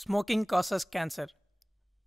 Smoking causes cancer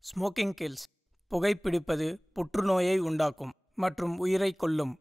smoking kills புகைப்பிடிப்பது புற்றுநோயை உண்டாக்கும் மற்றும் உயிரை கொல்லும்.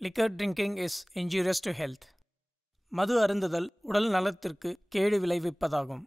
Liquor drinking is injurious to health மது அருந்துதல் உடல் நலத்திற்கு கேடு விளைவிப்பதாகும்.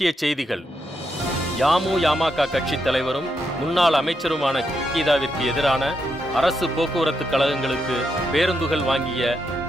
முக்கிய செய்திகள். யாமு யாமாகா கட்சி தலைவரும் முன்னாள் அமைச்சருமான கீதாவிற்கு எதிரான அரசு போக்குவரத்து கழகங்களுக்கு பேருந்துகள் வாங்கிய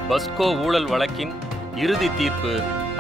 பஸ்கோ ஊழல் வழக்கின் இறுதி தீர்ப்பு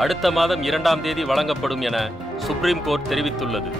அடுத்த மாதம் இரண்டாம் தேதி வழங்கப்படும் என சுப்ரீம் கோர்ட் தெரிவித்துள்ளது.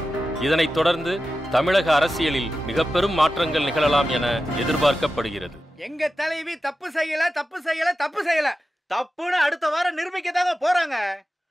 இதனைத் தொடர்ந்து தமிழக அரசியலில் மிக பெரும் மாற்றங்கள் நிகழலாம் என எதிர்பார்க்கப்படுகிறது. எங்க தலைவி தப்பு செய்யல தப்பு செய்யல தப்பு செய்யல. தப்புன்னு அடுத்த வாரம் நிரூபிக்கத்தாக போறாங்க.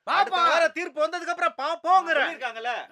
அடுத்த வாரம் தீர்ப்பு வந்ததுக்கு அப்புறம் பாப்போங்கிற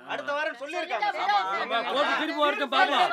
அடுத்த வாரம் சொல்லிருக்காங்க கோர்ட்டு தீர்ப்பு வரட்டும் பாப்போம்.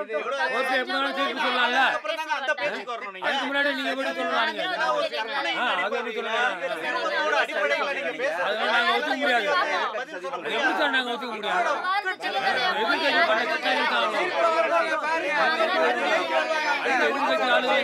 இது எவ்வளவு- கோர்ட்டு எப்படி வேணாலும் தீர்ப்பு சொல்லலாம்ல? அப்புறம் தாங்க அந்த பேச்சுக்கு வரணும் நீங்க. அதுக்கு முன்னாடி நீங்க எப்படி சொல்லலாம் நீங்க? அது அடிப்படையில, எப்படி சொல்லலாம்? சிரமத்தோட அடிப்படையில நீங்க பேசுறது. அதெல்லாம் நாங்க ஒத்துக்க முடியாது. பதில் சொல்ல முடியாது. எப்படி சார் நாங்க ஒத்துக்க முடியாது? பண்ண ஆளுங்க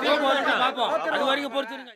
தீர்ப்பு வரட்டும் பாப்போம். அது வரைக்கும் பொறுத்துருங்க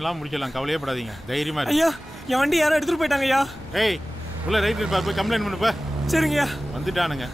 பிரச்சனைலாம் முடிச்சிடலாம் கவலையே படாதீங்க தைரியமா இரு. ஐயா என் வண்டி யாரோ எடுத்துட்டு போயிட்டாங்க ஐயா. ஏய் உள்ள ரைட் இருப்பா போய் கம்ப்ளைண்ட் பண்ணுப்பா சரிங்கய்யா வந்துட்டானுங்க.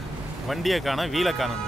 வண்டியை காணோம் வீலை காணோம்.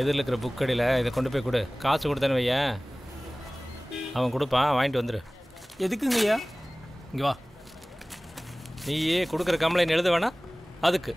எதிரில் இருக்கிற புக் கடையில் இதை கொண்டு போய் கொடு. காசு கொடுத்தேன்னு வையேன். அவன் கொடுப்பான் வாங்கிட்டு வந்துடு எதுக்குங்க ஐயா? இங்கே வா. நீயே கொடுக்குற கம்ப்ளைண்ட் எழுத வேணாம். அதுக்கு.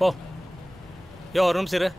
போ. யோ ஒரு நிமிஷம் இரு.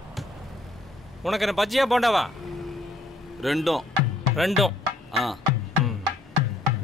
உனக்கு என்ன பச்சையா போண்டாவா? ரெண்டும். ரெண்டும். ஆ.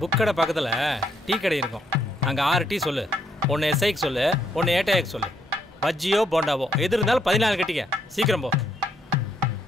புக் கடை பக்கத்தில் டீ கடை இருக்கும். அங்கே ஆறு டீ சொல்லு. ஒன்று எஸ்ஐக்கு சொல்லு ஒன்று ஏட்டைக்கு சொல்லு. பஜ்ஜியோ போண்டாவோ எது இருந்தாலும் பதினாலு கட்டிக்க. சீக்கிரம் போ.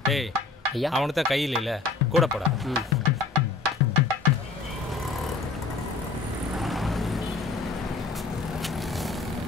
டேய் ஐயா. அவனுக்கு தான் கையில் இல்லை கூட போடா.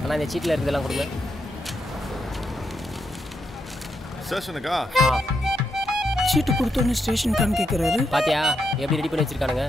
அண்ணா இந்த சீட்டில் இருக்கிறதெல்லாம் கொடுங்க. ஸ்டேஷனுக்கா? சீட்டு கொடுத்தோன்னே ஸ்டேஷனுக்கான்னு கேட்குறாரு பாத்தியா? எப்படி ரெடி பண்ணி வச்சிருக்கானுங்க?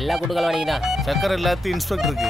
எல்லா கூட்டுக்காலும் வாங்கி தான். சக்கரை இல்லாத இன்ஸ்பெக்டருக்கு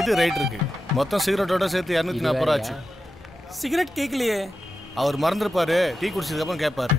இது ரைட் இருக்கு. மொத்தம் சிகரெட்டோட சேர்த்து இரநூத்தி நாற்பது ரூபா ஆச்சு. சிகரெட் கேட்கலையே அவர் மறந்துருப்பாரு. டீ குடிச்சதுக்கப்புறம் கேட்பாரு.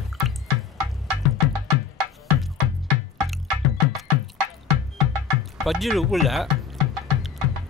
பஜ்ஜியில் உப்பு இல்லை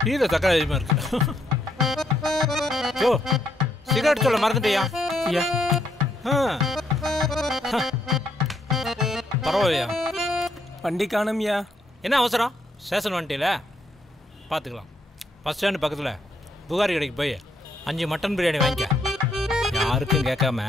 டீயில் தக்காளி அதிகமாக இருக்கு. யோ சிகரெட் சொல்ல மறந்துட்டியா? ஐயா. பரவாயில்லையா? வண்டி காணும்யா என்ன அவசரம்? ஸ்டேஷன் வந்துட்டீல பார்த்துக்கலாம் பஸ் ஸ்டாண்டு பக்கத்தில். புகாரி கடைக்கு போய் அஞ்சு மட்டன் பிரியாணி வாங்கிக்க. யாருக்கும் கேட்காம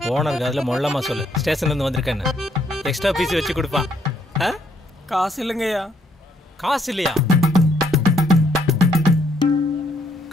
ஓனருக்கு அதில் மொல்லமாக சொல்லு. ஸ்டேஷன்லேருந்து வந்திருக்கேன்னு. எக்ஸ்ட்ரா பீஸ் வச்சு கொடுப்பான். ஆ? காசு இல்லைங்கய்யா காசு இல்லையா?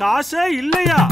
காசே இல்லையா?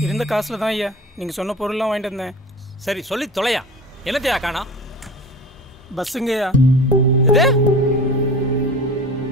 இருந்த காசில் தான் ஐயா. நீங்கள் சொன்ன பொருள்லாம் வாங்கிட்டு வந்தேன். சரி சொல்லி தொலையா? என்னத்தையா காணோம்? பஸ்ஸுங்கய்யா இது?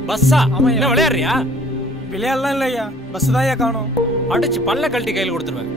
பஸ்ஸா. என்ன விளையாடுறியா? விளையாடலாம் இல்லையா பஸ் தான் ஐயா காணும். அடிச்சு பல்ல கழட்டி கையில் கொடுத்துருவேன்.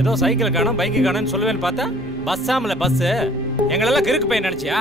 ஏதோ சைக்கிள் காணும் பைக்கு காணும்னு சொல்லுவேன்னு பார்த்தா பஸ்ஸாமல பஸ்ஸு? எங்களெல்லாம் கிறுக்கு பையன் நினச்சியா?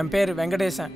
என் பேர் வெங்கடேசன்.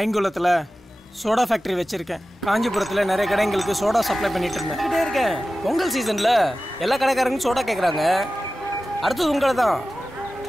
ஐங்குளத்தில் சோடா ஃபேக்டரி வச்சுருக்கேன். காஞ்சிபுரத்தில் நிறைய கடைங்களுக்கு சோடா சப்ளை பண்ணிட்டு இருந்தேன். இருக்கேன். பொங்கல் சீசனில் எல்லா கடைக்காரங்களும் சோடா கேட்குறாங்க அடுத்தது உங்களை தான்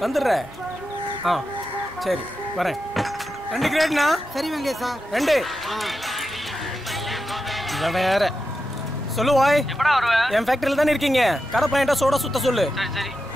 வந்துடுறேன் ஆ சரி வரேன். ரெண்டு கிரேட்ண்ணா? சரி வெங்கடேஷா. ரெண்டு. நான் வேற. சொல்லு வாய். என் ஃபேக்டரியில் தானே இருக்கீங்க. கடை பையன்ட்ட சோடா சுத்த சொல்லு.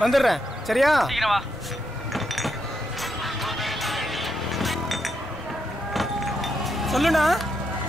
வந்துடுறேன் சரியா? சொல்லுண்ணா.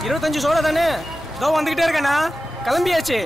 இருபத்தஞ்சு சோடா தானே? இதோ வந்துகிட்டே இருக்கேண்ணா. கிளம்பியாச்சு.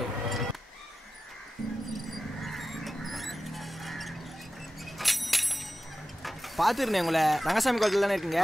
பார்த்துருந்தேன் உங்களை. ரங்கசாமி கோலத்தில் தானே இருக்கீங்க?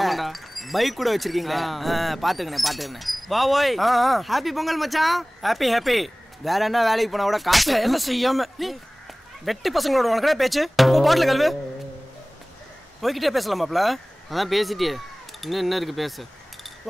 பைக் கூட வச்சிருக்கீங்களே. பார்த்துக்கண்ணே பார்த்துக்கண்ணே வா ஓய் ஹாப்பி பொங்கல் மச்சான். ஹாப்பி ஹாப்பி வேற என்ன வேலைக்கு போனா கூட காசு? எல்லாம் செய்யாம? வெட்டி பசங்களோட உனக்கடா பேச்சு? இப்போ பாட்டில் கழுவு. போய்கிட்டே பேசலாமாப்ல அதான் பேசிட்டியே. இன்னும் என்ன இருக்கு பேசு.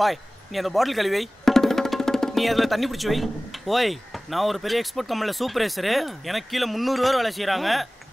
வாய் நீ அந்த பாட்டில் கழுவி வை. நீ அதில் தண்ணி பிடிச்சி வை. ஓய். நான் ஒரு பெரிய எக்ஸ்போர்ட் கம்பெனியில் சூப்பர்வைசரு எனக்கு கீழே முந்நூறு பேர் வேலை செய்கிறாங்க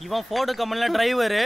இவன் ஃபோர்டு கம்பெனியில் டிரைவரு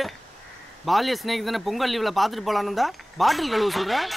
பால்ய ஸ்னேக் தானே பொங்கல் லீவில் பார்த்துட்டு போலான்னு தான் பாட்டில் கழுவு சொல்கிறேன்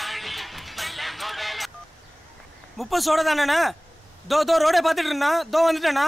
முப்பது சோடா தானேண்ணா? தோ தோ ரோடே பார்த்துட்டு இருந்தா. தோ வந்துட்டேண்ணா.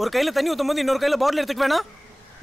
ஒரு கையில் தண்ணி ஊற்றும் போது இன்னொரு கையில் பாட்டில் எடுத்துக்க வேணாம்.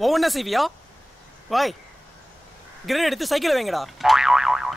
ஒவ்வொன்றா செய்வியா? வாய். கிரேட் எடுத்து சைக்கிளை வைங்கடா.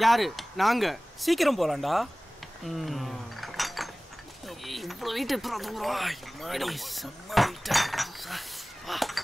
யாரு? நாங்க. சீக்கிரம் போலாம்டா. இவ்வளோ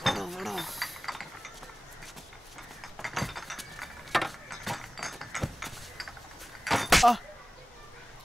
வெயிட் எப்போ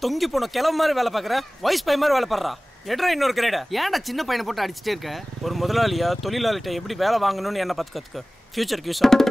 தொங்கி போன கிளம்பு மாதிரி வேலை பார்க்குற வயசு பையன் மாதிரி வேலை பாடுறா எடுறா இன்னொரு கிரேட. ஏன்டா சின்ன பையனை போட்டு அடிச்சுட்டே இருக்க? ஒரு முதலாளியா தொழிலாளிகிட்ட எப்படி வேலை வாங்கணும்னு என்ன பார்த்து கற்றுக்க ஃபியூச்சருக்கு யூஸ் ஆகும்.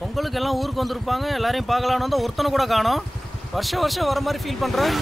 பொங்கலுக்கு எல்லாம் ஊருக்கு வந்திருப்பாங்க எல்லாரையும் பார்க்கலான்னு வந்தால் ஒருத்தனை கூட காணோம். வருஷம் வருஷம் வர மாதிரி ஃபீல் பண்ணுறேன்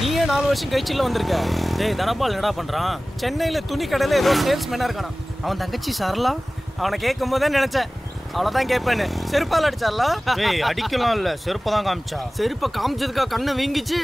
நீயே நாலு வருஷம் கழிச்சில வந்திருக்க. டேய் தனபால் என்னடா பண்ணுறான் சென்னையில் துணி கடையில் ஏதோ சேல்ஸ்மேனாக இருக்கானா அவன் தங்கச்சி சரலா? அவனை கேட்கும் போதே நினச்சேன். அவ்வளோதான் கேட்பேன்னு. செருப்பால் அடிச்சால டேய் அடிக்கலாம் இல்லை செருப்பை தான் காமிச்சா. செருப்பை காமிச்சதுக்கா கண்ணை வீங்கிச்சு?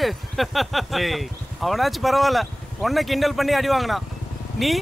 டேய். அவனாச்சும் பரவாயில்ல. உன்னை கிண்டல் பண்ணி அடி வாங்கினான். நீ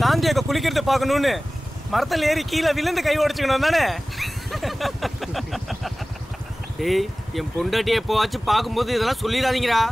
சாந்தியாக்க குளிக்கிறத பார்க்கணுன்னு மரத்தில் ஏறி கீழே விழுந்து கை உடச்சிக்கணும் தானே? டேய் என் பொண்டாட்டியை எப்போவாச்சும் பார்க்கும்போது இதெல்லாம் சொல்லிடாதீங்கடா.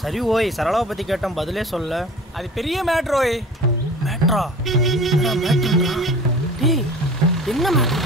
சரி ஓய் சரளாவை பற்றி கேட்டேன் பதிலே சொல்ல. அது பெரிய மேட்ரோய் மேட்ரா டேய் என்ன மேட்ரு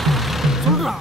சொல்றா.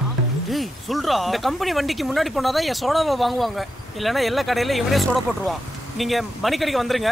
டேய் சொல்றா. இந்த கம்பெனி வண்டிக்கு முன்னாடி போனால் தான் என் சோடாவை வாங்குவாங்க. இல்லைன்னா எல்லா கடையில இவனே சோடா போட்டுருவான். நீங்கள் மணிக்கடைக்கு வந்துருங்க.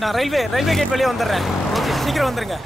நான் ரயில்வே ரயில்வே கேட் வழியே வந்துடுறேன். ஓகே சீக்கிரம் வந்துருங்க.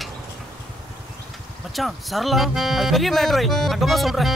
மச்சான் சரளா? அது பெரிய மேட்ரோய் அங்கமா சொல்கிறேன்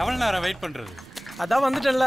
எவ்வளோ நேரம் வெயிட் பண்ணுறது அதான் வந்துட்டேன்ல.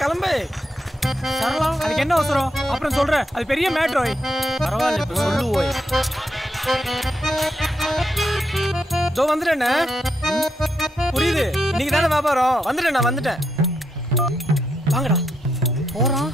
கிளம்பு. சரளா. அதுக்கு என்ன அவசரம்? அப்புறம் சொல்றேன். அது பெரிய மேட்ரோய் பரவாயில்ல இப்போ சொல்லு ஓய். இதோ வந்துட்டேண்ணே. புரியுது. இன்னைக்கு தானே வியாபாரம்? வந்துட்டேன் நான் வந்துட்டேன். வாங்கடா. போகிறான்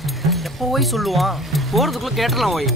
ஓய் சொல்லுவான். போகிறதுக்குள்ளே கேட்டலாம் ஓய்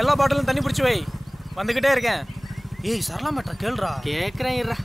எல்லா பாட்டிலும் தண்ணி பிடிச்சி வை வந்துக்கிட்டே இருக்கேன். ஏய் சரளா மேட்ரா கேளுடா. கேட்குறேன் இருடா.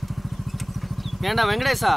ஏண்டா வெங்கடேஷா?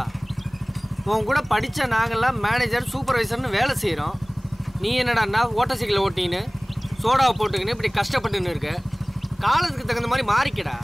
உன் கூட படித்த நாங்கள்லாம் மேனேஜர் சூப்பர்வைசர்னு வேலை செய்கிறோம் நீ என்னடான்னா ஓட்டர் சைக்கிள் ஓட்டின்னு சோடாவை போட்டுக்கின்னு இப்படி கஷ்டப்பட்டுன்னு இருக்க. காலத்துக்கு தகுந்த மாதிரி மாறிக்கடா.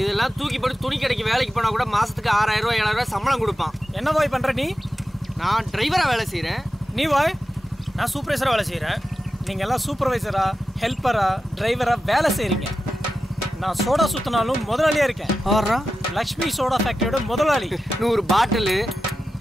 இதெல்லாம் தூக்கி போட்டு துணி கடைக்கு வேலைக்கு போனால் கூட மாதத்துக்கு ஆறாயிரம் ரூபாய் ஏழாயிரம் ரூபாய் சம்பளம் கொடுப்பான். என்ன வாய் பண்ற நீ? நான் டிரைவராக வேலை செய்கிறேன் நீ வாய். நான் சூப்பர்வைசராக வேலை செய்கிறேன் நீங்க எல்லாம் சூப்பர்வைசரா ஹெல்ப்பரா டிரைவரா வேலை செய்றீங்க. நான் சோடா சுத்தினாலும் முதலாளியா இருக்கேன். ஆறா லக்ஷ்மி சோடா ஃபேக்டரியோட முதலாளி. நூறு பாட்டிலு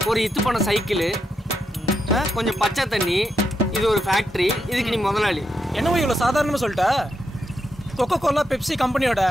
ஒரு இத்து பண்ண சைக்கிளு கொஞ்சம் பச்சை தண்ணி இது ஒரு ஃபேக்ட்ரி இதுக்கு நீ முதலாளி. என்னவோ இவ்வளோ சாதாரணமாக சொல்லிட்ட? கொக்கோ கோலா பெப்சி கம்பெனியோட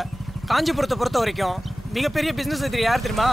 காஞ்சிபுரத்தை பொறுத்த வரைக்கும் மிகப்பெரிய பிஸ்னஸ் எதிரி யார் தெரியுமா?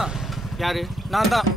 யாரு? நான் தான்.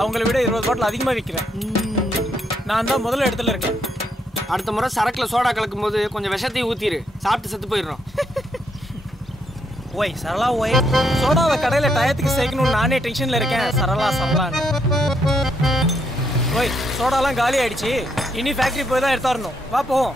அவங்கள விட இருபது பாட்டில் அதிகமாக விற்கிறேன் நான் தான் முதல்ல இடத்துல இருக்கேன். அடுத்த முறை சரக்கில் சோடா கலக்கும் போது கொஞ்சம் விஷத்தையும் ஊற்றிடு சாப்பிட்டு செத்து போயிடுறோம். ஓய் சரளா ஓய். சோடாவை கடையில் டயத்துக்கு சேர்க்கணும்னு நானே டென்ஷனில் இருக்கேன். சரளா சரளான்னு ஓய் சோடாலாம் காலி ஆயிடுச்சு. இனி ஃபேக்ட்ரி போய் தான் எடுத்தாரணும். வா போவோம்.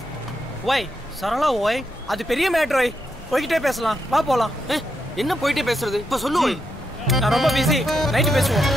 ஓய் சரளா ஓய். அது பெரிய மேட்ரோய் போய்கிட்டே பேசலாம். வா போகலாம் என்ன போயிட்டே பேசுறது? இப்போ சொல்லு ஓய். நான் ரொம்ப பிஸி நைட்டு பேசுவோம்.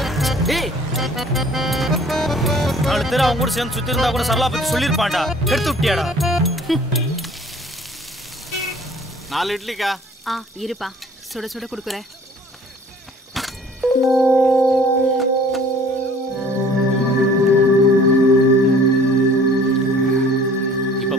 ஏய். நாலு பேர் அவங்க கூட சேர்ந்து சுற்றி இருந்தா கூட சரளா பற்றி சொல்லியிருப்பான்டா. எடுத்து விட்டியாடா. நாலு இட்லிக்கா? ஆ இருப்பா. சுட சுட கொடுக்குறேன்.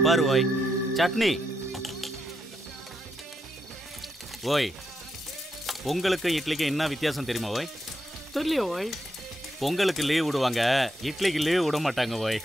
பாரு ஓய். சட்னி. ஓய் பொங்கலுக்கும் இட்லிக்கும் என்ன வித்தியாசம் தெரியுமா ஓய்? தெரியல ஓய். பொங்கலுக்கு லீவ் விடுவாங்க. இட்லிக்கு லீவ் விட மாட்டாங்க ஓய்.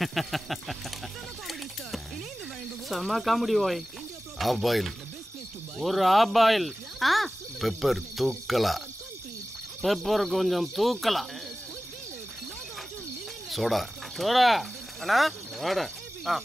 செம்ம காமெடி ஓய். ஆஃப் பாயில் ஒரு ஆபாயில். ஆ. பெப்பர் தூக்கலா. பெப்பர் கொஞ்சம் தூக்கலாம் சோடா. சோடா. அண்ணா. வாடா ஆ.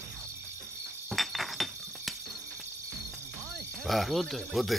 வா. ஊத்து. ஊத்து.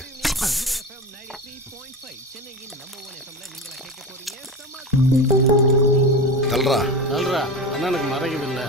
தல்றா சொல்றா அண்ணனுக்கு மறைக்குது இல்ல.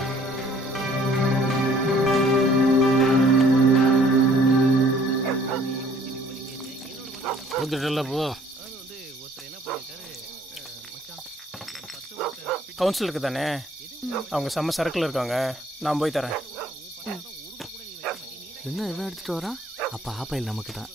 ஊத்துட்டல போ. கவுன்சிலருக்கு தானே? அவங்க செம்ம சரக்கில் இருக்காங்க. நான் போய் தரேன். என்ன இவன் எடுத்துட்டு வரான்? அப்ப ஆப்பாயில் நமக்கு தான்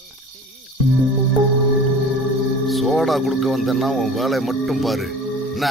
சோடா கொடுக்க வந்தேன்னா உன் வேலையை மட்டும் பாரு. என்ன?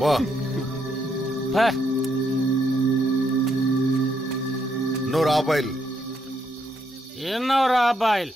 போ. இன்னொரு ஆப்பாயில் என்ன ஒரு ஆபாயில்.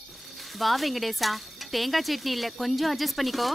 வா வெங்கடேசா. தேங்காய் சட்னி இல்ல கொஞ்சம் அட்ஜஸ்ட் பண்ணிக்கோ.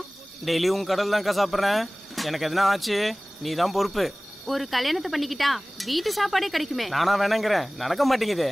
டெய்லி உன் கடல் தான்க்கா சாப்பிட்றேன். எனக்கு எதனா ஆச்சு நீ தான் பொறுப்பு. ஒரு கல்யாணத்தை பண்ணிக்கிட்டா வீட்டு சாப்பாடே கிடைக்குமே. நானா வேணாங்கிறேன். நடக்க மாட்டேங்குது.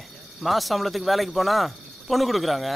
மாச சம்பளத்துக்கு வேலைக்கு போனா பொண்ணு கொடுக்குறாங்க.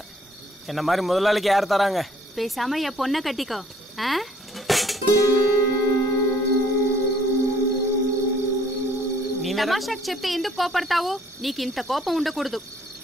என்ன மாதிரி முதலாளிக்கு யார் தராங்க? பேசாம என் பொண்ணை கட்டிக்கோ ஆ நீ வேற తమాషాకు చెప్తే ఎందుకు కోపడతావు నీకు ఇంత కోపం ఉండకూడదు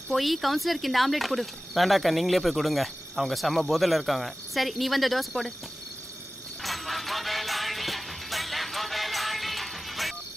పోయి కౌన్సిలర్కి ఇంత ఆమ్లెట్ కొడు வேண்டாக்கா நீங்களே போய் கொடுங்க அவங்க செம்ம போதையில் இருக்காங்க సరే నీ వంద దోశ పోడు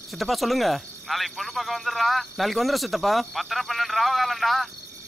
சித்தப்பா சொல்லுங்க நாளைக்கு பொண்ணு பார்க்க வந்துடுறா நாளைக்கு வந்துடும் சித்தப்பா பத்தரை பன்னெண்டு ராவ காலம்டா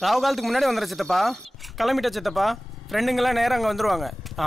ராவு காலத்துக்கு முன்னாடி வந்துடுற சித்தப்பா கிளம்பிட்ட சித்தப்பா ஃப்ரெண்டுங்கெல்லாம் நேரம் அங்கே வந்துருவாங்க. ஆ.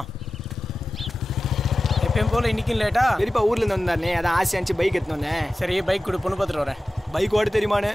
எப்பயும் போல இன்னைக்கும் லேட்டா? பெரியப்பா ஊர்ல இருந்து வந்தானே அதான் ஆசை அனுப்பிச்சு பைக் எடுத்து வந்தேன். சரி பைக் கொடு பொண்ணு பார்த்துட்டு வரேன். பைக் ஓட தெரியுமானு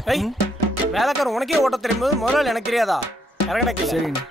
வேலைக்காரன் உனக்கே ஓட்ட தெரியும் போது முதல்ல எனக்கு தெரியாதா? இறங்கடா கீழே சரிண்ணே.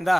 இந்தா.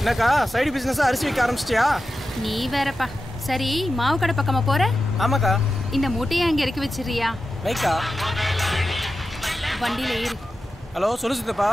என்னக்கா சைடு பிஸ்னஸாக அரிசி வைக்க ஆரம்பிச்சிட்டியா? நீ வேறப்பா. சரி மாவு கடை பக்கமா போற ஆமாக்கா இந்த மூட்டையை அங்க இறக்கி வச்சிடுறியா லைக்கா வண்டியில ஏறு హలో சொல்லு சித்தப்பா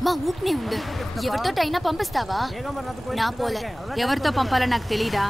మా ఊపినే ఉండు ఎవరితో అయినా పంపిస్తావా నా పోలే ఎవరితో పంపాలో నాకు తెలీదా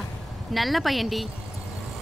నల్ల పయ్యండి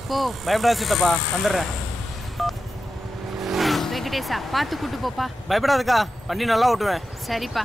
పో பயப்படாத சித்தப்பா வந்துடுறேன் வெங்கடேசா பார்த்து கூட்டு போப்பா பயப்படாதக்கா வண்டி நல்லா ஓட்டுவேன் சரிப்பா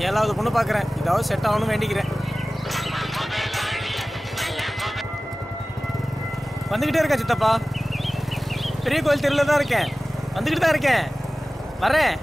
ஏழாவது பொண்ணு பார்க்குறேன் இதாவது செட் ஆகணும்னு வேண்டிக்கிறேன் வந்துக்கிட்டே இருக்கேன் சித்தப்பா பெரிய கோயில் தெருவில் தான் இருக்கேன் வந்துக்கிட்டு தான் இருக்கேன் வரேன்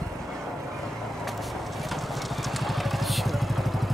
ஷோ.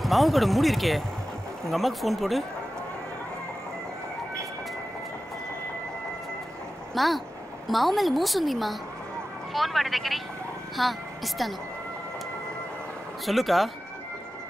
மாவு கடை மூடி இருக்கே உங்கள் அம்மாவுக்கு ஃபோன் போடு మా మావ మళ్ళీ మూసుంది మా ఫోన్ వాడి దగ్గర హా ఇస్తాను சொல்லுக்கா.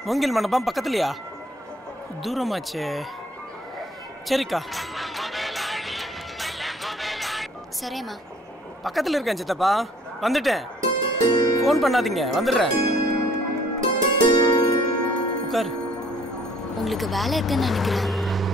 மூங்கில் மண்டபம் பக்கத்துலையா? தூரமாச்சே. சரிக்கா. சரியம்மா பக்கத்தில் இருக்கேன் சித்தப்பா. வந்துட்டேன். ஃபோன் பண்ணாதீங்க. வந்துடுறேன். உட்கார். உங்களுக்கு வேலை இருக்குன்னு நினைக்கிறேன்.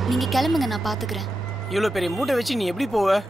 நீங்க கிளம்புங்க நான் பாத்துக்கிறேன். இவ்வளோ பெரிய மூட்டை வச்சு நீ எப்படி போவ?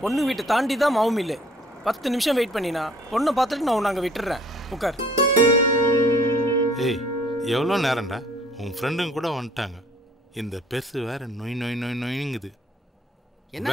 பொண்ணு வீட்டை தாண்டி தான் மாவும் இல்லை. பத்து நிமிஷம் வெயிட் பண்ணினா பொண்ணை பார்த்துட்டு நான் உன்னை அங்கே விட்டுறேன். உட்கார். ஏய் எவ்வளோ நேரம்டா? உன் ஃப்ரெண்டுங்க கூட வந்துட்டாங்க. இந்த பெருசு வேற நொய் நொய் நொய் நொய்ங்குது?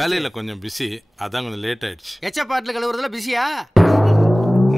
வேலையில் கொஞ்சம் பிஸி அதான் கொஞ்சம் லேட் ஆயிடுச்சு. எச்ச பாட்டில் கழுவுறதுல பிஸியா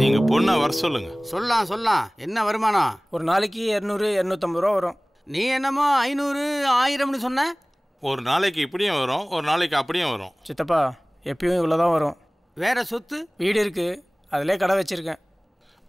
நீங்கள் பொண்ணை வர சொல்லுங்க. சொல்லலாம் சொல்லலாம். என்ன வருமானம்? ஒரு நாளைக்கு இரநூறு இரநூத்தம்பது ரூபா வரும். நீ என்னமோ ஐநூறு ஆயிரம்னு சொன்ன? ஒரு நாளைக்கு இப்படியும் வரும் ஒரு நாளைக்கு அப்படியும் வரும். சித்தப்பா எப்பயும் இவ்வளோ தான் வரும். வேற சொத்து? வீடு இருக்கு. அதிலே கடை வச்சிருக்கேன்.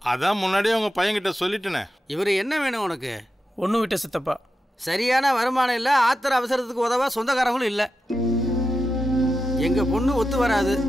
அதான் முன்னாடியே உங்கள் பையன்கிட்ட சொல்லிட்டேனே. இவர் என்ன வேணும் உனக்கு? ஒன்று விட்ட சித்தப்பா. சரியான வருமானம் இல்லை ஆத்திர அவசரத்துக்கு உதவ சொந்தக்காரங்களும் இல்லை. எங்க பொண்ணு ஒத்து வராது.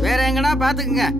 வேற எங்கனா பாத்துக்குங்க.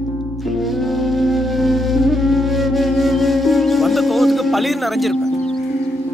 வந்த கோவத்துக்கு பளிர் நிறைஞ்சிருப்பேன்.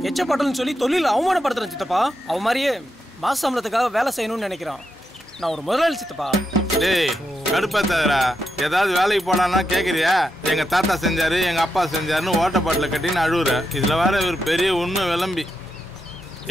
எச்ச பாட்டல்னு சொல்லி தொழில் அவமானப்படுத்துறேன் சித்தப்பா. அவன் மாதிரியே மாச சம்பளத்துக்காக வேலை செய்யணும்னு நினைக்கிறான். நான் ஒரு முதலாளி சித்தப்பா. டேய் கடுப்பாத்தாதடா. ஏதாவது வேலைக்கு போனான்னா கேட்குறியா எங்க தாத்தா செஞ்சாரு எங்க அப்பா செஞ்சாருன்னு ஓட்ட பாட்டில் கட்டின்னு அழுவுற. இதுல வேற ஒரு பெரிய உண்மை விளம்பி.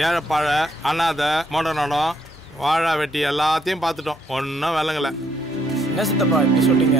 ஏழைப்பாழை அனாதை மொட நடம் வாழை வெட்டி எல்லாத்தையும் பார்த்துட்டோம். ஒன்றும் விளங்கல. என்ன சித்தப்பா இப்படி சொல்றீங்க?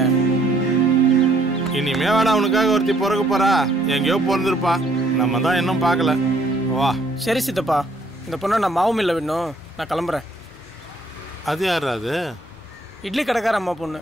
இனிமே வேடா அவனுக்காக ஒருத்தி பிறக்க போறா. எங்கேயோ பிறந்திருப்பா. நம்ம தான் இன்னும் பார்க்கல. வா. சரி சித்தப்பா இந்த பொண்ணை நான் மாவும் இல்லை விடணும். நான் கிளம்புறேன். அது யாரா அது? இட்லி கடைக்கார அம்மா பொண்ணு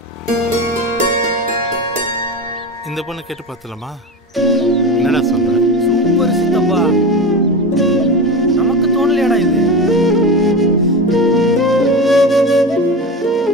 இந்த பொண்ணு கேட்டு பார்த்தலாமா என்னடா சொல்ற சூப்பர் சித்தப்பா நமக்கு தோணலையாடா இது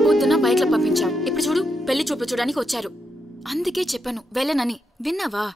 పొద్దున బైక్ లో పంపించావు ఇప్పుడు చూడు పెళ్లి చూపు చూడడానికి వచ్చారు అందుకే చెప్పాను వెళ్ళనని విన్నావా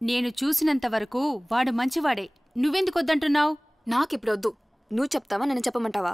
నేను చూసినంత వరకు వాడు మంచివాడే నువ్వెందుకు వద్దంటున్నావు నాకిప్పుడు వద్దు నువ్వు చెప్తావా నన్ను చెప్పమంటావా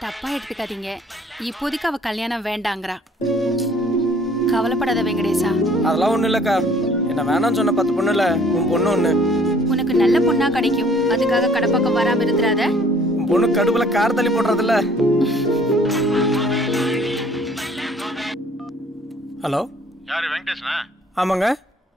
தப்பா எடுத்துக்காதீங்க. இப்போதைக்கு அவ கல்யாணம் வேண்டாங்கிறா. கவலைப்படாத வெங்கடேசா. அதெல்லாம் ஒன்றும் இல்லைக்கா. என்ன வேணாம்னு சொன்ன பத்து பொண்ணு இல்லை உன் பொண்ணு ஒன்று உனக்கு நல்ல பொண்ணா கிடைக்கும். அதுக்காக கடப்பக்கம் வராம இருந்துடாத. உன் பொண்ணு கடுப்புல கார் தள்ளி போடுறதில்ல. ஹலோ? யாரு வெங்கடேஷ்னா? ஆமாங்க.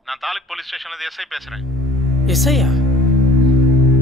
நான் தாலுக் போலீஸ் ஸ்டேஷன்ல எஸ்ஐ பேசுறேன். எஸ்ஐயா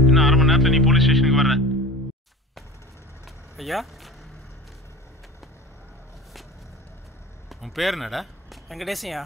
இன்னும் அரை மணி நேரத்துல நீ போலீஸ் ஸ்டேஷனுக்கு வர்ற. ஐயா? உன் பேர் என்னடா? வெங்கடேசையா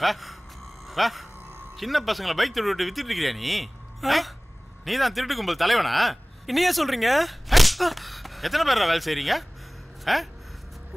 வா வா. சின்ன பசங்களை பைக் திருடு விட்டு வித்துட்டு இருக்கிறியா நீ? நீ தான் திருட்டு கும்பல் தலைவனா? இன்னையே சொல்றீங்க? எத்தனை பேர் வேலை செய்றீங்க? ஆ?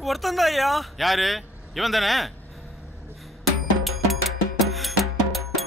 ஒருத்தன் தான் ஐயா. யாரு? இவன் தானே?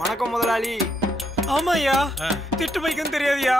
வணக்கம் முதலாளி. ஆமா ஐயா திட்டு பைக்குன்னு தெரியாதுயா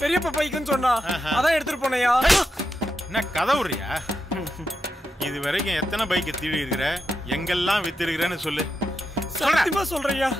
பெரியப்பா பைக்குன்னு சொன்னா அதான் எடுத்துட்டு போனையா என்ன கதை விடுறியா இது வரைக்கும் எத்தனை பைக்கு திருடி இருக்கிற எங்கெல்லாம் வித்திருக்கிறேன்னு சொல்லு. சத்தியமா சொல்றேன்யா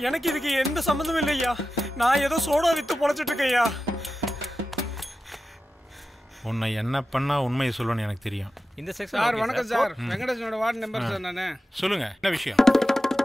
எனக்கு இதுக்கு எந்த சம்மந்தமும் இல்லையா நான் ஏதோ சோடா வித்து பொழைச்சிட்டு இருக்கேன்யா உன்னை என்ன பண்ணா உண்மையை சொல்லணும்னு எனக்கு தெரியும். இந்த சார் வணக்கம் சார். ம். வெங்கடேசனோட வார்டு நம்பர். சார் நான் சொல்லுங்க. என்ன விஷயம்?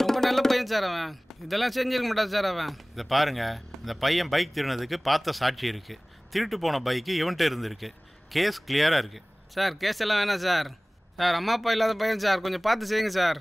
ரொம்ப நல்ல பையன் சார் அவன். இதெல்லாம் செஞ்சிருக்க மாட்டான் சார் அவன். இதை பாருங்க இந்த பையன் பைக் திருடினதுக்கு பார்த்த சாட்சி இருக்கு. திருட்டு போன பைக்கு இவன்கிட்ட இருந்திருக்கு. கேஸ் கிளியரா இருக்கு. சார் கேஸ் எல்லாம் வேணாம் சார். சார் அம்மா அப்பா இல்லாத பையன் சார். கொஞ்சம் பார்த்து செய்யுங்க சார்.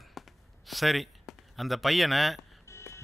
சரி அந்த பையனை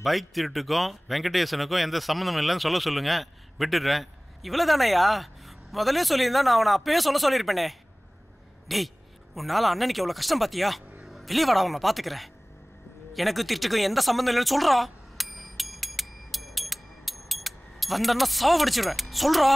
பைக் திருட்டுக்கும் வெங்கடேசனுக்கும் எந்த சம்மந்தம் இல்லைன்னு சொல்ல சொல்லுங்க. விட்டுடுறேன். இவ்வளவுதானேயா முதல்ல சொல்லியிருந்தா நான் அவனை அப்பயே சொல்ல சொல்லியிருப்பேனே. டேய் உன்னால அண்ணனுக்கு எவ்வளவு கஷ்டம் பாத்தியா? வெளியே வாடா உன்னை பாத்துக்கிறேன். எனக்கு திட்டுக்கும் எந்த சம்மந்தம் இல்லைன்னு சொல்றா. வந்தன்னா சாவடிச்சிடுறேன் சொல்றா.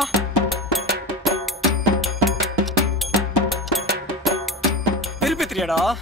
வெறுப்பேத்திரியாடா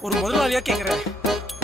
ஒரு முதலாளியா கேக்குறேன்.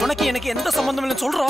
உனக்கு எனக்கு எந்த சம்பந்தம் இல்லைன்னு சொல்றா.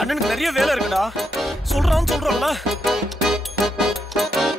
அண்ணனுக்கு நிறைய வேலை இருக்குடா. சொல்றான்னு சொல்றோம்ல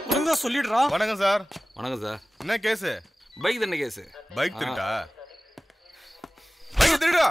ஒழுங்கா சொல்லிடுறா. வணக்கம் சார். வணக்கம் சார். என்ன கேஸ்? பைக் தானே கேஸ்? பைக் திருட்டா பைக் திருடா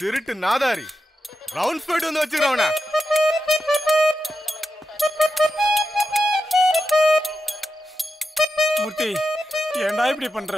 திருட்டு நாதாரி. ரவுண்ட் ஸ்பீட் வந்து வச்சிருக்கவனா மூர்த்தி ஏன்டா இப்படி பண்ற?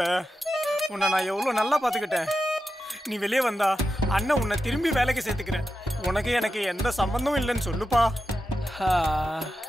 உன்னை நான் எவ்வளோ நல்லா பார்த்துக்கிட்டேன். நீ வெளியே வந்தா அண்ணன் உன்னை திரும்பி வேலைக்கு சேர்த்துக்கிறேன். உனக்கு எனக்கு எந்த சம்பந்தமும் இல்லைன்னு சொல்லுப்பா.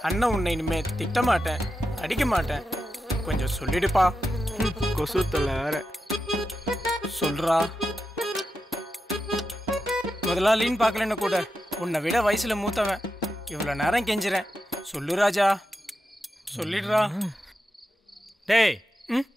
அண்ணன் உன்னை இனிமே திட்ட மாட்டேன் அடிக்க மாட்டேன் கொஞ்சம் சொல்லிடுப்பா. கொசு தொல்லை வேற. சொல்றா. முதலாளின்னு பார்க்கலன்னு கூட. உன்னை விட வயசுல மூத்தவன். இவ்வளோ நேரம் கெஞ்சுறேன். சொல்லு ராஜா. சொல்லிடுறா. டேய். ம்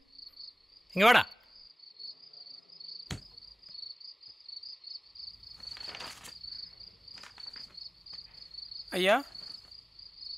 இங்க வாடா. ஐயா.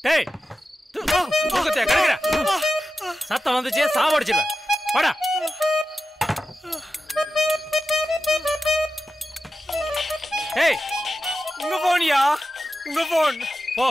டேய். சத்தம் வந்துச்சே சாவடிச்சிருவேன் வாடா. ஏய் உங்க போனியா? உங்க போன். போ.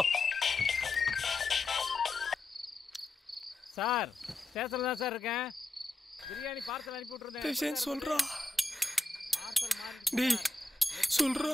சார் ஸ்டேஷன்ல தான் சார் இருக்கேன். பிரியாணி பார்சல் அனுப்பி விட்டுருந்தேன். பேசேன் சொல்றா. டேய் சொல்றா.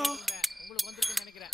உங்களுக்கு வந்திருக்குன்னு நினைக்கிறேன்.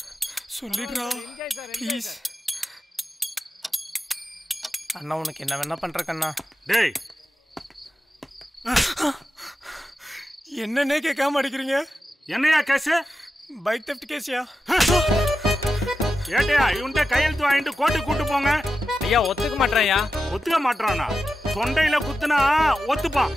சொல்லிடுறா. ப்ளீஸ். அண்ணா உனக்கு என்ன வேணா பண்ற கண்ணா. டேய் என்னன்னே கேட்காம அடிக்கிறீங்க? என்னையா கேஸ் பைக் தெஃப்ட் கேஸ்யா ஏட்டையா இவன்கிட்ட கையெழுத்து வாங்கிட்டு கோர்ட்டுக்கு கூட்டு போங்க. ஐயா ஒத்துக்க மாட்டேன்யா. ஒத்துக்க மாட்டானா தொண்டையில குத்துனா ஒத்துப்பான்.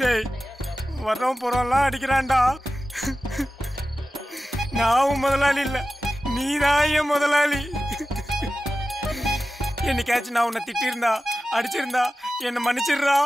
டேய் வர்றவன் போறவன்லாம் அடிக்கிறான்டா. நான் முதலாளி இல்லை. நீ தான் என் முதலாளி. என்னைக்காச்சும் நான் உன்னை திட்டிருந்தா அடிச்சிருந்தா என்னை மன்னிச்சிடுறா?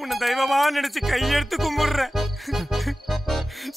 உன்னை தெய்வமா நினைச்சு கையெடுத்து கும்பிடுறேன்.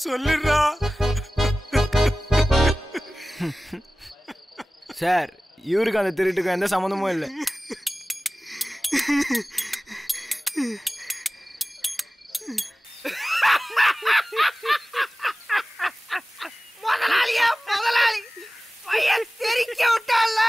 சொல்லிடுறா. சார் இவருக்கு அந்த திருட்டுக்கும் எந்த சம்மந்தமும் இல்லை முதலாளியா முதலாளி பையன் தெரிக்க விட்டால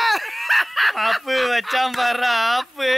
ஆப்பு வச்சான் பாரு ஆப்பு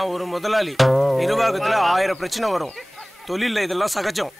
நான் ஒரு முதலாளி. நிர்வாகத்துல ஆயிரம் பிரச்சனை வரும். தொழில்ல இதெல்லாம் சகஜம்.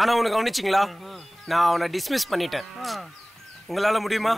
ஆனா உனக்கு கவனிச்சிங்களா? நான் அவனை டிஸ்மிஸ் பண்ணிட்டேன். உங்களால முடியுமா?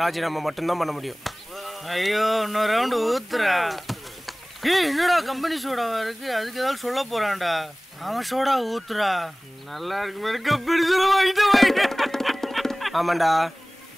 ராஜினாமா மட்டும்தான் பண்ண முடியும். ஐயோ இன்னொரு ரவுண்டு ஊத்துறா. ஏய் என்னடா கம்பெனி சோடாவா இருக்கு? அதுக்கு ஏதாவது சொல்ல போறான்டா. அவன் சோடா ஊத்துறா. நல்லா இருக்கு கம்பெனி சோடா வாங்கிட்டு ஆமாண்டா.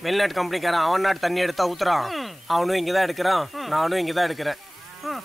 வெளிநாட்டு கம்பெனிக்காரன் அவன் நாட்டு தண்ணி எடுத்தா ஊத்துறான். அவனும் இங்கே தான் எடுக்கிறான். நானும் இங்கே தான் எடுக்கிறேன்.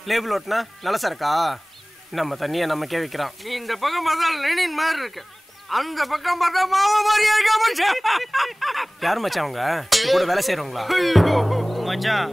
லேபிள் ஓட்டினா நல்ல சரக்கா நம்ம தண்ணியை நமக்கே விற்கிறான் நீ இந்த பக்கம் பார்த்தா லெனின் மாதிரி இருக்க. அந்த பக்கம் பார்த்தா மாமா மாதிரியா இருக்க மச்சான் யார் மச்சான் அவங்க? கூட வேலை செய்கிறவங்களா மச்சான்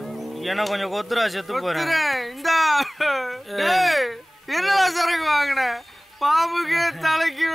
என்ன கொஞ்சம் கொத்துரா செத்து போறேன். இந்தா. என்னடா சரக்கு வாங்கின? பாம்புக்கு தலைக்கு.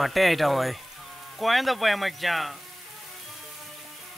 மட்டை ஆயிட்டான் ஓய். குழந்த பையன் மச்சான்.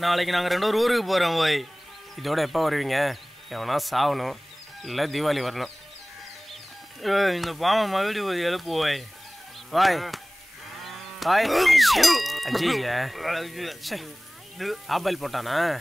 நாளைக்கு நாங்கள் ரெண்டு பேரும் ஊருக்கு போகிறோம் ஓய். இதோட எப்போ வருவீங்க? எவனா சாகணும் இல்லை தீபாவளி வரணும். ஏய் இந்த பாம்பை மறுபடியும் ஒரு எழுப்பு ஓய். வாய். வாய். அஜியா. ஆபல் போட்டானா?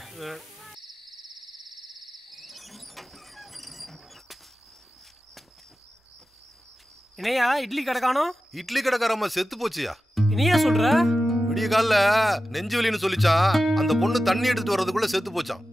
இணையா இட்லி கடை காணோம்? இட்லி கடைக்காரம்மா செத்து போச்சியா? இணையா சொல்ற? விடிய காலில் நெஞ்சு வலின்னு சொல்லிச்சான். அந்த பொண்ணு தண்ணி எடுத்துட்டு வர்றதுக்குள்ள செத்து போச்சான்.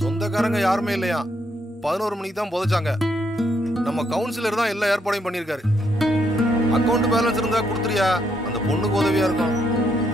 சொந்தக்காரங்க யாருமே இல்லையா? பதினோரு மணிக்கு தான் புதைச்சாங்க. நம்ம கவுன்சிலர் தான் எல்லா ஏற்பாடையும் பண்ணியிருக்காரு. அக்கௌண்ட் பேலன்ஸ் இருந்தா கொடுத்துறியா? அந்த பொண்ணுக்கு உதவியா இருக்கும்.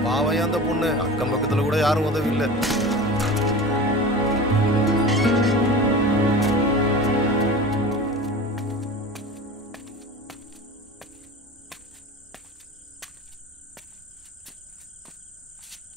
பாவையா அந்த பொண்ணு? அக்கம் பக்கத்துல கூட யாரும் உதவி இல்லை.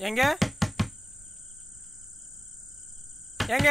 எங்க? எங்க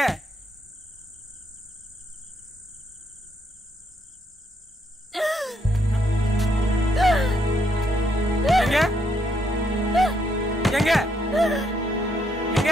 எங்க எங்க எங்க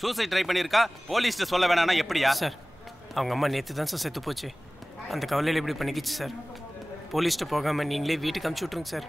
சூசைட் ட்ரை பண்ணியிருக்கா? போலீஸ்ட்ட சொல்ல வேணாம்னா எப்படியா? சார் அவங்க அம்மா நேற்று தான் சார் செத்து போச்சு. அந்த கவலையில் இப்படி பண்ணிக்கிச்சு சார். போலீஸ்ட்டு போகாமல் நீங்களே வீட்டுக்கு அமுச்சு விட்ருங்க சார்.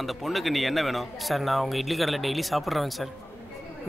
அந்த பொண்ணுக்கு நீ என்ன வேணும்? சார் நான் அவங்க இட்லி கடையில் டெய்லி சாப்பிட்றேன் சார்.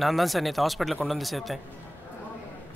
நான் தான் சார் நேற்று ஹாஸ்பிட்டலில் கொண்டு வந்து சேர்த்தேன்.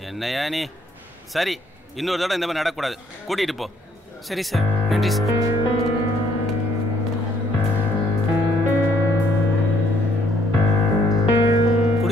என்னையா நீ? சரி இன்னொரு தடவை இந்த மாதிரி நடக்கக்கூடாது. கூட்டிகிட்டு போ. சரி சார் நன்றி சார்.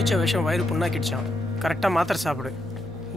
குடிச்ச விஷம் வயிறு புண்ணாக்கிடுச்சான் கரெக்டாக மாத்திரை சாப்பிடு.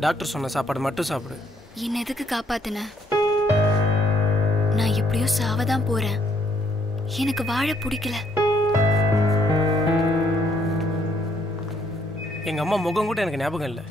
டாக்டர் சொன்ன சாப்பாடு மட்டும் சாப்பிடு. என்ன எதுக்கு காப்பாத்துன? நான் எப்படியோ சாவதான் போறேன். எனக்கு வாழ பிடிக்கல. எங்கள் அம்மா முகம் கூட எனக்கு ஞாபகம் இல்லை.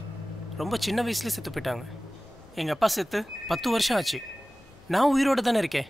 ரொம்ப சின்ன வயசுலேயே செத்து போயிட்டாங்க. எங்கள் அப்பா செத்து பத்து வருஷம் ஆச்சு. நான் உயிரோடு தானே இருக்கேன்.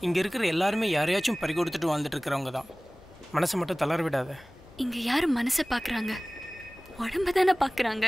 இங்கே இருக்கிற எல்லாருமே யாரையாச்சும் பறி கொடுத்துட்டு வாழ்ந்துட்டு இருக்கிறவங்க தான். மனசை மட்டும் தளர விடாத. இங்க யாரு மனசை பாக்குறாங்க? உடம்ப தானே பாக்குறாங்க?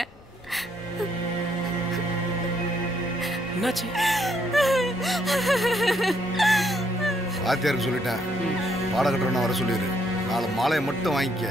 வாத்தியாருக்கு சொல்லிட்டேன். பாடகட்டுறவனை வர சொல்லிடு நாலு மாலையை மட்டும் வாங்கிக்க.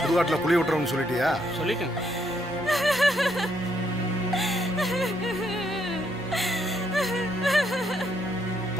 சுடுகாட்டில் குழி விட்டுறோம்னு சொல்லிட்டியா? சொல்லிட்டேன்.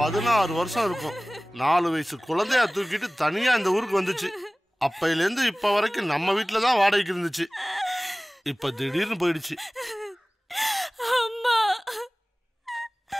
பதினாறு வருஷம் இருக்கும். நாலு வயசு குழந்தைய தூக்கிட்டு தனியா இந்த ஊருக்கு வந்துச்சு. அப்பையிலேருந்து இப்ப வரைக்கும் நம்ம வீட்டில் தான் வாடகைக்கு இருந்துச்சு. இப்ப திடீர்னு போயிடுச்சு.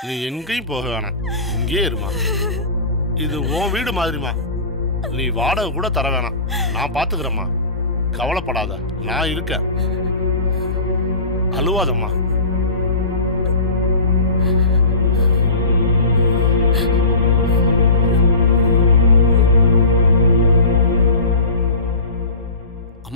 நீ எங்கேயும் போக வேணாம். இங்கேயே இருமா. இது உன் வீடு மாதிரிமா நீ வாடகை கூட தர வேணாம். நான் பாத்துக்கிறேம்மா. கவலைப்படாத. நான் இருக்கேன். அழுவாதம்மா.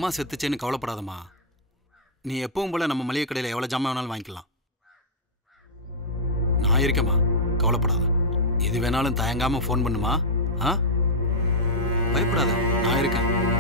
அம்மா செத்துச்சேன்னு கவலைப்படாதம்மா. நீ எப்பவும் போல நம்ம மளிகை கடையில் எவ்வளோ ஜாமான் வேணாலும் வாங்கிக்கலாம். நான் இருக்கேம்மா. கவலைப்படாத. எது வேணாலும் தயங்காமல் ஃபோன் பண்ணுமா? ஆ? பயப்படாத. நான் இருக்கேன்.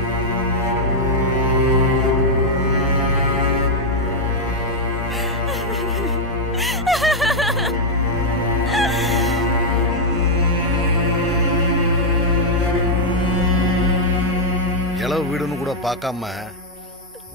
செலவு வீடுன்னு கூட பார்க்காம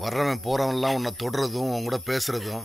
வர்றவன் போறவன்லாம் உன்னை தொடுறதும் உன் கூட பேசுறதும்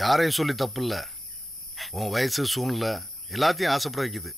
யாரையும் சொல்லி தப்பு இல்லை உன் வயசு சூழ்நிலை எல்லாத்தையும் ஆசைப்பட வைக்குது.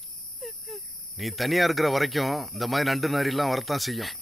நீ தனியாக இருக்கிற வரைக்கும் இந்த மாதிரி நண்டு நரிலாம் வரத்தான் செய்யும்.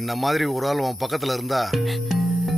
என்ன மாதிரி ஒரு ஆள் உன் பக்கத்தில் இருந்தா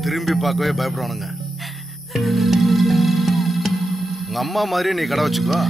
திரும்பி பார்க்கவே பயப்படுவானுங்க. உங்கள் அம்மா மாதிரியே நீ கடை வச்சுக்கோ.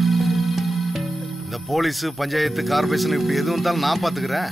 இந்த போலீஸு பஞ்சாயத்து கார்பரேஷன் இப்படி எது வந்தாலும் நான் பார்த்துக்கிறேன்.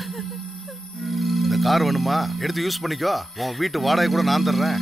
இந்த கார் வேணுமா? எடுத்து யூஸ் பண்ணிக்கோ. உன் வீட்டு வாடகை கூட நான் தர்றேன்.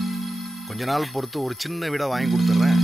கொஞ்ச நாள் பொறுத்து ஒரு சின்ன வீடாக வாங்கி கொடுத்துட்றேன்.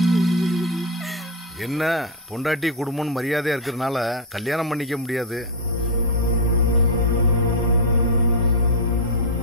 என்ன? பொண்டாட்டி குடும்பம்னு மரியாதையாக இருக்கிறதுனால கல்யாணம் பண்ணிக்க முடியாது.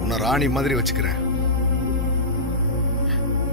உன்னை ராணி மாதிரி வச்சுக்கிறேன்.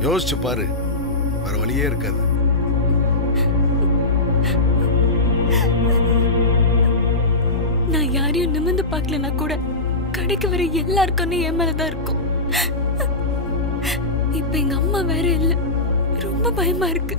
யோசிச்சு பாரு. வேற வழியே இருக்காது. நான் யாரையும் நிமிந்து பார்க்கலன்னா கூட கடைக்கு வர எல்லாருக்கும் என் மேலதான் இருக்கும். இப்ப எங்க அம்மா வேற இல்ல. ரொம்ப பயமா இருக்கு.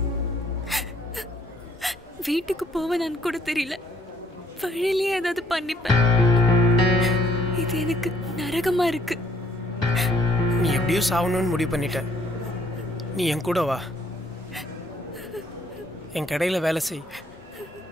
வீட்டுக்கு போவேனான்னு கூட தெரியல. வழியிலேயே ஏதாவது பண்ணிப்பேன். இது எனக்கு நரகமா இருக்கு. நீ எப்படியும் சாவணும்னு முடிவு பண்ணிட்ட நீ என் கூட வா. என் கடையில் வேலை செய்.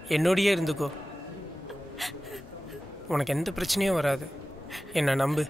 என்னோடையே இருந்துக்கோ. உனக்கு எந்த பிரச்சனையும் வராது. என்னை நம்பு?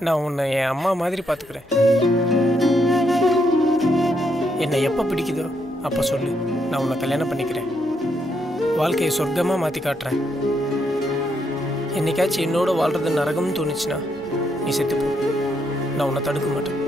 நான் உன்னை என் அம்மா மாதிரி பார்த்துக்கிறேன். என்னை எப்போ பிடிக்குதோ அப்போ சொல்லு. நான் உன்னை கல்யாணம் பண்ணிக்கிறேன். வாழ்க்கையை சொர்க்கமாக மாற்றி காட்டுறேன். என்னைக்காச்சும் என்னோட வாழ்றது நரகம்னு தோணுச்சுன்னா நீ செத்துப்போ. நான் உன்னை தடுக்க மாட்டேன்.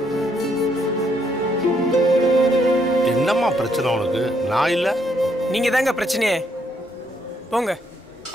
என்னம்மா பிரச்சனை உனக்கு? நான் இல்லை. நீங்கள் தாங்க பிரச்சனையே. போங்க.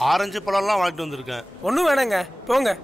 ஆரஞ்சு பழம்லாம் வாங்கிட்டு வந்திருக்கேன். ஒன்றும் வேணாங்க. போங்க.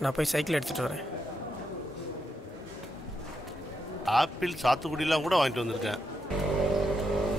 நான் போய் சைக்கிள் எடுத்துகிட்டு வரேன். ஆப்பிள் சாத்துக்குடிலாம் கூட வாங்கிட்டு வந்திருக்கேன்.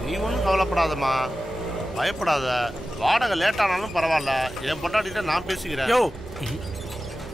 நீ ஒன்றும் கவலைப்படாதம்மா. பயப்படாத. வாடகை லேட் ஆனாலும் பரவாயில்ல. என் பொண்டாட்டிட்ட நான் பேசிக்கிறேன். யோ.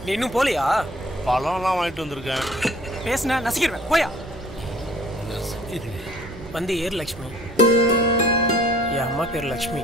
நீ இன்னும் போலியா பழம்லாம் வாங்கிட்டு வந்திருக்கேன். பேசுனா நசிக்கிடுவேன். போயா. வந்து ஏர் லக்ஷ்மி. என் அம்மா பேர் லக்ஷ்மி.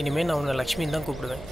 இனிமேல் நான் உன்னை லக்ஷ்மின்னு தான் கூப்பிடுவேன்.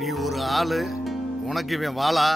நீ ஒரு ஆளு உனக்கு இவன் வாளா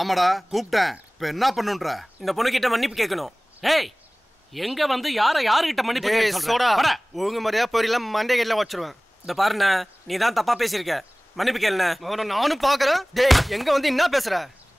ஆமாடா கூப்பிட்டேன். இப்ப என்ன பண்ணுன்ற? இந்த பொண்ணுகிட்ட மன்னிப்பு கேட்கணும். ஏய் எங்க வந்து யார யாருகிட்ட மன்னிப்பு கேட்க சொல்ற? போடா. ஒழுங்கு மாதிரியா போயிடல மண்டைகள்லாம் வச்சிருவேன் இந்த பாருண்ணே நீ தான் தப்பா பேசியிருக்க. மன்னிப்பு கேளுண்ணே. நானும் பாக்குறேன். டேய் எங்க வந்து என்ன பேசுற?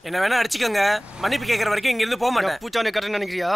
என்ன வேணா அடிச்சுக்கோங்க. மன்னிப்பு கேட்கற வரைக்கும் இங்கிருந்து போக மாட்டேன். பூச்சாண்டி கட்டுன்னு நினைக்கிறியா?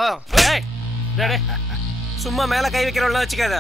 சும்மா மேல கை வைக்கிறவெல்லாம் வச்சுக்காத.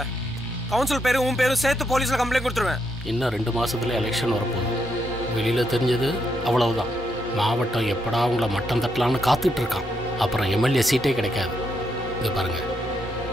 கவுன்சில் பேரும் உன் பேரும் சேர்த்து போலீஸ்ல கம்ப்ளைண்ட் கொடுத்துருவேன். இன்னும் ரெண்டு மாசத்துல எலெக்ஷன் வரப்போகுது. வெளியில தெரிஞ்சது அவ்வளவுதான். மாவட்டம் எப்படா உங்களை மட்டம் தட்டலாம்னு காத்துட்டு இருக்கான். அப்புறம் எம்எல்ஏ சீட்டே கிடைக்காது. இங்கே பாருங்க.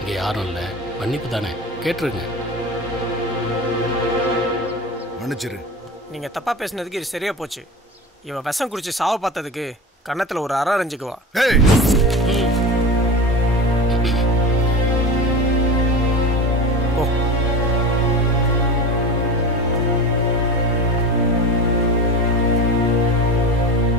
இங்கே யாரும் இல்லை. மன்னிப்பு தானே. கேட்டுருங்க. மன்னிச்சிரு. நீங்க தப்பா பேசுனதுக்கு இது சரியா போச்சு. இவன் விஷம் குடிச்சு சாவ பார்த்ததுக்கு கன்னத்துல ஒரு அற அரைஞ்சுக்குவா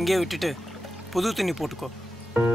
எங்கேயே விட்டுட்டு புது துணி போட்டுக்கோ.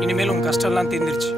இனிமேல் உன் கஷ்டம்லாம் தீர்ந்துருச்சு.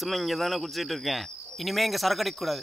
வருஷமா இங்கே தானே குடிச்சிட்டு இருக்கேன். இனிமே இங்க சரக்கு அடிக்கக்கூடாது.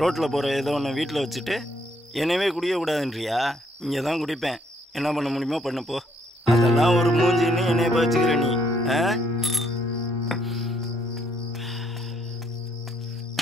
ரோட்டில் போகிற ஏதோ ஒன்று வீட்டில் வச்சுட்டு என்னவே குடிக்கக்கூடாதுன்றியா இங்கே தான் குடிப்பேன். என்ன பண்ண முடியுமோ பண்ணப்போ அதெல்லாம் ஒரு மூஞ்சின்னு என்னைய பச்சுக்கிற நீ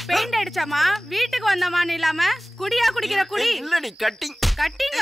பெயிண்ட் அடிச்சாமா? வீட்டுக்கு வந்தமான்னு இல்லாம குடியா குடிக்கிற குடி. இல்லடி கட்டிங் கட்டிங்க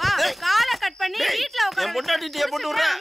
வா காலை கட் பண்ணி வீட்ல என் பொண்டாட்டிட்டியே போட்டு விட்றேன்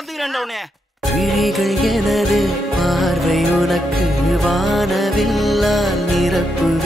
பார்த்துக்கிறேன்டா விழிகள் எனது பார்வை உனக்கு வானவில்லால் நிரப்பு.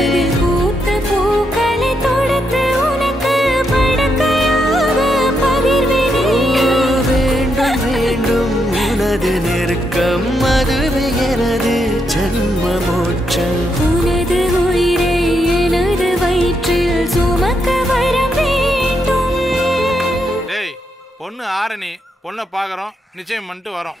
பொண்ணு ஆரணி பொண்ணை பார்க்குறோம் நிச்சயம் பண்ணிட்டு வரோம்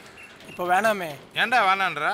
இப்போ வேணாமே ஏன்டா வேணான்ற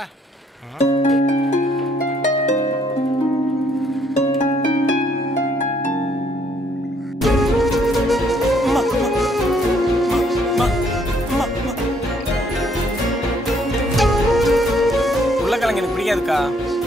உருளைக்கிழங்கு எனக்கு பிடிக்காதுக்கா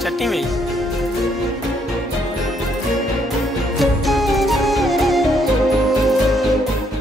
சட்னி வை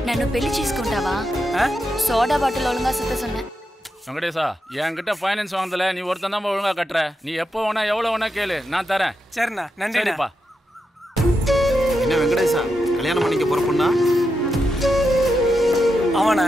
నన్ను పెళ్లి చేసుకుంటావా சோடா பாட்டில் ஒழுங்கா சுத்த சொன்னேன். வெங்கடேஷா என்கிட்ட ஃபைனான்ஸ் வாங்குதல நீ ஒருத்தன் தான் ஒழுங்கா கட்டுற. நீ எப்போ வேணா எவ்வளோ வேணா கேளு. நான் தரேன். சரிண்ணா நன்றிப்பா என்ன வெங்கடேஷா கல்யாணம் பண்ணிக்க போற பொண்ணா? அவனா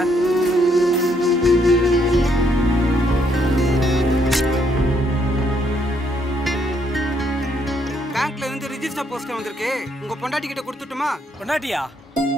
பேங்க்ல இருந்து ரிஜிஸ்டர் போஸ்ட் வந்திருக்கு. உங்க பொண்டாட்டி கிட்ட கொடுத்துட்டுமா? பொண்டாட்டியா?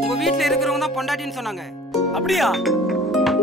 உங்க வீட்ல இருக்கிறவங்க தான் பொண்டாட்டின்னு சொன்னாங்க. அப்படியா?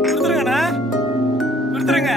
கொடுத்துருங்கண்ணா கொடுத்துருங்க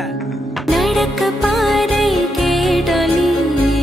நடக்க பாதை கேட்டொலி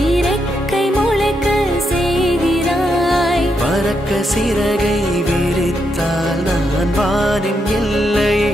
இறக்கை முளைக்க செய்கிறாய். பறக்க சிறகை விரித்தால் நான் வானின் எல்லையை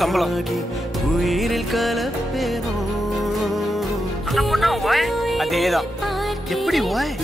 சம்பளம். உயிரில் கலப்பேனோ? அதேதான். எப்படி ஓய்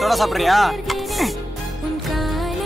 சோடா சாப்பிட்றியா?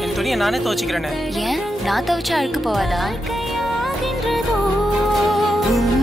என் துணியை நானே துவச்சிக்கிறேனே. ஏன்? நான் துவைச்சா அழுக்கு போவாதா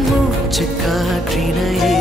மூச்சு காற்றினையே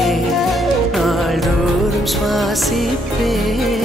நாள்தோறும் சுவாசிப்பேன்.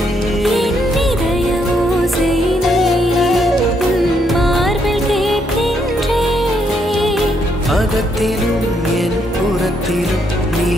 அகத்திலும் என் புறத்திலும் நீ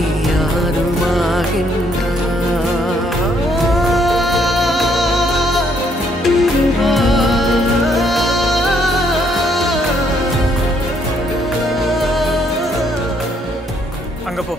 அங்க போ.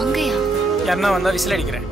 அங்கயா? யாருன்னா வந்தா விசில் அடிக்கிறேன்.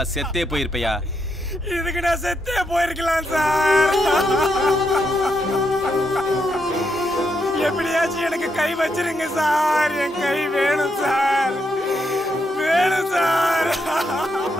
எடுக்கலாம் செத்தே போயிருப்பையா? இதுக்கு நான் செத்தே போயிருக்கலாம் சார். எப்படியாச்சும் எனக்கு கை வச்சிருங்க சார். என் கை வேணும் சார். வேணும் சார்.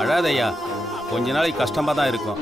அழாதையா கொஞ்ச நாளைக்கு கஷ்டமா தான் இருக்கும்.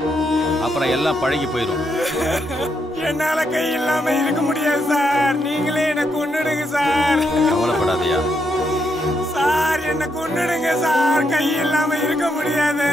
அப்புறம் எல்லாம் பழகி போயிடும் என்னால கை இல்லாம இருக்க முடியாது சார். நீங்களே என்ன கொன்னுடுங்க சார். கவலைப்படாதயா என்ன கொண்டுடுங்க சார் கை இருக்க முடியாது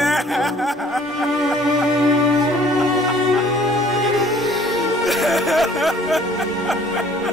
Ha ha ha ha ha!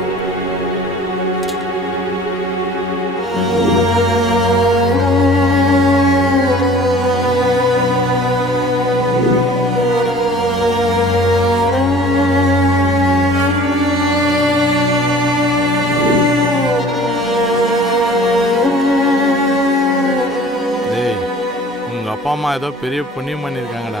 பெரிய புண்ணியம் பண்ணியிருக்காங்கடா.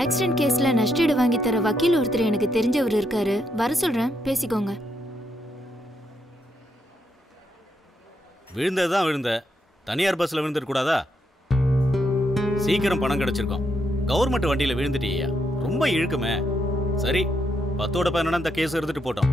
ஆக்சிடென்ட் கேஸ்ல நஷ்டீடு வாங்கி தர வக்கீல் ஒருத்தர் எனக்கு தெரிஞ்சவர் இருக்காரு. வர சொல்றேன். பேசிக்கோங்க. விழுந்தது தான் விழுந்த. தனியார் பஸ்ஸில் விழுந்துடக்கூடாதா சீக்கிரம் பணம் கிடைச்சிருக்கோம். கவர்மெண்ட் வண்டியில் விழுந்துட்டியா? ரொம்ப இழுக்குமே. சரி பத்தோட பதினொன்னா இந்த கேஸ் எடுத்துட்டு போட்டோம்.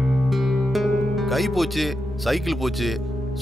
கை போச்சு சைக்கிள் போச்சு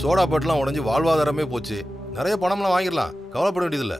சோடா பாட்டெலாம் உடஞ்சி வாழ்வாதாரமே போச்சு. நிறைய பணம்லாம் வாங்கிடலாம் கவலைப்பட வேண்டியதில்லை.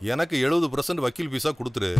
எனக்கு எழுபது பர்சன்ட் வக்கீல் ஃபீஸாக கொடுத்துரு.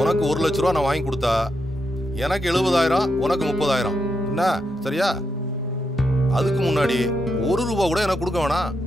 உனக்கு ஒரு லட்ச ரூபா நான் வாங்கி கொடுத்தா எனக்கு எழுபதாயிரம் உனக்கு முப்பதாயிரம். என்ன சரியா? அதுக்கு முன்னாடி ஒரு ரூபா கூட எனக்கு கொடுக்க வேணாம்.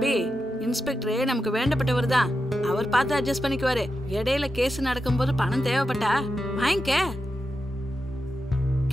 தம்பி இன்ஸ்பெக்டரே நமக்கு வேண்டப்பட்டவர் தான். அவர் பார்த்து அட்ஜஸ்ட் பண்ணிக்குவாரு. இடையில கேஸ் நடக்கும்போது பணம் தேவைப்பட்டா? வாங்கிக்க.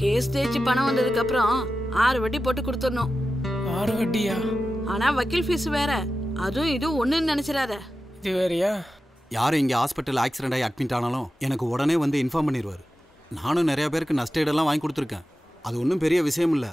கேஸ் தேய்ச்சி பணம் வந்ததுக்கு அப்புறம் ஆறு வட்டி போட்டு கொடுத்துடணும். ஆறு வட்டியா? ஆனா வக்கீல் ஃபீஸ் வேற. அதுவும் இதுவும் ஒண்ணுன்னு நினைச்சிடாத. இது வேறயா? யாரும் இங்கே ஹாஸ்பிட்டல் ஆக்சிடென்ட் ஆகி அட்மிட் ஆனாலும் எனக்கு உடனே வந்து இன்ஃபார்ம் பண்ணிடுவார் நானும் நிறைய பேருக்கு நஷ்டஈடெல்லாம் வாங்கி கொடுத்துருக்கேன். அது ஒன்றும் பெரிய விஷயம் இல்லை.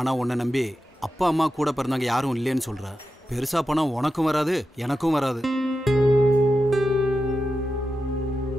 ஆனால் உன்னை நம்பி அப்பா அம்மா கூட பிறந்தவங்க யாரும் இல்லைன்னு சொல்கிற பெருசாக பணம் உனக்கும் வராது எனக்கும் வராது.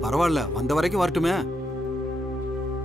பரவாயில்ல வந்த வரைக்கும் வரட்டுமே.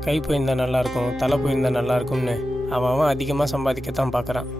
கை போயிருந்தா நல்லா இருக்கும் தலை போயிருந்தா நல்லா இருக்கும்னு அவன் அவன் அதிகமாக சம்பாதிக்கத்தான் பார்க்குறான்.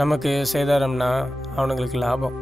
நமக்கு சேதாரம்னா அவனுங்களுக்கு லாபம்.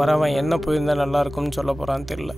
வரவன் என்ன போயிருந்தா நல்லா இருக்கும்னு சொல்ல போகிறான்னு தெரில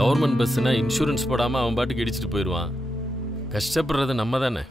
கவர்மெண்ட் பஸ்ஸுனா இன்சூரன்ஸ் போடாமல் அவன் பாட்டுக்கு இடிச்சிட்டு போயிடுவான். கஷ்டப்படுறது நம்ம தானே.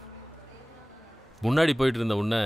முன்னாடி போயிட்டு இருந்த உன்னை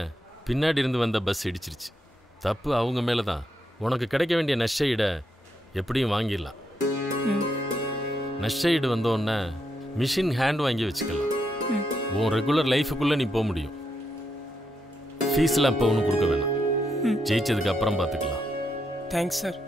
பின்னாடி இருந்து வந்த பஸ் இடிச்சிருச்சு. தப்பு அவங்க மேலே தான் உனக்கு கிடைக்க வேண்டிய நஷ்ட எப்படியும் வாங்கிடலாம். நஷ்ட ஈடு வந்த உடனே மிஷின் ஹேண்ட் வாங்கி வச்சுக்கலாம். உன் ரெகுலர் லைஃபுக்குள்ளே நீ போக முடியும். ஃபீஸ்லாம் இப்போ ஒன்றும் கொடுக்க வேணாம். ஜெயிச்சதுக்கு அப்புறம் பார்த்துக்கலாம் thanks sir.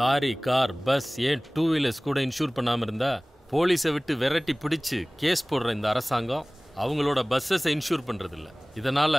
Lorry car bus ஏன் டூ வீலர்ஸ் கூட இன்சூர் பண்ணாமல் இருந்தா போலீஸை விட்டு விரட்டி பிடிச்சு கேஸ் போடுற இந்த அரசாங்கம் அவங்களோட பஸ்ஸஸை இன்சூர் பண்ணுறதில்ல இதனால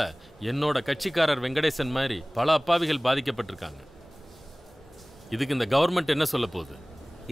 என்னோட கட்சிக்காரர் வெங்கடேசன் மாதிரி பல அப்பாவிகள் பாதிக்கப்பட்டிருக்காங்க. இதுக்கு இந்த கவர்மெண்ட் என்ன சொல்ல போகுது?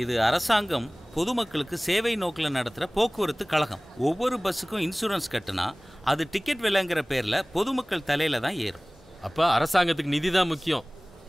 இது அரசாங்கம் பொதுமக்களுக்கு சேவை நோக்கில் நடத்துகிற போக்குவரத்து கழகம். ஒவ்வொரு பஸ்ஸுக்கும் இன்சூரன்ஸ் கட்டுனா அது டிக்கெட் விலைங்கிற பேரில் பொதுமக்கள் தலையில தான் ஏறும். அப்போ அரசாங்கத்துக்கு நிதி தான் முக்கியம்.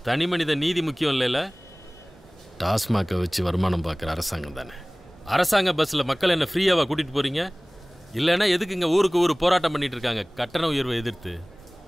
தனி மனித நீதி முக்கியம் இல்லைல்ல டாஸ்மாகை வச்சு வருமானம் பார்க்குற அரசாங்கம் தானே? அரசாங்க பஸ்ஸில் மக்கள் என்ன ஃப்ரீயாக கூட்டிகிட்டு போகிறீங்க இல்லைன்னா எதுக்கு இங்கே ஊருக்கு ஊர் போராட்டம் பண்ணிட்டு இருக்காங்க? கட்டண உயர்வை எதிர்த்து.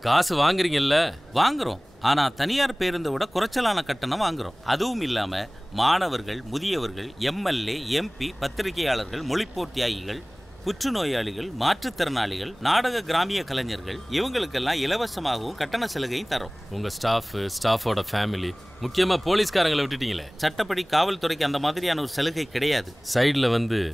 காசு வாங்குறீங்கல்ல? வாங்குறோம். ஆனால் தனியார் பேருந்தை விட குறைச்சலான கட்டணம் வாங்குறோம். அதுவும் இல்லாமல் மாணவர்கள் முதியவர்கள் எம்எல்ஏ எம்பி பத்திரிகையாளர்கள் மொழிப்போர் தியாகிகள் புற்றுநோயாளிகள் மாற்றுத்திறனாளிகள் நாடக கிராமிய கலைஞர்கள் இவங்களுக்கெல்லாம் இலவசமாகவும் கட்டண சலுகையும் தரோம். உங்கள் ஸ்டாஃப் ஸ்டாஃபோட ஃபேமிலி முக்கியமாக போலீஸ்காரங்களை விட்டுட்டீங்களே? சட்டப்படி காவல்துறைக்கு அந்த மாதிரியான ஒரு சலுகை கிடையாது. சைடில் வந்து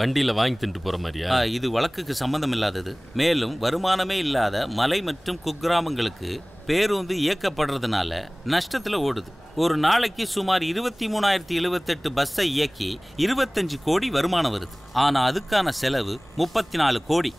வண்டியில் வாங்கி தின்ட்டு போகிற மாதிரியா? இது வழக்குக்கு சம்பந்தம் இல்லாதது. மேலும் வருமானமே இல்லாத மலை மற்றும் குக்கிராமங்களுக்கு பேருந்து இயக்கப்படுறதுனால நஷ்டத்தில் ஓடுது. ஒரு நாளைக்கு சுமார் இருபத்தி மூணாயிரத்தி எழுபத்தெட்டு பஸ்ஸை இயக்கி இருபத்தஞ்சு கோடி வருமானம் வருது. ஆனால் அதுக்கான செலவு முப்பத்தி நாலு கோடி.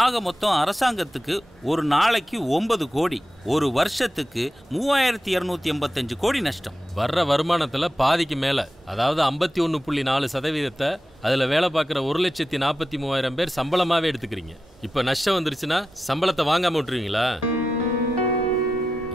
ஆக மொத்தம் அரசாங்கத்துக்கு ஒரு நாளைக்கு ஒன்பது கோடி. ஒரு வருஷத்துக்கு மூவாயிரத்தி இரநூத்தி எண்பத்தஞ்சு கோடி நஷ்டம். வர்ற வருமானத்தில் பாதிக்கு மேலே அதாவது ஐம்பத்தி ஒன்று புள்ளி நாலு சதவீதத்தை அதில் வேலை பார்க்குற ஒரு லட்சத்தி நாற்பத்தி மூவாயிரம் பேர் சம்பளமாகவே எடுத்துக்கிறீங்க. இப்போ நஷ்டம் வந்துருச்சுன்னா சம்பளத்தை வாங்காம விட்டுருவீங்களா?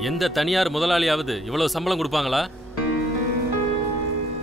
எந்த தனியார் முதலாளியாவது இவ்வளவு சம்பளம் கொடுப்பாங்களா?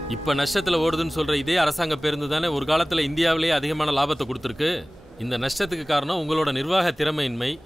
இப்ப நஷ்டத்துல ஓடுதுன்னு சொல்ற இதே அரசாங்க பேருந்து தானே ஒரு காலத்துல இந்தியாவிலேயே அதிகமான லாபத்தை கொடுத்துருக்கு. இந்த நஷ்டத்துக்கு காரணம் உங்களோட நிர்வாக திறமையின்மை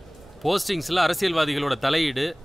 போஸ்டிங்ஸ்ல அரசியல்வாதிகளோட தலையீடு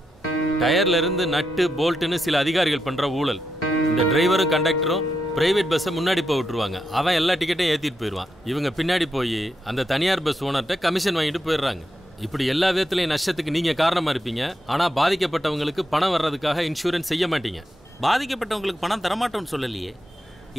டயர்ல இருந்து நட்டு போல்ட்டுன்னு சில அதிகாரிகள் பண்ற ஊழல். இந்த டிரைவரும் கண்டக்டரும் பிரைவேட் பஸ்ஸை முன்னாடி போய் விட்டுருவாங்க. அவன் எல்லா டிக்கெட்டையும் ஏற்றிட்டு போயிடுவான். இவங்க பின்னாடி போய் அந்த தனியார் பஸ் ஓனர்கிட்ட கமிஷன் வாங்கிட்டு போயிடுறாங்க. இப்படி எல்லா விதத்துலையும் நஷ்டத்துக்கு நீங்க காரணமா இருப்பீங்க. ஆனா பாதிக்கப்பட்டவங்களுக்கு பணம் வர்றதுக்காக இன்சூரன்ஸ் செய்ய மாட்டீங்க. பாதிக்கப்பட்டவங்களுக்கு பணம் தரமாட்டோம்னு சொல்லலையே.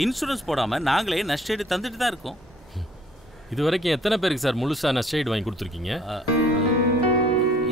இன்சூரன்ஸ் போடாம நாங்களே நஷ்டஈடு தந்துட்டு தான் இருக்கோம். இது வரைக்கும் எத்தனை பேருக்கு சார் முழுசா நஷ்டஈடு வாங்கி கொடுத்துருக்கீங்க?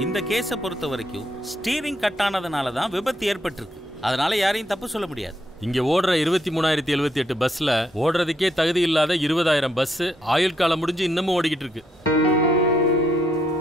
இந்த கேஸை பொறுத்த வரைக்கும் ஸ்டீரிங் கட்டானதுனால தான் விபத்து ஏற்பட்டிருக்கு. அதனால யாரையும் தப்பு சொல்ல முடியாது. இங்க ஓடுற இருபத்தி மூணாயிரத்தி எழுபத்தி எட்டு பஸ்ல ஓடுறதுக்கே தகுதி இல்லாத இருபதாயிரம் பஸ் ஆயுள் காலம் முடிஞ்சு இன்னமும் ஓடிக்கிட்டு இருக்கு.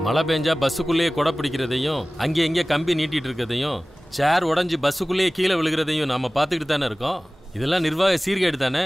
மழை பெஞ்சா பஸ்ஸுக்குள்ளேயே கொடை பிடிக்கிறதையும் அங்கே இங்கே கம்பி நீட்டிட்டு இருக்கிறதையும் சேர் உடஞ்சி பஸ்ஸுக்குள்ளேயே கீழே விழுகிறதையும் நாம பார்த்துக்கிட்டு தானே இருக்கோம்? இதெல்லாம் நிர்வாக சீர்கேடு தானே?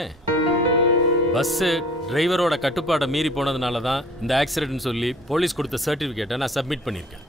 பஸ்ஸு டிரைவரோட கட்டுப்பாடை மீறி போனதுனால தான் இந்த ஆக்சிடென்ட்னு சொல்லி போலீஸ் கொடுத்த சர்டிஃபிகேட்டை நான் சப்மிட் பண்ணியிருக்கேன்.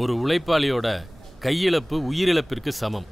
ஒரு உழைப்பாளியோட கையிழப்பு உயிரிழப்பிற்கு சமம்.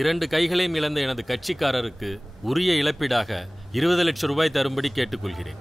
இரண்டு கைகளையும் இழந்த எனது கட்சிக்காரருக்கு உரிய இழப்பீடாக இருபது லட்சம் ரூபாய் தரும்படி கேட்டுக்கொள்கிறேன்.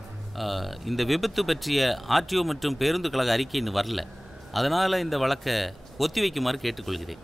இந்த விபத்து பற்றிய ஆர்டிஓ மற்றும் பேருந்து கழக அறிக்கை இன்னும் வரல. அதனால இந்த வழக்கை ஒத்திவைக்குமாறு கேட்டுக்கொள்கிறேன்.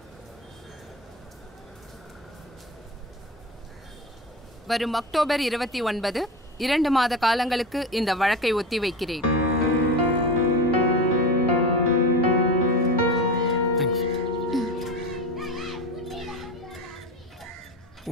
வரும் அக்டோபர் இருபத்தி ஒன்பது இரண்டு மாத காலங்களுக்கு இந்த வழக்கை ஒத்திவைக்கிறேன்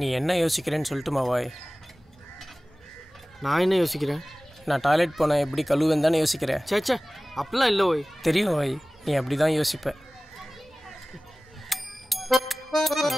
நீ என்ன யோசிக்கிறேன்னு சொல்லட்டுமா வாய்? நான் என்ன யோசிக்கிறேன்? நான் டாய்லெட் போனால் எப்படி கழுவுன்னு தானே யோசிக்கிறேன். சேச்சே அப்படிலாம் இல்லை ஓய். தெரியும் வாய் நீ அப்படி தான் யோசிப்ப.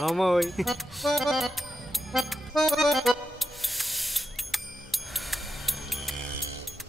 ஆமா ஓய்.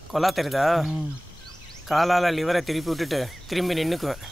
கொலா தெரியுதா? காலால் லிவரை திருப்பி விட்டுட்டு திரும்பி நின்றுக்குவேன்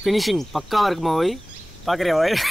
ஃபினிஷிங் பக்காவாக இருக்குமா ஓய்? பார்க்குறியா வாய்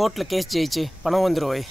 கோர்ட்டில் கேஸ் ஜெயிச்சு பணம் வந்துடும் வை.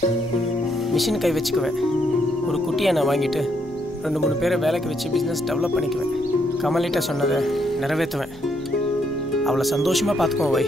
மிஷின் கை வச்சுக்குவேன். ஒரு குட்டியை நான் வாங்கிட்டு ரெண்டு மூணு பேரை வேலைக்கு வச்சு பிஸ்னஸ் டெவலப் பண்ணிக்குவேன். கமலிட்ட சொன்னதை நிறைவேற்றுவேன். அவளை சந்தோஷமாக பார்த்துக்குவோம் வை.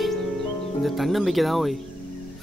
இந்த தன்னம்பிக்கை தான் ஓய்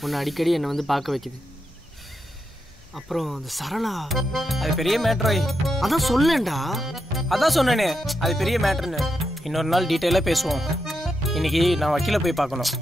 உன்னை அடிக்கடி என்னை வந்து பார்க்க வைக்குது. அப்புறம் அந்த சரளா? அது பெரிய மேட்ரு வை. அதான் சொல்லேன்டா. அதான் சொன்னேனே அது பெரிய மேட்ருன்னு இன்னொரு நாள் டீட்டெயிலாக பேசுவோம். இன்னைக்கு நான் வக்கீலை போய் பார்க்கணும்.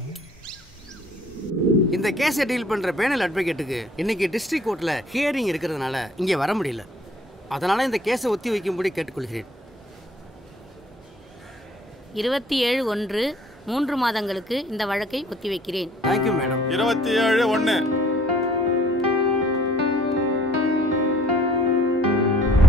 இந்த கேஸை டீல் பண்ணுற பேனல் அட்வொகேட்டுக்கு இன்னைக்கு டிஸ்ட்ரிக்ட் கோர்ட்டில் ஹியரிங் இருக்கிறதுனால இங்கே வர முடியல. அதனால் இந்த கேஸை ஒத்தி வைக்கும்படி கேட்டுக்கொள்கிறேன். இருபத்தி ஏழு ஒன்று மூன்று மாதங்களுக்கு இந்த வழக்கை ஒத்திவைக்கிறேன் தேங்க்யூ மேடம் இருபத்தி ஏழு ஒன்று.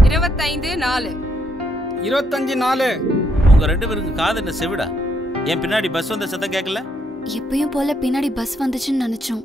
இருபத்தைந்து நாலு. இருபத்தஞ்சு நாலு. உங்க ரெண்டு பேருக்கு காது என்ன செவிடா? என் பின்னாடி பஸ் வந்த சத்தம் கேட்கல? எப்பயும் போல பின்னாடி பஸ் வந்துச்சுன்னு நினைச்சோம்.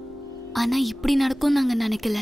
ஆனா இப்படி நடக்கும் நாங்க நினைக்கல.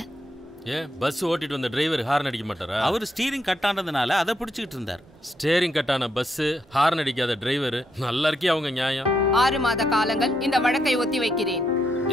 ஏன் பஸ் ஓட்டிட்டு வந்த டிரைவர் ஹார்ன் அடிக்க மாட்டாரா? அவர் ஸ்டீரிங் கட்டானதுனால அதை பிடிச்சிக்கிட்டு இருந்தார். ஸ்டேரிங் கட்டான பஸ் ஹார்ன் அடிக்காத டிரைவர் நல்லா இருக்கே அவங்க நியாயம். ஆறு மாத காலங்கள் இந்த வழக்கை ஒத்திவைக்கிறேன்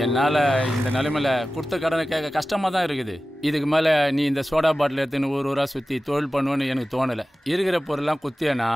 என்னால் இந்த நிலைமையில கொடுத்த கடனை கேட்க கஷ்டமாக தான் இருக்குது. இதுக்கு மேலே நீ இந்த சோடா பாட்டில் எடுத்துன்னு ஊர் ஊராக சுற்றி தொழில் பண்ணுவேன்னு எனக்கு தோணலை. இருக்கிற பொருள்லாம் குத்தியனா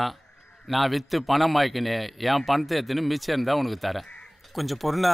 நான் விற்று பணம் வாய்க்கினு என் பணத்தை எடுத்துன்னு மிச்சம் இருந்தால் உனக்கு தரேன். கொஞ்சம் பொறுண்ணா.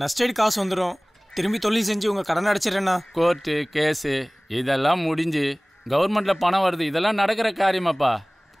நஷ்டேடு காசு வந்துடும் திரும்பி தொழில் செஞ்சு உங்கள் கடன் அடைச்சிடுறேண்ணா. கோர்ட்டு கேஸு இதெல்லாம் முடிஞ்சு கவர்மெண்ட்டில் பணம் வருது. இதெல்லாம் நடக்கிற காரியமாப்பா.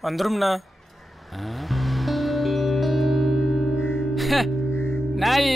வந்துரும்ண்ணா. நாய்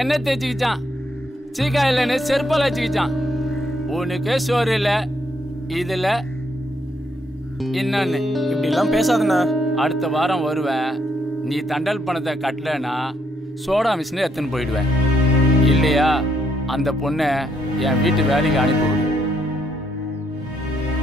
என்ன தேய்ச்சிக்கிச்சான்? சீக்கா இல்லைன்னு செருப்பால் வச்சுக்கிச்சான் உனக்கு சோறு இல்லை. இதில் இன்னொன்று இப்படிலாம் பேசாதண்ணா. அடுத்த வாரம் வருவேன். நீ தண்டல் பணத்தை கட்டலைன்னா சோடா மிஷினை எடுத்துன்னு போயிடுவேன். இல்லையா? அந்த பொண்ணை என் வீட்டு வேலைக்கு அனுப்பிவிடு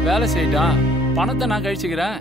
வேலை செய்யட்டான் பணத்தை நான் கழிச்சுக்கிறேன்.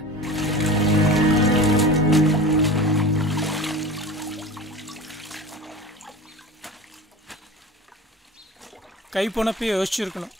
கை போனப்பயே யோசிச்சிருக்கணும்.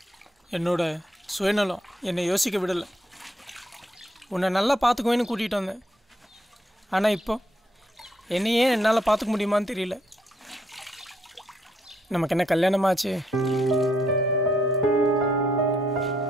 என்னோட சுயநலம் என்னை யோசிக்க விடலை. உன்னை நல்லா பார்த்துக்குவேன்னு கூட்டிகிட்டு வந்தேன். ஆனால் இப்போ என்னையே என்னால் பார்த்துக்க முடியுமான்னு தெரியல. நமக்கு என்ன கல்யாணமாச்சு?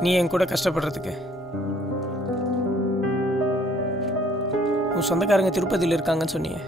நீ என் கூட கஷ்டப்படுறதுக்கு. உன் சொந்தக்காரங்க திருப்பதியில் இருக்காங்கன்னு சொன்னீங்க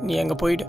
நீ அங்கே போயிடு.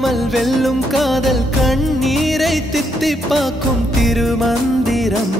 வெல்லாமல் வெல்லும் காதல் கண்ணீரை தித்திப்பாக்கும் திருமந்திரம்.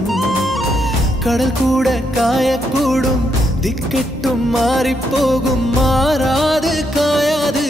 கடல் கூட காயக்கூடும் திக்கெட்டும் மாறிப்போகும் மாறாது காயாது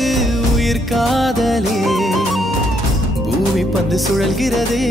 உயிர் காதலே. பூமி பந்து சுழல்கிறதே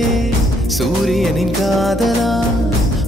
சூரியனின் காதலா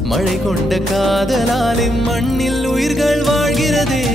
மழை கொண்ட காதலாலே மண்ணில் உயிர்கள் வாழ்கிறதே.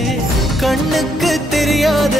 கண்ணுக்கு தெரியாத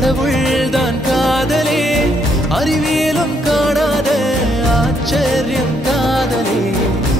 கடவுள் தான் காதலே. அறிவியலும் காணாத ஆச்சரியம் காதலே.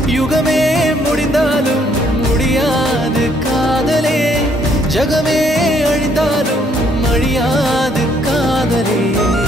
யுகமே முடிந்தாலும் முடியாது காதலே. ஜகமே அழிந்தாலும் அழியாது காதலே.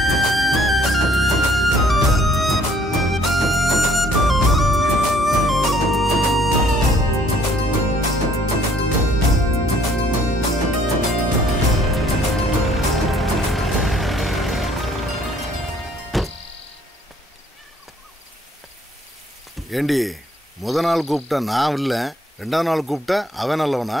நாள் கூப்பிட்ட நான் இல்லை. ரெண்டாவது நாள் கூப்பிட்ட அவன் நல்லவனா?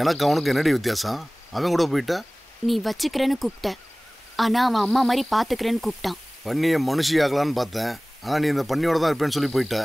எனக்கு அவனுக்கு என்னடி வித்தியாசம்? அவன் கூட போயிட்ட? நீ வச்சுக்கிறேன்னு கூப்பிட்ட. ஆனா அவன் அம்மா மாதிரி பாத்துக்கிறேன்னு கூப்பிட்டான். பண்ணியை மனுஷியாகலான்னு பார்த்தேன். ஆனால் நீ இந்த பண்ணியோட தான் இருப்பேன்னு சொல்லி போயிட்ட.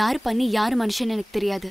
யாரு பண்ணி யாரு மனுஷன் எனக்கு தெரியாது.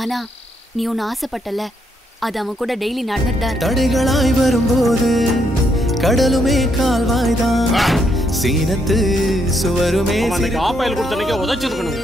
ஆனா நீ ஒன்னு ஆசைப்பட்டல அது அவன் கூட டெய்லி நடந்துட்டு தான். தடைகளாய் வரும்போது கடலுமே கால்வாய்தான். சீனத்து சுவருமே ஆப்பாயில் கொடுத்தனைக்கே உதச்சிருக்கணும்.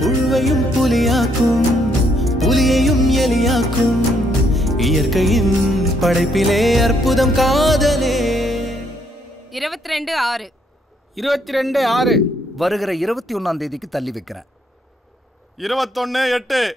புழுவையும் புலியாக்கும் புலியையும் எலியாக்கும் இயற்கையின் படைப்பிலே அற்புதம் காதலே. இருபத்தி ரெண்டு ஆறு. இருபத்தி ரெண்டு ஆறு. வருகிற இருபத்தி ஒன்னாம் தேதிக்கு தள்ளி வைக்கிறேன். இருபத்தொன்னு எட்டு.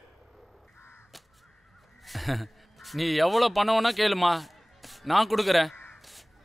நீ எவ்வளோ பணம் வேணா கேளுமா. நான் கொடுக்குறேன்.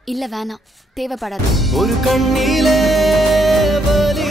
இல்ல வேணாம். தேவைப்படாது. ஒரு கண்ணிலே வலி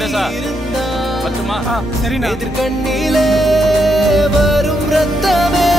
பத்துமா? எதிர்கண்ணிலே வரும் ரத்தமே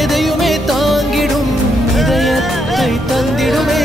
எதையுமே தாங்கிடும் இதயத்தை தந்திடுமே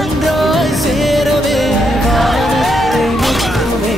ஒன்றாய் சேரவே வானத்தை முட்டுமே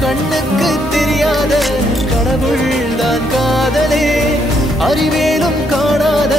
கண்ணுக்கு தெரியாத கடவுள் தான் காதலே அறிவேலும் காணாத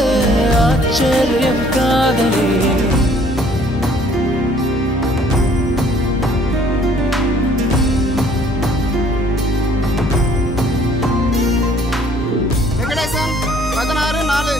ஆச்சரியம் காதலே. நாலு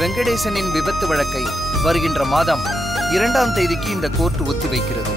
வெங்கடேசனின் விபத்து வழக்கை வருகின்ற மாதம் இரண்டாம் தேதிக்கு இந்த கோர்ட் ஒத்திவைக்கிறது.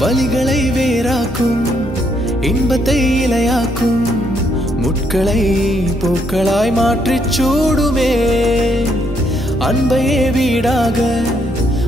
வலிகளை வேறாக்கும் இன்பத்தை இலையாக்கும் முட்களை பூக்களாய் மாற்றிச் சூடுமே. அன்பையே வீடாக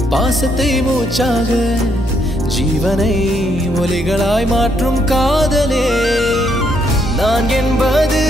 பாசத்தை மூச்சாக ஜீவனை ஒலிகளாய் மாற்றும் காதலே. நான் என்பது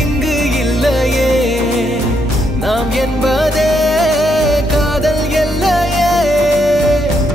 இங்கு இல்லையே. நாம் என்பதே காதல் எல்லையே.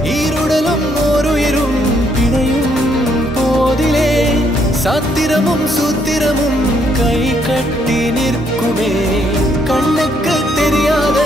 ஈருடலும் ஒருயிரும் பிணையும் போதிலே. சத்திரமும் சூத்திரமும் கை கட்டி நிற்குமே. கண்ணுக்கு தெரியாத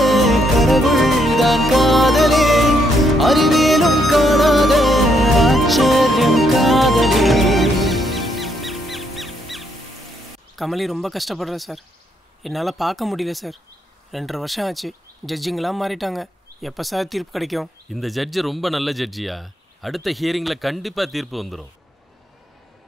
கடவுள்தான் காதலே. அறிவே ஆச்சரியம் காதலே. கமலி ரொம்ப கஷ்டப்படுறேன் சார். என்னால் பார்க்க முடியல சார். ரெண்டரை வருஷம் ஆச்சு. ஜட்ஜிங்கெல்லாம் மாறிட்டாங்க. எப்போ சார் தீர்ப்பு கிடைக்கும்? இந்த ஜட்ஜு ரொம்ப நல்ல ஜட்ஜியா? அடுத்த ஹியரிங்ல கண்டிப்பா தீர்ப்பு வந்துடும்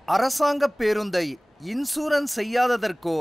அரசாங்க பேருந்தை இன்சூரன்ஸ் செய்யாததற்கோ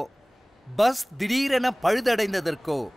பஸ் திடீரென பழுதடைந்ததற்கோ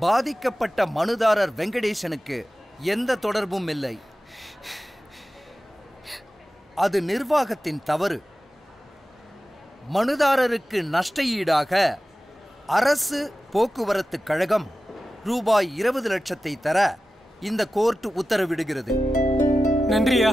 பாதிக்கப்பட்ட மனுதாரர் வெங்கடேசனுக்கு எந்த தொடர்பும் இல்லை. அது நிர்வாகத்தின் தவறு. மனுதாரருக்கு நஷ்ட ஈடாக அரசு போக்குவரத்து கழகம் ரூபாய் இருபது லட்சத்தை தர இந்த கோர்ட் உத்தரவிடுகிறது. நன்றியா.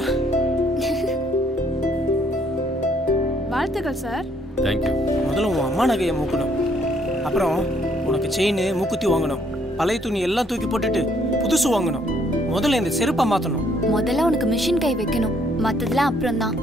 வாழ்த்துக்கள் சார். தேங்க்யூ முதல்ல உன் அம்மா நகையை மூக்கணும். அப்புறம் உனக்கு செயின் மூக்குத்தி வாங்கணும். பழைய துணி எல்லாம் தூக்கி போட்டுட்டு புதுசு வாங்கணும். முதல்ல இந்த செருப்பை மாற்றணும் முதல்ல உனக்கு மிஷின் கை வைக்கணும். மத்ததெல்லாம் அப்புறம் தான்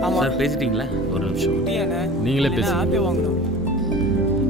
சார் பேசிட்டீங்களா? ஒரு நிமிஷம். நீங்களே பேசுங்க. ஆப்பே வாங்கணும்.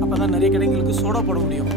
அப்பதான் நிறைய கடைங்களுக்கு சோடா போட முடியும்.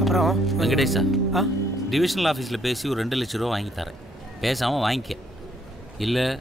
அப்புறம் வெங்கடேஷா ஆ? டிவிஷனல் ஆஃபீஸில் பேசி ஒரு ரெண்டு லட்ச ரூபா வாங்கி தரேன். பேசாமல் வாங்கிக்க. இல்லை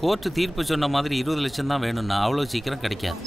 கோர்ட்டு தீர்ப்பு சொன்ன மாதிரி இருபது லட்சம் தான் வேணும்னா அவ்வளோ சீக்கிரம் கிடைக்காது.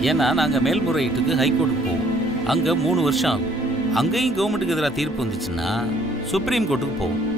ஏன்னா நாங்கள் மேல்முறையீட்டுக்கு ஹைகோர்ட்டுக்கு போவோம். அங்கே மூணு வருஷம் ஆகும். அங்கேயும் கவர்மெண்ட்டுக்கு எதிராக தீர்ப்பு வந்துச்சுன்னா சுப்ரீம் கோர்ட்டுக்கு போவோம்.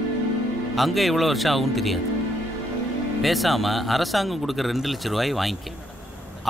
அங்கே எவ்வளோ வருஷம் ஆகும்னு தெரியாது. பேசாமல் அரசாங்கம் கொடுக்குற ரெண்டு லட்ச ரூபாயை வாங்கிக்க.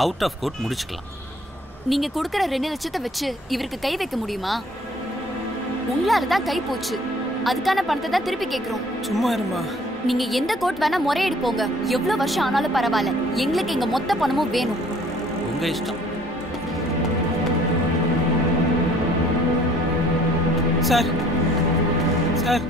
அவுட் ஆஃப் கோர்ட் முடிச்சுக்கலாம். நீங்க கொடுக்கற ரெண்டு லட்சத்தை வச்சு இவருக்கு கை வைக்க முடியுமா? உங்களால தான் கை போச்சு. அதுக்கான பணத்தை தான் திருப்பி கேக்குறோம். சும்மா இருமா. நீங்க எந்த கோர்ட் வேணா முறையீடு போங்க. எவ்வளவு வருஷம் ஆனாலும் பரவாயில்ல. எங்களுக்கு எங்க மொத்த பணமும் வேணும். உங்கள் இஷ்டம். சார். சார்.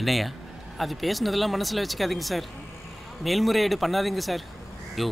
என்னையா அது பேசுனதெல்லாம் மனசில் வச்சுக்காதீங்க சார். மேல்முறையீடு பண்ணாதீங்க சார். யோ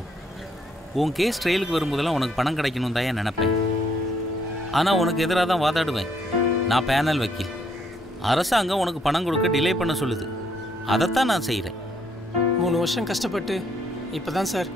உன் கேஸ் ட்ரையலுக்கு வரும்போதெல்லாம் உனக்கு பணம் கிடைக்கணும் தான் நினைப்பேன்? ஆனால் உனக்கு எதிராக தான் வாதாடுவேன். நான் பேனல் வக்கீல். அரசாங்கம் உனக்கு பணம் கொடுக்க டிலே பண்ண சொல்லுது. அதைத்தான் நான் செய்கிறேன் மூணு வருஷம் கஷ்டப்பட்டு இப்போ தான் சார்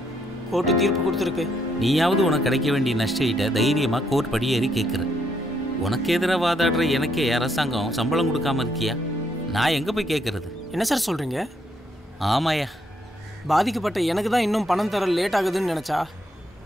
கோர்ட்டு தீர்ப்பு கொடுத்துருக்கு. நீயாவது உனக்கு கிடைக்க வேண்டிய நஷ்டஈட்டை தைரியமாக கோர்ட் படியேறி கேட்குற உனக்கு எதிராக வாதாடுற எனக்கே அரசாங்கம் சம்பளம் கொடுக்காம இருக்கியா? நான் எங்கே போய் கேட்குறது என்ன சார் சொல்கிறீங்க ஆமாயா பாதிக்கப்பட்ட எனக்கு தான் இன்னும் பணம் தர லேட் ஆகுதுன்னு நினச்சா?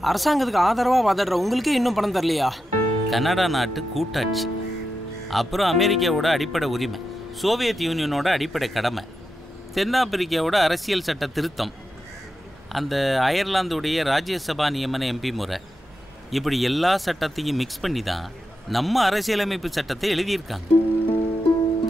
அரசாங்கத்துக்கு ஆதரவாக வாதாடுற உங்களுக்கே இன்னும் பணம் தரலையா? கனடா நாட்டு கூட்டாட்சி. அப்புறம் அமெரிக்காவோட அடிப்படை உரிமை. சோவியத் யூனியனோட அடிப்படை கடமை. தென்னாப்பிரிக்காவோட அரசியல் சட்ட திருத்தம். அந்த அயர்லாந்துடைய ராஜ்யசபா நியமன எம்பி முறை. இப்படி எல்லா சட்டத்தையும் மிக்ஸ் பண்ணி தான் நம்ம அரசியலமைப்பு சட்டத்தை எழுதியிருக்காங்க.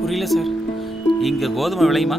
புரியல சார் இங்கே கோதுமை விளையுமா?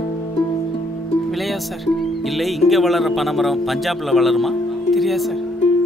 விளையா சார். இல்லை இங்கே வளர்ற பனைமரம் பஞ்சாபில் வளருமா? தெரியாது சார்.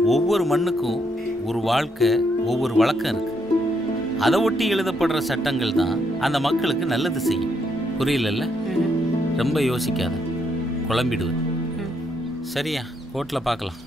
ஒவ்வொரு மண்ணுக்கும் ஒரு வாழ்க்கை ஒவ்வொரு வழக்கம் இருக்கு. அதை ஒட்டி எழுதப்படுற சட்டங்கள் தான் அந்த மக்களுக்கு நல்லது செய்யும். புரியலல்ல? ரொம்ப யோசிக்காத. குழம்பிடுவேன். சரியா கோர்ட்டில் பார்க்கலாம்.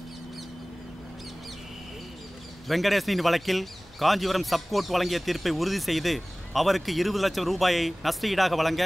வெங்கடேசனின் வழக்கில் காஞ்சிபுரம் சப்கோர்ட் வழங்கிய தீர்ப்பை உறுதி செய்து அவருக்கு இருபது லட்சம் ரூபாயை நஷ்டஈடாக வழங்க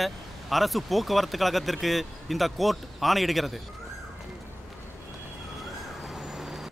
அரசு போக்குவரத்து கழகத்திற்கு இந்த கோர்ட் ஆணையிடுகிறது.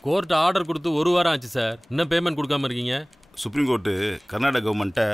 கோர்ட் ஆர்டர் கொடுத்து ஒரு வாரம் ஆச்சு சார். இன்னும் பேமெண்ட் கொடுக்காம இருக்கீங்க? சுப்ரீம் கோர்ட்டு கர்நாடக கவர்மெண்ட்டை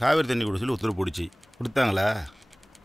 காவிரி தண்ணி கொடுக்க சொல்லி உத்தரவு போட்டுச்சு கொடுத்தாங்களா?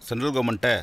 சென்ட்ரல் கவர்மெண்ட்டை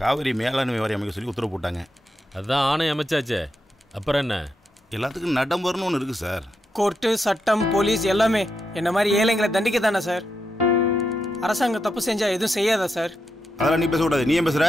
காவிரி மேலாண்மை வாரியம் அமைக்க சொல்லி உத்தரவு போட்டாங்க. அதான் ஆணை அமைச்சாச்சே. அப்புறம் என்ன? எல்லாத்துக்கும் நடைமுறைன்னு ஒன்று இருக்குது சார். கோர்ட்டு சட்டம் போலீஸ் எல்லாமே என்ன மாதிரி ஏழைங்களை தண்டிக்க தானே சார்? அரசாங்கம் தப்பு செஞ்சா எதுவும் செய்யாதா சார்? அதெல்லாம் நீ பேசக்கூடாது. நீ ஏன் பேசுகிற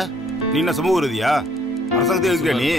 நீ என்ன சமூக விரோதியா? அரசாங்கத்தை இருக்கிறியா நீ?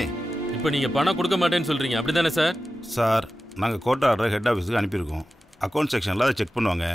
இப்போ நீங்கள் பணம் கொடுக்க மாட்டேன்னு சொல்கிறீங்க அப்படி தானே சார்? சார் நாங்கள் கோர்ட் ஆர்டரை ஹெட் ஆஃபீஸுக்கு அனுப்பியிருக்கோம். அக்கௌண்ட் செக்ஷனில் அதை செக் பண்ணுவாங்க.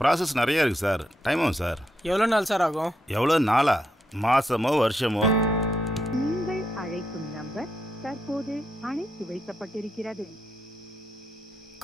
ப்ராசஸ் நிறையா இருக்குது சார். டைம் ஆகும் சார். எவ்வளோ நாள் சார் ஆகும்? எவ்வளோ நாளா? மாதமோ வருஷமோ? நீங்கள் அழைக்கும் நம்பர் தற்போது அணைத்து வைக்கப்பட்டிருக்கிறது.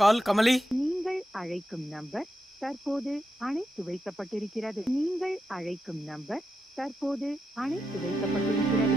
கால் கமலி. நீங்கள் அழைக்கும் நம்பர் தற்போது அணைத்து வைக்கப்பட்டிருக்கிறது. நீங்கள் அழைக்கும் நம்பர் தற்போது அணைத்து வைக்கப்பட்டிருக்கிறது.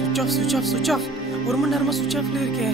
Switch off switch off switch off ஒரு மணி நேரமா சுவிச் ஆஃப்ல இருக்கே.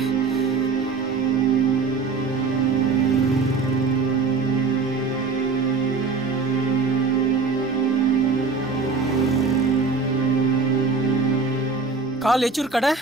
கால் எச்சூர் கடை.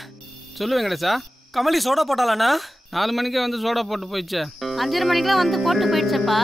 சொல்லு வெங்கடேஷா கமலி சோடா போட்டாலாண்ணா நாலு மணிக்கே வந்து சோடா போட்டு போயிடுச்சே. அஞ்சரை மணிக்கெல்லாம் வந்து போட்டு போயிடுச்சப்பா.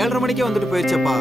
ஏழரை மணிக்கே வந்துட்டு போயிடுச்சப்பா.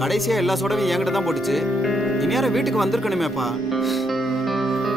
கடைசியா எல்லா சோடாவையும் என்கிட்ட தான் போட்டுச்சு. இந்நேரம் வீட்டுக்கு வந்திருக்கணுமேப்பா.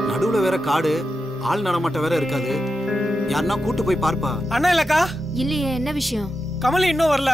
நடுவுல வேற காடு ஆள் நடமாட்டம் வேற இருக்காது. யாருன்னா கூட்டு போய் பார்ப்பா. அண்ணா இல்லக்கா? இல்லையே என்ன விஷயம்? கமலி இன்னும் வரல.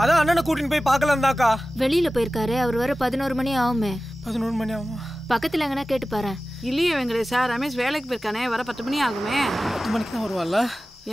அதான் அண்ணனை கூட்டின்னு போய் பார்க்கலாம் தாக்கா வெளியில போயிருக்காரு அவர் வர பதினோரு மணி ஆகுமே. பதினோரு மணி ஆகும்? பக்கத்துல எங்கன்னா கேட்டு பாரு இல்லையே வெங்கடேஷா ரமேஷ் வேலைக்கு போயிருக்கானே வர பத்து மணி ஆகுமே. பத்து மணிக்கு தான் வருவாள்ல?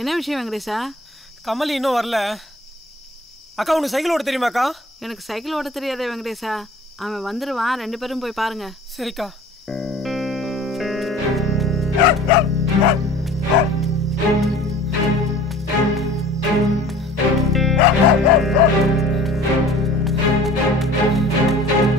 என்ன விஷயம் வெங்கடேஷா? கமலி இன்னும் வரல. அக்கா உனக்கு சைக்கிள் ஓட்ட தெரியுமாக்கா எனக்கு சைக்கிள் ஓட்ட தெரியாதே வெங்கடேஷா. அவன் வந்துடுவான் ரெண்டு பேரும் போய் பாருங்க. சரிக்கா.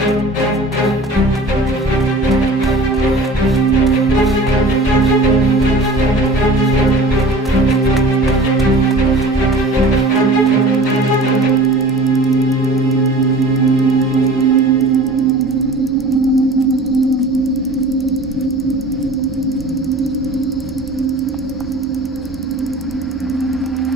கமலி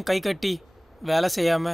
யார் முன்னாடியும் கை கட்டி வேலை செய்யாம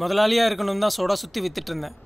முதலாளியா இருக்கணும் தான் சோடா சுற்றி வித்துட்டு இருந்தேன்.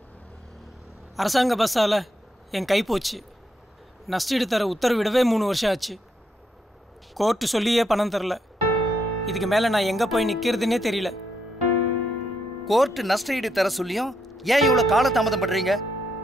அரசாங்க பஸ்ஸால் என் கை போச்சு. நஷ்டீடு தர உத்தரவிடவே மூணு வருஷம் ஆச்சு. கோர்ட்டு சொல்லியே பணம் தரல. இதுக்கு மேலே நான் எங்கே போய் நிற்கிறதுனே தெரியல. கோர்ட் நஷ்டஈடு தர சொல்லியும் ஏன் இவ்வளவு காலதாமதம் பண்றீங்க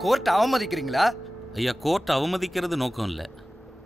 கோர்ட் அவமதிக்கிறீங்களா? ஐயா கோர்ட் அவமதிக்கிறது நோக்கம் இல்லை.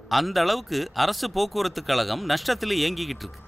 அந்த அளவுக்கு அரசு போக்குவரத்து கழகம் நஷ்டத்தில் இயங்கிக்கிட்டு இருக்கு.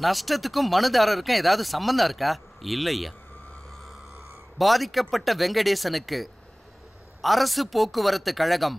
நஷ்டத்துக்கும் மனுதாரருக்கும் ஏதாவது சம்பந்தம் இருக்கா? இல்லை ஐயா பாதிக்கப்பட்ட வெங்கடேசனுக்கு அரசு போக்குவரத்து கழகம்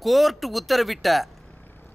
கோர்ட் உத்தரவிட்ட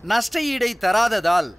நஷ்ட ஈடை தராததால்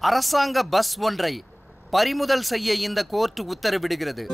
அரசாங்க பஸ் ஒன்றை பறிமுதல் செய்ய இந்த கோர்ட் உத்தரவிடுகிறது.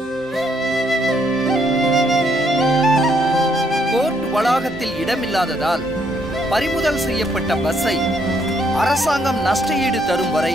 கோர்ட் வளாகத்தில் இடமில்லாததால் பறிமுதல் செய்யப்பட்ட பஸ்ஸை அரசாங்கம் நஷ்ட ஈடு தரும் வரை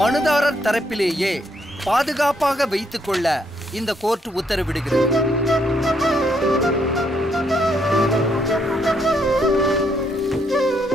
மனுதாரர் தரப்பிலேயே பாதுகாப்பாக வைத்துக் கொள்ள இந்த கோர்ட் உத்தரவிடுகிறது.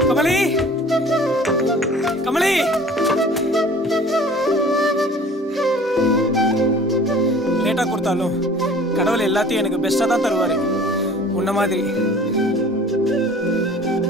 கமலி! கமலி! லேட்டாக கொடுத்தாலும் கடவுள் எல்லாத்தையும் எனக்கு பெஸ்ட்டாக தான் தருவார். உன்ன மாதிரி.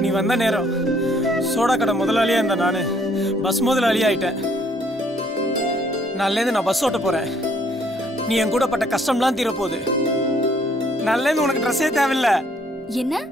நீ வந்த நேரம் சோடா கடை முதலாளியாக இருந்த நான். பஸ் முதலாளியாக ஆயிட்டேன் நாளிலேருந்து நான் பஸ் ஓட்ட போகிறேன் நீ என் கூட பட்ட கஷ்டம்லாம் தீரப்போகுது நாளிலேருந்து உனக்கு ட்ரெஸ்ஸே தேவையில்ல. என்ன?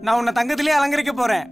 நான் உன்னை தங்கத்திலே அலங்கரிக்க போகிறேன்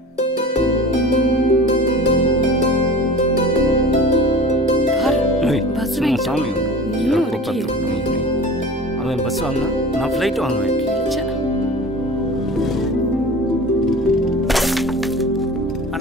பஸ் வாங்கினா நான் ஃப்ளைட் வாங்குவேன்.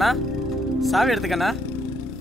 அண்ணா. சாவி எடுத்துக்கண்ணா.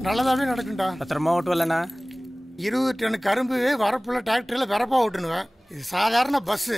நல்லதாவே நடக்கும்டா. பத்திரமா ஓட்டுவல்லண்ணா. இருபது டன் கரும்பு வரப்புள்ள டிராக்டரில் வரப்பா ஓட்டுனுவேன் இது சாதாரண பஸ்ஸு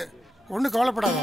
ஒன்றும் கவலைப்படாத.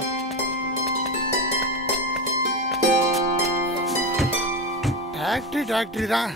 டிராக்டரி டிராக்டரி தான்.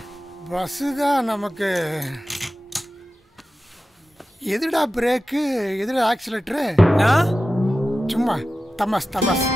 பஸ்ஸு தான் நமக்கு. எதுடா பிரேக்கு எதுடா ஆக்சிலேட்டரு சும்மா. தமாஸ் தமாஸ்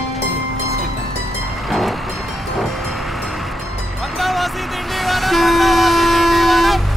வந்தாவாசி திண்டிவனம்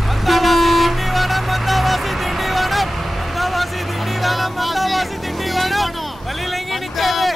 வந்தாவாசி திண்டிவனம் வந்தாவாசி திண்டிவனம் வந்தாவாசி திண்டிவனம் வந்தாவாசி திண்டிவனம் வழியில எங்க நிக்காது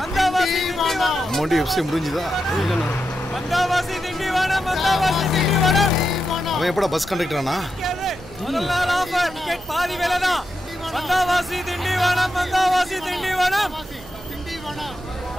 வந்தாவாசி திண்டிவனம். அமௌண்ட் எஃப்சி முடிஞ்சுதா? வந்தாவாசி திண்டிவனம் வந்தாவாசி திண்டிவனம். அவன் எப்படா பஸ் கண்டக்டரானா முதல் நாள் ஆஃபர் டிக்கெட் பாதி விலை தான் வந்தாவாசி திண்டிவனம். வந்தாவாசி திண்டிவனம்.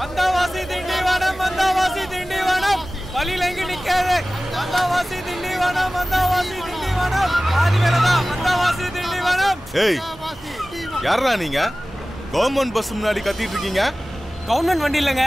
வந்தாவாசி திண்டிவனம் வந்தாவாசி திண்டிவனம். வழியில எங்க நிக்காது? வந்தாவாசி திண்டிவனம் வந்தாவாசி திண்டிவனம் பாதி விலை தான் வந்தாவாசி திண்டிவனம் ஏய் யாரா நீங்க? கவர்மெண்ட் பஸ் முன்னாடி கத்திட்டு இருக்கீங்க? கவர்மெண்ட் வண்டி இல்லைங்க.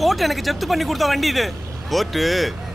கோர்ட் எனக்கு ஜப்து பண்ணி கொடுத்த வண்டி இது. கோர்ட்டு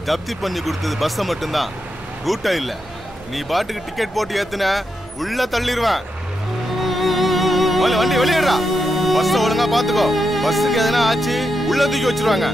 ஜப்தி பண்ணி கொடுத்தது பஸ்ஸை மட்டும்தான். ரூட்டை இல்லை. நீ பாட்டுக்கு டிக்கெட் போட்டு ஏத்துன உள்ள தள்ளிடுவேன் வண்டி வெளியிடுறா பஸ்ஸை ஒழுங்கா பாத்துக்கோ. பஸ்ஸுக்கு எதனா ஆச்சு உள்ள தூக்கி வச்சிருவாங்க.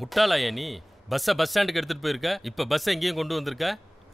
முட்டாளாயா நீ? பஸ்ஸை பஸ் ஸ்டாண்டுக்கு எடுத்துட்டு போயிருக்க? இப்போ பஸ்ஸை எங்கேயும் கொண்டு வந்திருக்க?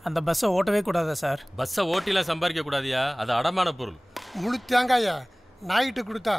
அந்த பஸ்ஸை ஓட்டவே கூடாதா சார்? பஸ்ஸை ஓட்டிலாம் சம்பாதிக்க கூடாதியா? அது அடமான பொருள். முழு தேங்காயா? நாய்கிட்ட கொடுத்தா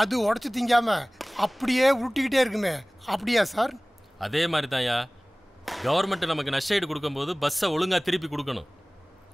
அது உடச்சி திங்காம அப்படியே உருட்டிக்கிட்டே இருக்குமே. அப்படியா சார்? அதே மாதிரி தான்யா கவர்மெண்ட் நமக்கு நஷ்டஈடு கொடுக்கும்போது பஸ்ஸை ஒழுங்கா திருப்பி கொடுக்கணும்.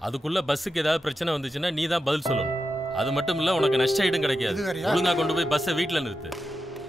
அதுக்குள்ள பஸ்ஸுக்கு ஏதாவது பிரச்சனை வந்துச்சுன்னா நீ தான் பதில் சொல்லணும். அது மட்டும் இல்ல உனக்கு நஷ்டஈடும் கிடைக்காது. இது வேறயா? ஒழுங்கா கொண்டு போய் பஸ்ஸை வீட்டில் நிறுத்து.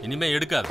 இனிமே எடுக்காது.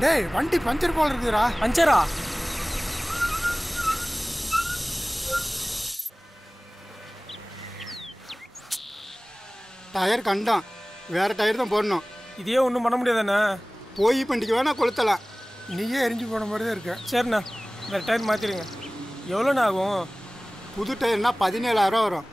டேய் வண்டி பஞ்சர் போல இருக்குதுடா பஞ்சரா டயர் கண்டான் வேற டயர் தான் போடணும் இதே ஒன்றும் பண்ண முடியாதாண்ணா போய் பண்டிக்கு வேணா கொளுத்தலாம் நீயே எரிஞ்சு போன மாதிரி தான் இருக்க சரிண்ணா வேறு டயர் மாற்றிடுங்க எவ்வளோண்ணா ஆகும் புது டயர்னா பதினேழாயிரம் வரும்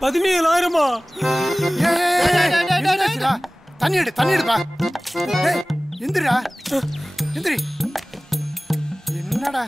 பதினேழாயிரமா? தண்ணி எடு தண்ணி எடுப்பா எந்திரா எந்திரி. என்னடா?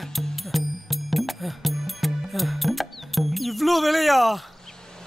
இவ்வளோ விலையா?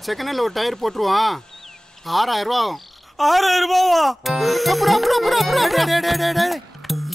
செகண்ட் ஹேண்டில் ஒரு டயர் போட்டுருவான். ஆறாயிரம் ரூபா ஆகும். ஆறாயிரம் ரூபாவா? அப்புறம் அப்புறம் அப்புறம் அப்புறம்.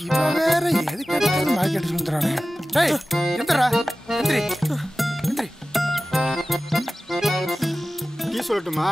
இவன் வேற எதுக்கு எடுத்தாலும் மார்க்கெட் சுத்துறானே டேய் எந்திரா எந்திரி. எந்திரி. டீ சொல்லட்டுமா?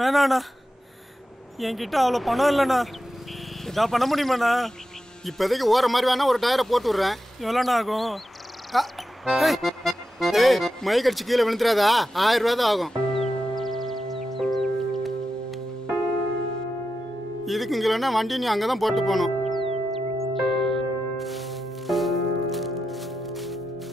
வேணாண்ணா. என்கிட்ட அவ்வளோ பணம் இல்லைண்ணா. இதா பண்ண முடியுமாண்ணா? இப்போதைக்கு ஓர மாதிரி வேணா ஒரு டயரை போட்டு விட்றேன். எவ்வளோண்ணா ஆகும்? ஏய் மை கடிச்சு கீழே விழுந்துடாதா. ஆயிரம் ரூபா தான் ஆகும். இதுக்கு இங்கே இல்லைன்னா வண்டி நீ அங்கே தான் போட்டு போகணும்.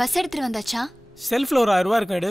பஸ் எடுத்துட்டு வந்தாச்சா? செல்ஃபில் ஒரு ஆயிரம் ரூபா இருக்கும் எடு.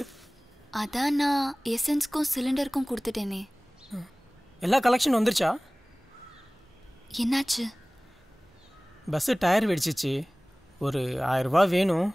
அதான் நான் எசன்ஸ்க்கும் சிலிண்டருக்கும் கொடுத்துட்டேனே. எல்லா கலெக்ஷன் வந்துருச்சா? என்னாச்சு? பஸ்ஸு டயர் வெடிச்சிச்சு. ஒரு ஆயிரம் ரூபாய் வேணும்.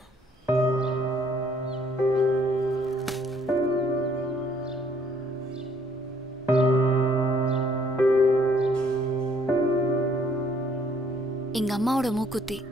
எங்க அம்மாவோட மூக்குத்தி.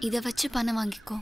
இத வச்சு பணம் வாங்கிக்கோ.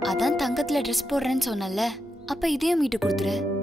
அதான் தங்கத்துல ட்ரெஸ் போடுறேன்னு சொன்னல அப்ப இதையும் மீட்டு கொடுத்துரு.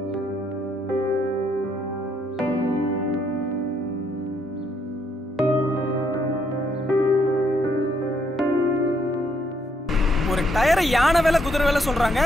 யானை வேலை குதிரை வேலை சொல்றாங்க.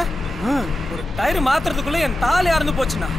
ஒரு டயர் மாத்துறதுக்குள்ள என் தாலி அறந்து போச்சுண்ணா.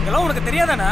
இதெல்லாம் உனக்கு தெரியாதாண்ணா?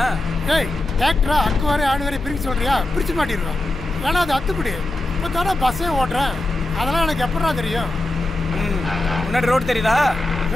ஏய் டிராக்டரா அக்கு வரை ஆணு வரை பிரிக்க சொல்றியா? பிரிச்சு மாட்டிடுவேன் ஏன்னா அது அத்துப்படி. இப்போ தானே பஸ்ஸே ஓட்டுறேன். அதெல்லாம் எனக்கு எப்படா தெரியும்? முன்னாடி ரோடு தெரியுதா?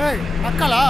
ஏய் மக்களா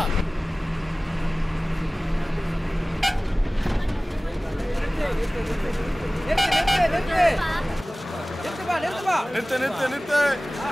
நிறுத்து நிறுத்து நிறுத்து.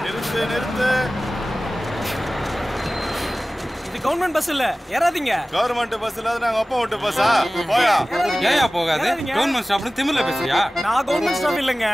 நிறுத்து நிறுத்து இது கவர்மெண்ட் பஸ் இல்ல. ஏறாதீங்க. கவர்மெண்ட் பஸ் இல்லாத நாங்க அப்பா விட்டு பஸ்ஸா போயா? ஏயா போகாது? Government ஸ்டாப்னு திமிர்ல பேசுறியா? நான் கவர்மெண்ட் ஸ்டாஃப் இல்லைங்க.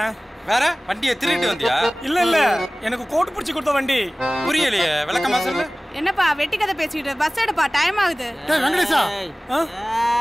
வேற? வண்டியை திருட்டு வந்தியா? இல்ல இல்ல. எனக்கு கோட் பிடிச்சி கொடுத்த வண்டி. புரியலையே. விளக்கமா சொல்லு. என்னப்பா வெட்டி கதை பேசிக்கிட்டு பஸ் எடுப்பா டைம் ஆகுது. டேய் வெங்கடேஷா.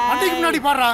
வண்டிக்கு முன்னாடி பாடுறா.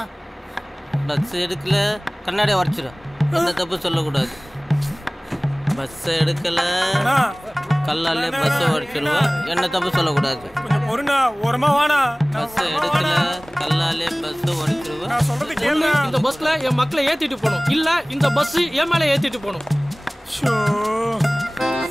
பஸ் எடுக்கல கண்ணாடியை உடச்சிடும் எந்த தப்பு சொல்லக்கூடாது. பஸ் எடுக்கல கல்லாலே பஸ்ஸை உடச்சிருவ. என்ன தப்பு சொல்லக்கூடாது. பொறுண்ணா ஓரமா வாண்ணா பஸ்ஸை எடுக்கல கல்லாலே பஸ்ஸை உடச்சிருவ நான் சொல்றது கேளு. இந்த பஸ்ல என் மக்களை ஏத்திட்டு போகணும். இல்ல இந்த பஸ் என் மேல ஏத்திட்டு போகணும். ஷோ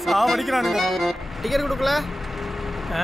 சாவடிக்கிறானுங்க. டிக்கெட் கொடுக்கல? ஆ?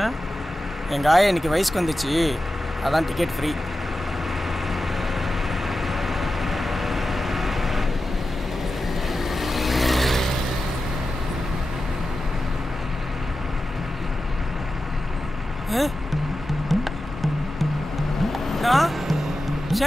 எங்கள் ஆயா இன்னைக்கு வயசுக்கு வந்துச்சு. அதான் டிக்கெட் ஃப்ரீ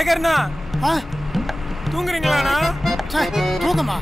சேகர்ண்ணா தூங்குறீங்களாண்ணா? தூக்கமா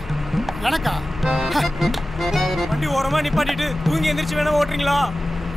எனக்கா? வண்டி ஓரமா நிப்பாட்டிட்டு தூங்கி எந்திரிச்சு வேணா ஓட்டுறீங்களா?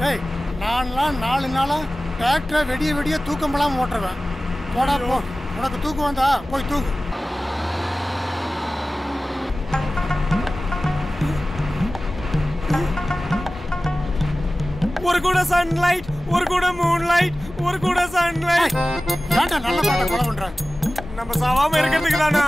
ஏய் நான்லாம் நாலு நாளா டிராக்டரை வெடிய வெடிய தூக்கமெல்லாம் ஓட்டுறவன். போடா போ. உனக்கு தூக்கம் வந்தா போய் தூங்கு. ஒரு கூட சன்லைட் ஒரு கூட மூன்லைட் ஒரு கூட சன்லைட் ஏன்டா நல்ல பாட்டை கொலை பண்ற நம்ம சாவாம இருக்கிறதுக்கு தானா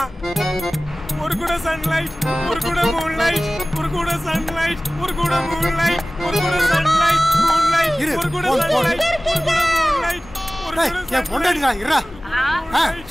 ஒரு கூட சன்லைட் ஒரு கூட மூன்லைட் ஒரு கூட சன்லைட் ஒரு கூட மூன்லைட் ஒரு கூட சன்லைட் மூன்லைட் ஒரு கூட. சன்லைட் ஒரு கூட மூன்லைட் ஒரு கூட பொண்டாடிடா இருடா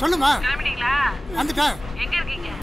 சொல்லுமா வந்துட்டேன்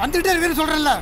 வந்துட்டே இருக்குன்னு சொல்றேன்ல.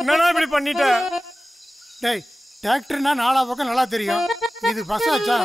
என்னடா இப்படி பண்ணிட்ட? டேய் டிராக்டர்னா நாலா பக்கம் நல்லா தெரியும். இது பஸ் ஆச்சா?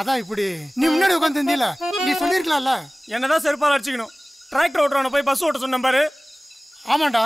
அதான் இப்படி. நீ முன்னாடி உட்காந்து இருந்தீல நீ சொல்லிருக்கலாம்ல என்னதான் செருப்பால் அடிச்சுக்கணும். டிராக்டர் ஓட்டுறவனை போய் பஸ் ஓட்ட சொன்ன பாரு. ஆமாண்டா.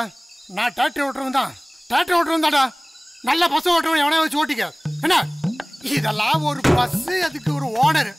நான் டிராக்டர் ஓட்டுறவன் தான். டிராக்டர் ஓட்டுறவன் தான்டா. நல்ல பஸ் ஓட்டுறவன் எவனையா வச்சு ஓட்டிக்க. என்ன? இதெல்லாம் ஒரு பஸ் அதுக்கு ஒரு ஓனர்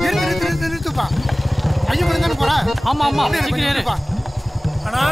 நிறுத்து நிறுத்து நிறுத்து நிறுத்துப்பா. ஐயன் தானே போற ஆமா ஆமா. அப்படியே. அண்ணா.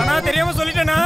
அண்ணா தெரியாம சொல்லிட்டேனா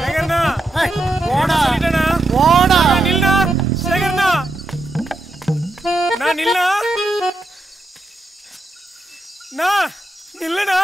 சேகர்ண்ணா. ஏய், போடா. சொல்லிட்டேனா போடா. அண்ணா, நில்லுண்ணா. சேகர்ண்ணா. நான் நில்லா நான் நில்லுண்ணா.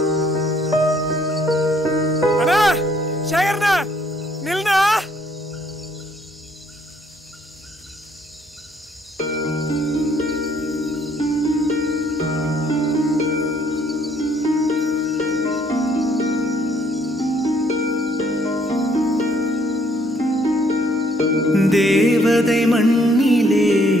தேவதை மண்ணிலே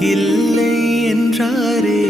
இல்லை என்றாரே.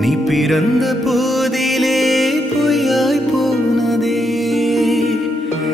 நீ பிறந்த போதிலே பொய்யாய் போனதே.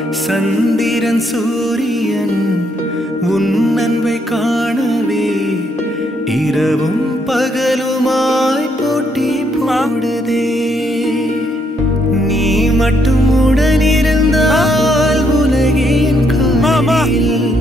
சந்திரன் சூரியன் உன் அன்பை காணவே. இரவும் பகலுமாய் போட்டி போடுதே. நீ மட்டும் உடனிருந்தால் உலகின் காலையில்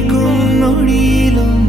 நினைக்கும் நொடியிலும்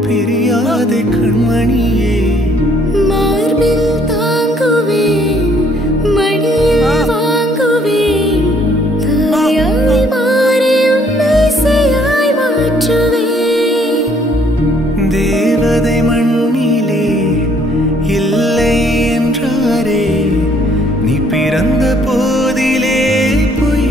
பிரியாத கண்மணியே.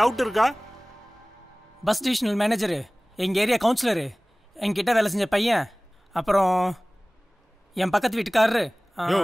டவுட் இருக்கா? பஸ் டிவிஷனல் மேனேஜரு எங்கள் ஏரியா கவுன்சிலரு என்கிட்ட வேலை செஞ்ச பையன் அப்புறம் என் பக்கத்து வீட்டுக்காரரு யோ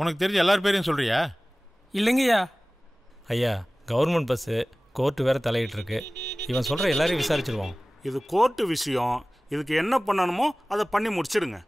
உனக்கு தெரிஞ்ச எல்லார் பேரையும் சொல்றியா? இல்லைங்கய்யா. ஐயா கவர்மெண்ட் பஸ்ஸு கோர்ட்டு வேற தலையிட்டு இருக்கு. இவன் சொல்ற எல்லாரையும் விசாரிச்சிருவோம். இது கோர்ட்டு விஷயம். இதுக்கு என்ன பண்ணணுமோ அதை பண்ணி முடிச்சிடுங்க.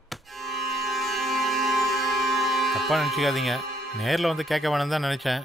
தப்பாக நினச்சிக்காதீங்க. நேரில் வந்து கேட்க வேணாம் தான் நினச்சேன்.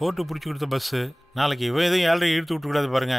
கோர்ட்டு பிடிச்சி கொடுத்த பஸ்ஸு நாளைக்கு இவன் எதையும் ஏழரை இழுத்து விட்டுக்கூடாது பாருங்க.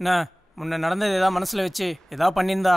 அண்ணா முன்ன நடந்தது ஏதாவது மனசில் வச்சு ஏதாவது பண்ணியிருந்தா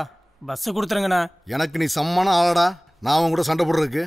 பஸ்ஸு கொடுத்துருங்கண்ணா. எனக்கு நீ சம்மான ஆளடா நான் அவன் கூட சண்டை போடுறதுக்கு.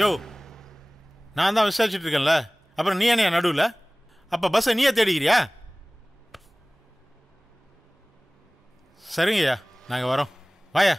யோ நான் தான் விசாரிச்சுட்டு இருக்கேன்ல. அப்புறம் நீ என்ன நடுவில்? அப்போ பஸ்ஸை நீயே தேடிக்கிறியா? சரிங்கய்யா நாங்கள் வரோம். வாயா.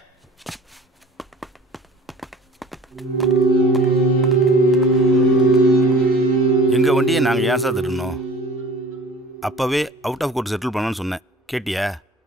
எங்கள் வண்டியை நாங்கள் ஏன் சார் திருடணும்? அப்போவே அவுட் ஆஃப் கோர்ட் செட்டில் பண்ணணும்னு சொன்னேன். கேட்டியா?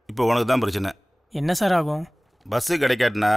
இப்போ உனக்கு தான் பிரச்சனை. என்ன சார் ஆகும்? பஸ்ஸு கிடைக்காட்டினா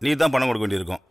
நீ தான் பணம் கொடுக்க வேண்டியிருக்கும்.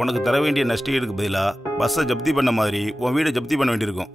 உனக்கு தர வேண்டிய நஷ்டீடுக்கு பதிலாக பஸ்ஸை ஜப்தி பண்ண மாதிரி உன் வீடை ஜப்தி பண்ண வேண்டியிருக்கும்.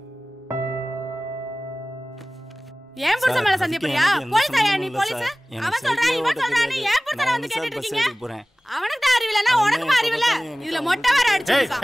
ஏன் புருஷன் சார், மேல சந்தேகப்படுறியா போலீஸ் ஐயா நீ போலீஸ் இல்ல சார். எனக்கு அவன் சொல்றான் சைக்கிளே இவன் தெரியாது. ஏன் புருஷனை நான் வந்து கேட்டுட்டு பஸ் இருக்கீங்க. அவனுக்கு தான் அறிவில்லைன்னா உனக்கு அறிவில்ல? இதுல மொட்டை வேற அடிச்சிருக்கான்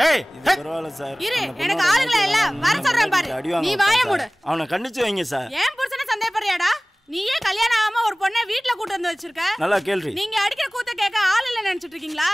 பரவாயில்ல சார். இரு எனக்கு ஆளுங்கள இல்ல வர சொல்றேன் பாரு. நீ வாய. மூடு. அவனை கண்டிச்சு வைங்க சார். ஏன் புருஷனை சந்தேகப்படுறியாடா? நீயே கல்யாணம் ஆகாம ஒரு பொண்ணை வீட்ல கூட்டு வந்து வச்சிருக்க? நல்லா கேள்வி. நீங்க அடிக்கிற கூத்த கேட்க ஆள் இல்ல நினைச்சிட்டு இருக்கீங்களா?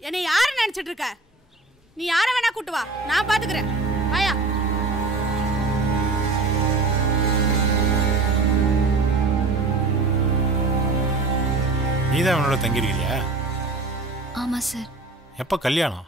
என்னை யாரு நினைச்சிட்டு இருக்க? நீ யார வேணா கூட்டு வா. நான் பாத்துக்கிறேன். வாயா. நீ தான் அவனோட தங்கியிருக்கிறியா? ஆமா சார். எப்போ கல்யாணம்?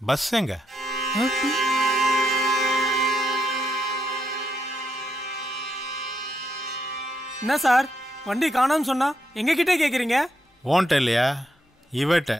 பஸ் எங்க? என்ன சார்? வண்டி காணோம்னு சொன்னா எங்ககிட்ட கேட்குறீங்க ஓன்ட்ட இல்லையா? இவட்ட.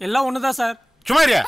எல்லாம் ஒன்று தான் சார். சும்மா இருயா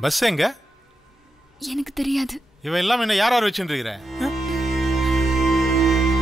பஸ் எங்க? எனக்கு தெரியாது. இவன் எல்லாம் என்ன யார் யார் வச்சுட்டு இருக்கிற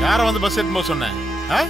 யாரை வந்து பஸ் எடுத்து போக சொன்னேன்? ஆ?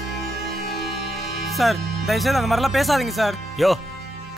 சார் தயவுசெய்து அந்த மாதிரிலாம் பேசாதீங்க சார். யோ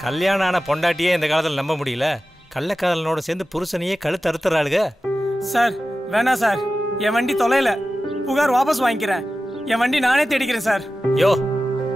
கல்யாணம் ஆன பொண்டாட்டியே இந்த காலத்தில் நம்ப முடியல. கள்ளக்காதலனோட சேர்ந்து புருஷனையே கழுத்து அறுத்துறாளுக. சார் வேணாம் சார். என் வண்டி தொலைல புகார் வாபஸ் வாங்கிக்கிறேன். என் வண்டி நானே தேடிக்கிறேன் சார். யோ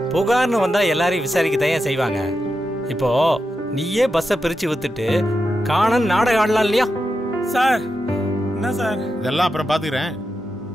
புகார்னு வந்தா எல்லாரையும் விசாரிக்க தான் செய்வாங்க? இப்போ நீயே பஸ்ஸை பிரிச்சு வித்துட்டு காணன் நாடகம் ஆடலாம் இல்லையா? சார் என்ன சார்? இதெல்லாம் அப்புறம் பார்த்துக்கிறேன்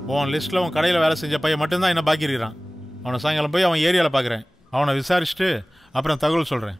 உன் லிஸ்ட்டில் உன் கடையில் வேலை செஞ்ச பையன் மட்டும்தான் என்ன பாக்கி இருக்கிறான். அவனை சாயங்காலம் போய் அவன் ஏரியாவில் பார்க்குறேன் அவனை விசாரிச்சுட்டு அப்புறம் தகவல் சொல்கிறேன்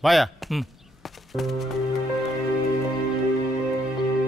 வாயா. ம்.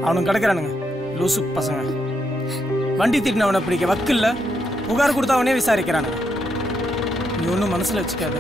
அவனுங்க கிடக்குறானுங்க. லூசு பசங்க. வண்டி திட்டினவனை பிடிக்க வக்கில்ல புகார் கொடுத்தவனே விசாரிக்கிறானுங்க. நீ ஒன்றும் மனசில் வச்சுக்காத.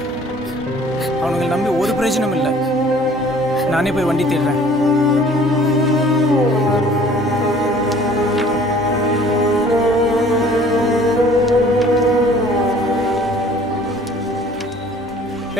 அவனுங்களை நம்பி ஒரு பிரயோஜனம் இல்லை. நானே போய் வண்டி தேடுறேன்.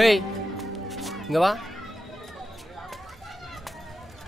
ஏய் இங்க வா.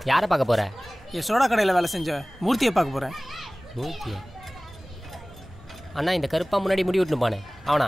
யாரை பார்க்க போற? என் சோடா கடையில் வேலை செஞ்ச மூர்த்தியை பார்க்க போகிறேன் மூர்த்தியா? அண்ணா இந்த கருப்பா முன்னாடி முடி விட்டுன்னு போனே. அவனா?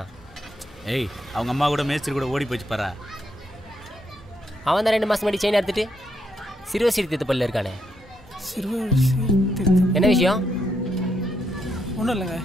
ஏய் அவங்க அம்மா கூட மேஸ்திரி கூட ஓடி போச்சு பாரா. அவன் தான் ரெண்டு மாசம் முன்னாடி செயின் எடுத்துட்டு சிறுவ சீர்திருத்த பல்ல இருக்கானே. சிறுவர் என்ன விஷயம்? ஒன்றும் இல்லைங்க.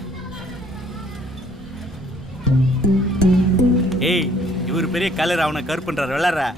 ஏய் இவர் பெரிய கலர் அவனை கருப்புன்றார். விளாட்றா.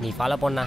நீ ஃபாலோ பண்ணா.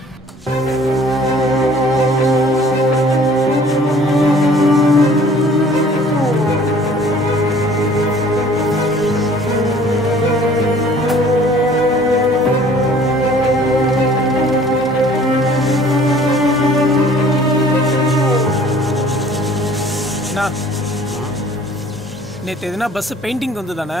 நேற்று எதுனா பஸ்ஸு பெயிண்டிங் வந்து தானே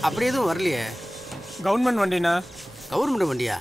அப்படி எதுவும் வரலையே. கவர்மெண்ட் வண்டிண்ணா? கவர்மெண்ட் வண்டியா?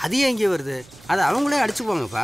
அது ஏன் இங்கே வருது? அது அவங்களே அடிச்சுக்குவாங்கப்பா.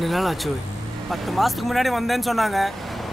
ரெண்டு நாள் ஆச்சு. பத்து மாசத்துக்கு முன்னாடி வந்தேன்னு சொன்னாங்க.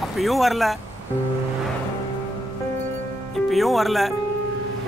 அப்பயும் வரல. இப்பயும் வரல.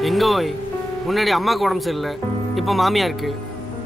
எங்க ஓய்? முன்னாடி அம்மாவுக்கு உடம்பு சரியில்லை. இப்போ மாமியாருக்கு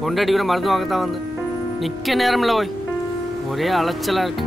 பொண்டாட்டி கூட மருந்து வாங்க தான் வந்தேன். நிற்க நேரமில்ல ஓய். ஒரே அலைச்சலாக இருக்கு.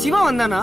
சிவா வந்தானா?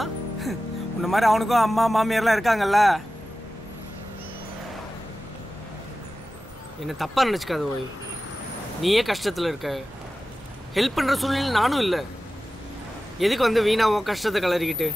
உன்ன மாதிரி அவனுக்கும் அம்மா மாமியார்லாம் இருக்காங்கல்ல. என்னை தப்பாக நினச்சிக்காத ஓய். நீயே கஷ்டத்தில் இருக்க. ஹெல்ப் பண்ணுற சூழ்நிலை நானும் இல்லை. எதுக்கு வந்து வீணா உன் கஷ்டத்தை கலறிக்கிட்டு?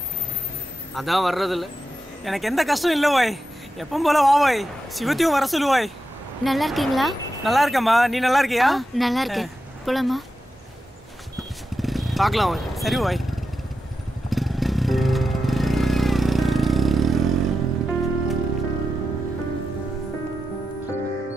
அதான் வர்றதில்ல. எனக்கு எந்த கஷ்டம் இல்லை ஓய் எப்பவும் போல வா ஓய் சிவத்தையும் வர சொல்லுவாய் நல்லா இருக்கீங்களா? நல்லா இருக்கம்மா. நீ நல்லா இருக்கியா? நல்லா இருக்கேன். போலாமா? பார்க்கலாம் ஓய் சரி ஓய்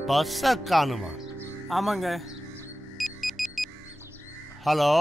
பஸ்ஸை காணுமா? ஆமாங்க. ஹலோ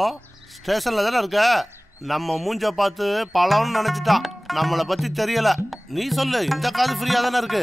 ஸ்டேஷனில் தானே இருக்க? நம்ம மூஞ்ச பார்த்து பழம்னு நினச்சிட்டான். நம்மளை பற்றி தெரியல. நீ சொல்லு இந்த காது ஃப்ரீயாக தானே இருக்கு?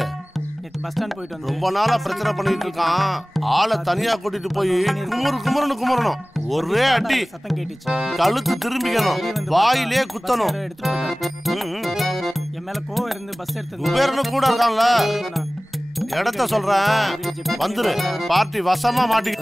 நேற்று பஸ் ஸ்டாண்ட் போயிட்டு வந்து ரொம்ப நாளா பிரச்சனை பண்ணிட்டு இருக்கான். ஆளை தனியா கூட்டிட்டு போய் குமுறு குமுறுன்னு குமுறணும். ஒரே அடி. சத்தம் கேட்டுச்சு. கழுத்து திரும்பிக்கணும். வாயிலே குத்தணும். என் மேல கோவம் இருந்து பஸ் எடுத்து குபேரனு கூட இருக்கான்ல. இடத்த சொல்றேன். வந்துரு. பார்ட்டி வசமா மாட்டி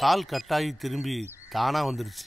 கால் கட்டாயி திரும்பி தானா வந்துருச்சு.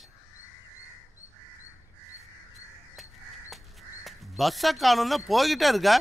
பஸ்ஸை காணும்னா போய்கிட்டே இருக்க.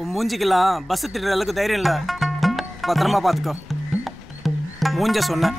உன் மூஞ்சிக்கலாம் பஸ் திட்டுற அளவுக்கு தைரியம் இல்லை. பத்திரமா பார்த்துக்கோ மூஞ்ச சொன்னேன்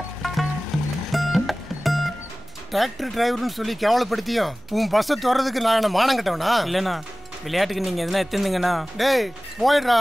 டிராக்டர் டிரைவர்னு சொல்லி கேவலப்படுத்தியும் உன் பஸ்ஸை துறதுக்கு நான் என்ன மானம் கட்டவனா? இல்லைண்ணா விளையாட்டுக்கு நீங்கள் எதுனா எடுத்துருந்தீங்கண்ணா டேய் போயிடுறா.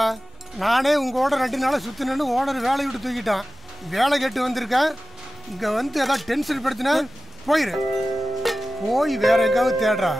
நானே உங்களோட ரெண்டு நாளாக சுற்றினு ஓனர் வேலையை விட்டு தூக்கிட்டான். வேலை கேட்டு வந்திருக்கேன் இங்கே வந்து ஏதாவது டென்ஷன் படுத்தினா போயிரு. போய் வேற எங்காவது தேடுறா.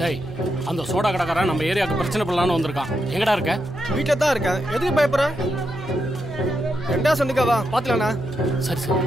டேய் அந்த சோடா கடைக்காரன் நம்ம ஏரியாவுக்கு பிரச்சனை பண்ணலான்னு வந்திருக்கான். எங்கடா இருக்க? வீட்டில் தான் இருக்கேன். எதுக்கு பயப்படுற? ரெண்டா சந்துக்காவா? பார்த்துலாண்ணா சரி சரி.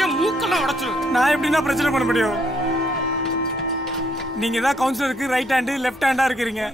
அப்படியே மூக்கெல்லாம் உடைச்சிரு நான் எப்படின்னா பிரச்சனை பண்ண முடியும். நீங்க தான் கவுன்சிலருக்கு ரைட் ஹேண்டு லெஃப்ட் ஹேண்டா இருக்கிறீங்க.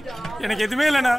எனக்கு எதுவுமே இல்லைண்ணா.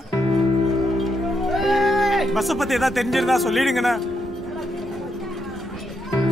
பஸ்ஸை பத்தி ஏதாவது தெரிஞ்சிருந்தா சொல்லிடுங்கண்ணா.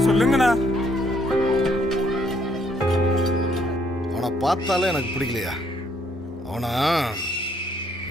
சொல்லுங்கண்ணா. அவனை பார்த்தாலே எனக்கு பிடிக்கலையா? அவனா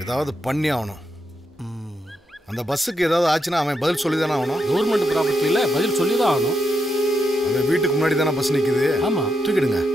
ஏதாவது பண்ணி ஆகணும். அந்த பஸ்ஸுக்கு ஏதாவது ஆச்சுன்னா அவன் பதில் சொல்லி தானே ஆகணும் கவர்மெண்ட் ப்ராப்பர்ட்டியில் பதில் சொல்லி தான் ஆகணும். வீட்டுக்கு முன்னாடி தானே பஸ் நிற்குது ஆமா. தூக்கிடுங்க.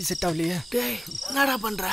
சாயில் செட் ஆகலையே டேய் என்னடா பண்ற?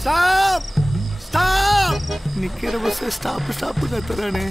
ஸ்டாப்! ஸ்டாப்! நிக்கிற பஸ் ஸ்டாப் ஸ்டாப் கத்துறானே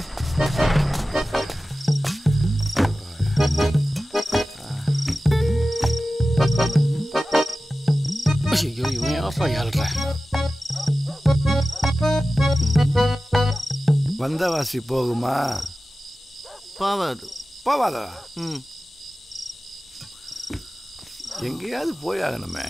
வந்தவாசி போகுமா? போவாது. போவாதா? ம். எங்கேயாவது போயாகணுமே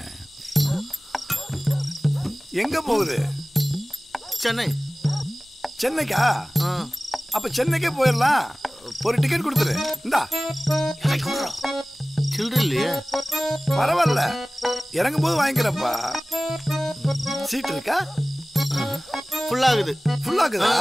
எங்க போகுது? சென்னை. சென்னைக்கா? அப்ப சென்னைக்கே போயிடலாம். ஒரு டிக்கெட் கொடுத்துரு. இந்தா. சில்லற இல்லையே. பரவாயில்ல. இறங்கும் போது வாங்கிக்கிறப்பா சீட் இருக்கா? ஃபுல்லாகுது ஃபுல்லாக்குதா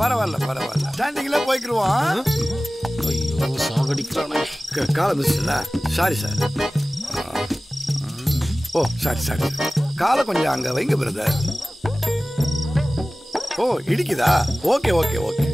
பரவாயில்ல பரவாயில்ல. ஸ்டாண்டிங்ல போய்க்கிருவோம். ஐயோ சாகடிக்கிறானே. காலை miss sorry sir oh sorry sorry காலை கொஞ்சம் அங்க வைங்க பிரதர் ஓ இடிக்குதா? ஓகே ஓகே ஓகே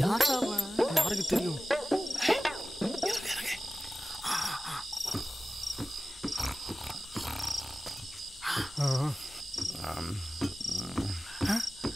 யாருக்கு தெரியும்?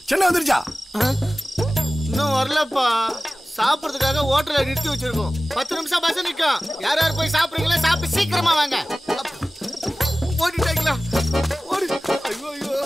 சென்னை வந்துருச்சா? இன்னும் வரலப்பா. சாப்பிட்றதுக்காக ஹோட்டலில் நிறுத்தி வச்சிருக்கோம். பத்து நிமிஷம் பஸ் நிற்கும். யார் யார் போய் சாப்பிட்றீங்களா சாப்பிட்டு சீக்கிரமா வாங்க. ஓடிட்டாங்களா? ஓடி. ஐயோ ஐயோ.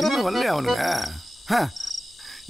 இன்னும் வரலையா அவனுங்க? ஹ,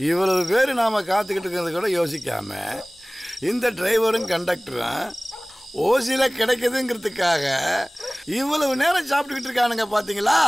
இவ்வளவு பேர் நாம் காத்துக்கிட்டு இருக்கிறது கூட யோசிக்காம இந்த டிரைவரும் கண்டக்டரும் ஓசியில் கிடைக்குதுங்கிறதுக்காக இவ்வளவு நேரம் சாப்பிட்டுக்கிட்டு இருக்கானுங்க பார்த்தீங்களா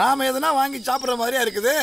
நாம் எதுனா வாங்கி சாப்பிட்ற மாதிரியா இருக்குது?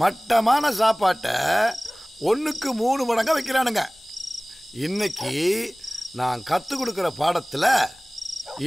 மட்டமான சாப்பாட்டை ஒன்றுக்கு மூணு மடங்கா வைக்கிறானுங்க. இன்னைக்கு நான் கற்றுக் கொடுக்குற பாடத்தில்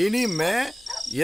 இனிமே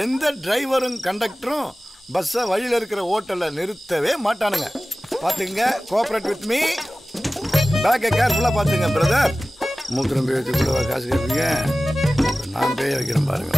எந்த டிரைவரும் கண்டக்டரும் பஸ்ஸை வழியில் இருக்கிற ஹோட்டலில் நிறுத்தவே மாட்டானுங்க. பார்த்துங்க கோஆப்ரேட் வித் மீ பேக்கை கேர்ஃபுல்லாக பார்த்துங்க பிரதர் மூத்திரம் பேய் வச்சுக்குள்ள காசு கேட்பீங்க. நான் பேய வைக்கிறேன் பாருங்க.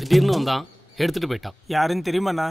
திடீர்னு வந்தான் எடுத்துட்டு போயிட்டான். யாருன்னு தெரியுமாண்ணா?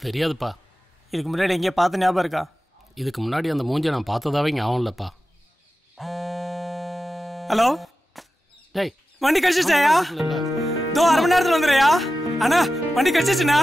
தெரியாதுப்பா. இதுக்கு முன்னாடி எங்கேயோ பார்த்த ஞாபகம் இருக்கா? இதுக்கு முன்னாடி அந்த மூஞ்சை நான் பார்த்ததாவே ஞாபகம் இல்லைப்பா. ஹலோ? டேய். வண்டி கழிச்சிச்சாயா தோ அரை மணி நேரத்தில் வந்துடுறியா அண்ணா வண்டி கழிச்சிச்சுண்ணா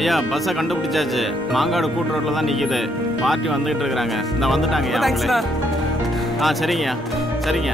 ஐயா பஸ்ஸை கண்டுபிடிச்சாச்சு. மாங்காடு கூட்டு ரோட்ல தான் நிக்குது. பார்ட்டி வந்துகிட்டு இருக்கிறாங்க. இந்த வந்துட்டாங்க. ஆ சரிங்கய்யா சரிங்க.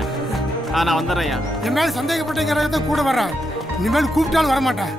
ஆ நான் வந்துடுறேன்யா என் மேல சந்தேகப்பட்டங்கிறத கூட வர்றேன் இனிமேல் கூப்பிட்டாலும் வரமாட்டேன்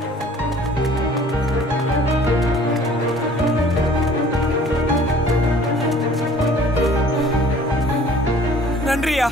நன்றியா.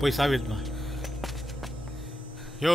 போய் சாவி எடுத்துமா யோ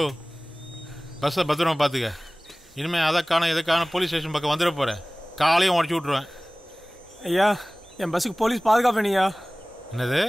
பஸ்ஸை பத்திரமா பார்த்துக்க இனிமேல் அதை காண இதை காண போலீஸ் ஸ்டேஷன் பக்கம் வந்துட போகிறேன் காலையும் உடச்சி விட்ருவேன் ஐயா என் பஸ்ஸுக்கு போலீஸ் பாதுகாப்பு வேணுயா என்னது?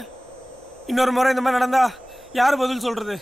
இன்னொரு முறை இந்த மாதிரி நடந்தா யார் பதில் சொல்றது?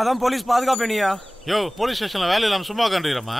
அதான் போலீஸ் பாதுகாப்பு வேணுயா யோ போலீஸ் ஸ்டேஷனில் வேலை இல்லாமல் சும்மா கண்டுக்கிறோமா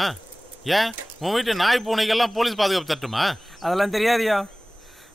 ஏன்? உன் வீட்டு நாய் பூனைக்கெல்லாம் போலீஸ் பாதுகாப்பு தட்டுமா? அதெல்லாம் தெரியாதுயா.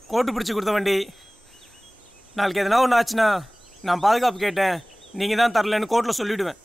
கோட்டு பிடிச்சி கொடுத்த வண்டி. நாளைக்கு எதனா ஒன்று ஆச்சுன்னா நான் பாதுகாப்பு கேட்டேன். நீங்கள் தான் தரலன்னு கோர்ட்டில் சொல்லிவிடுவேன்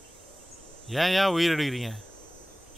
ஏன் ஏன் உயிர் எடுக்கிறீங்க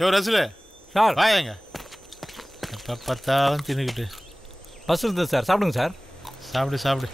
யோ ரசுல சார். வாயங்க எப்போ பார்த்தாலும் தின்னுக்கிட்டு. பஸ் இருக்குது சார். சாப்பிடுங்க சார். சாப்பிடு சாப்பிடு.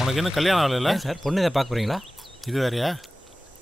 உனக்கு இன்னும் கல்யாணம் ஆகலைல்ல சார்? பொண்ணு இதை பார்க்க போகிறீங்களா இது வேறையா?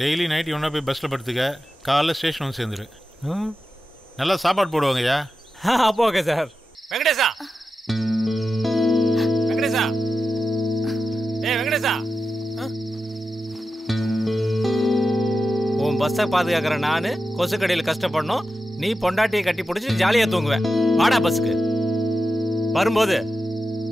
டெய்லி நைட் இவனா போய் பஸ்ஸில் படுத்துக்க காலைல ஸ்டேஷன் வந்து சேர்ந்துரு. நல்லா சாப்பாடு போடுவாங்கய்யா. அப்போ ஓகே சார். வெங்கடேசா வெங்கடேசா ஏய் வெங்கடேசா உன் பஸ்ஸை பாதுகாக்கிற நான் கொசு கடையில் கஷ்டப்படணும். நீ பொண்டாட்டியை கட்டி பிடிச்சி ஜாலியாக தூங்குவேன் வாடா பஸ்ஸுக்கு. வரும்போது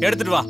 எடுத்துட்டு வா.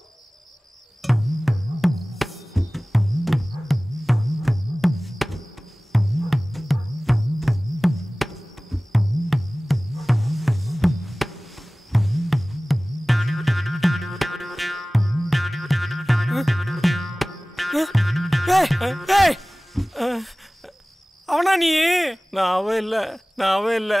நான் அவன் இல்லை நான் அவன் இல்லை.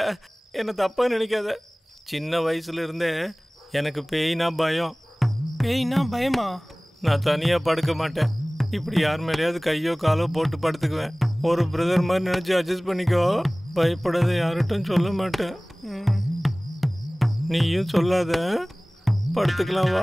என்னை தப்பாக நினைக்காத. சின்ன வயசுல இருந்தே எனக்கு பேய்னா பயம். பேய்னா பயமா? நான் தனியாக படுக்க மாட்டேன். இப்படி யார் மேலேயாவது கையோ காலோ போட்டு படுத்துக்குவேன். ஒரு பிரதர் மாதிரி நினச்சி அட்ஜஸ்ட் பண்ணிக்கோ. பயப்படாத யார்கிட்டும் சொல்ல மாட்டேன். நீயும் சொல்லாத. படுத்துக்கலாம் வா.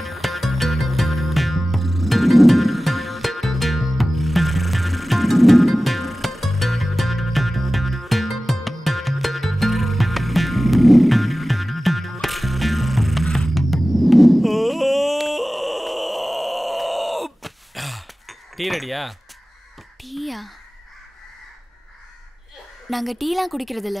நாங்க டீலாம் குடிக்கிறது இல்ல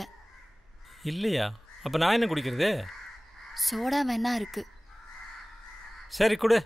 இல்லையா? அப்போ நான் என்ன குடிக்கிறது? சோடா வேணா இருக்கு. சரி கொடு.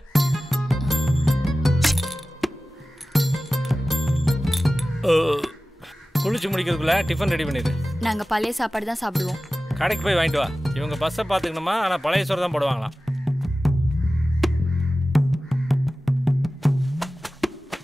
குளிச்சு முடிக்கிறதுக்குள்ள டிஃபன் ரெடி பண்ணிடு. நாங்க பழைய சாப்பாடு தான் சாப்பிடுவோம். கடைக்கு போய் வாங்கிட்டு வா. இவங்க பஸ்ஸை பார்த்துக்கணுமா? ஆனால் பழைய சோறு தான் போடுவாங்களாம்.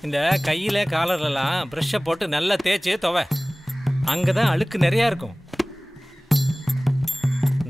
இந்த கையில் காலர்லலாம் ப்ரெஷ்ஷை போட்டு நல்லா தேய்ச்சி துவை. அங்கே தான் அழுக்கு நிறையா இருக்கும்.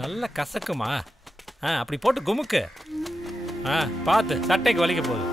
நல்லா கசக்குமா? ஆ அப்படி போட்டு குமுக்கு. ஆ பார்த்து சட்டைக்கு வலிக்க போகுது.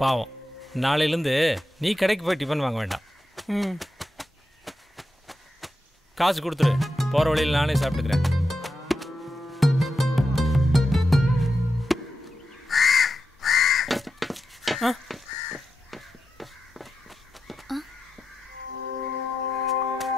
பாவம் நாளையிலேருந்து நீ கடைக்கு போய் டிஃபன் வாங்க வேண்டாம். காசு கொடுத்துரு போகிற வழியில் நானே சாப்பிட்டுக்கிறேன்.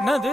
என்னது?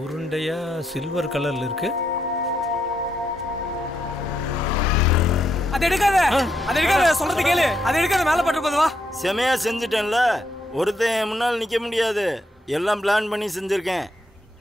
உருண்டையா சில்வர் கலர்ல இருக்கு. அதை எடுக்காத. அதை எடுக்காத. சொல்றது கேளு. அதை எடுக்காத. மேல பட்டு போது வா. செமையா செஞ்சுட்டேன்ல. ஒருத்தன் என் முன்னால் நிற்க முடியாது. எல்லாம் பிளான் பண்ணி செஞ்சுருக்கேன்.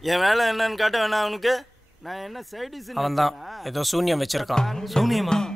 என் வேலை என்னன்னு காட்ட வேணாம் அவனுக்கு. நான் என்ன சைடிஸ் அவன் தான் ஏதோ சூன்யம் வச்சிருக்கான். சூனியமா?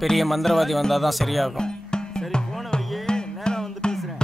பெரிய மந்திரவாதி வந்தாதான் சரியாகும். சரி போன வையே நேரம் வந்து பேசுறேன்.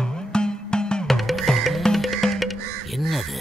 என்னது?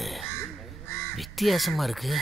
வித்தியாசமா இருக்கு.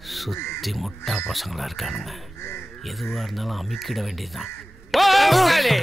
சுத்தி முட்டா பசங்களா இருக்கானுங்க. எதுவா இருந்தாலும் அமிக்கிட வேண்டியதுதான். ஓ, காளி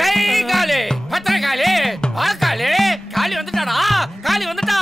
ஜெய் காளி பத்திர காளி வா காளி காளி வந்துட்டாடா காளி வந்துட்டா.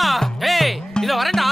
ஏய் இத வரேன்டா.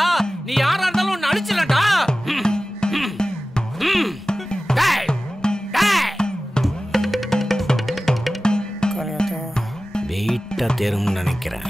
வெயிட்டா தேரும்னு நினைக்கிறேன்.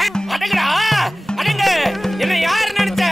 ஐ, அடங்குடா அடங்கு. என்ன யாரு நினைச்ச.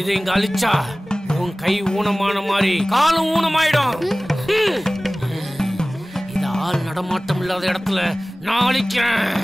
இது இங்க அழிச்சா உன் கை ஊனமான மாதிரி காலும் ஊனமாயிடும். இது ஆள் நடமாட்டம் இல்லாத இடத்துல நான் அழிக்கிறேன்.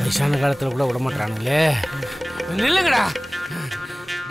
வயசான காலத்துல கூட விட மாட்டானுங்களே நில்லுங்கடா.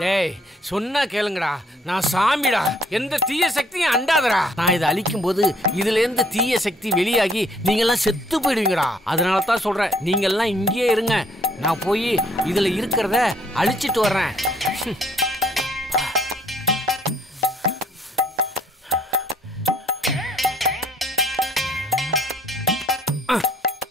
டேய் சொன்னா கேளுங்கடா. நான் சாமிடா. எந்த தீய சக்தியும் அண்டாதடா. நான் இதை அழிக்கும் போது இதுல இருந்து தீய சக்தி வெளியாகி நீங்க எல்லாம் செத்து போயிடுவீங்கடா. அதனால தான் சொல்றேன் நீங்க எல்லாம் இங்கேயே இருங்க. நான் போய் இதுல இருக்கிறத அழிச்சிட்டு வர்றேன்.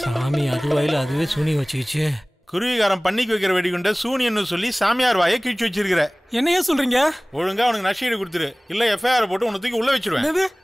சாமி அது வயல அதுவே சூனி வச்சுக்கிச்சு. குருவிகாரம் பண்ணிக்கு வைக்கிற வெடிகுண்ட சூனியன்னு சொல்லி சாமியார் வாயை கிழிச்சு வச்சிருக்கிற. என்னையா சொல்றீங்க? ஒழுங்கா அவனுக்கு நஷ்டீடு கொடுத்துரு. இல்ல எஃப்ஐஆர் போட்டு உன்னை தூக்கி உள்ள வச்சிருவேன்.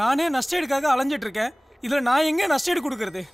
நானே நஷ்டேடுக்காக அலைஞ்சிட்டு இருக்கேன் இதுல நான் எங்க நஷ்டேடு கொடுக்கறது?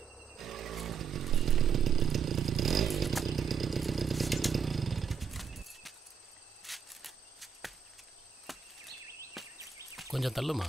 கொஞ்சம் தள்ளுமா?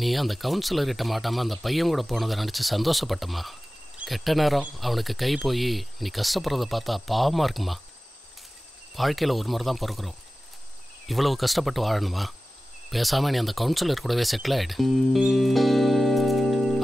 நீ அந்த கவுன்சிலர்கிட்ட மாட்டாமல் அந்த பையன் கூட போனதை நினச்சி சந்தோஷப்பட்டம்மா கெட்ட நேரம் அவனுக்கு கை போய் நீ கஷ்டப்படுறத பார்த்தா பாவமாக இருக்குமா? வாழ்க்கையில் ஒரு முறை தான் பிறக்கிறோம். இவ்வளவு கஷ்டப்பட்டு வாழணுமா? பேசாமல் நீ அந்த கவுன்சிலர் கூடவே செட்டில் ஆகிடு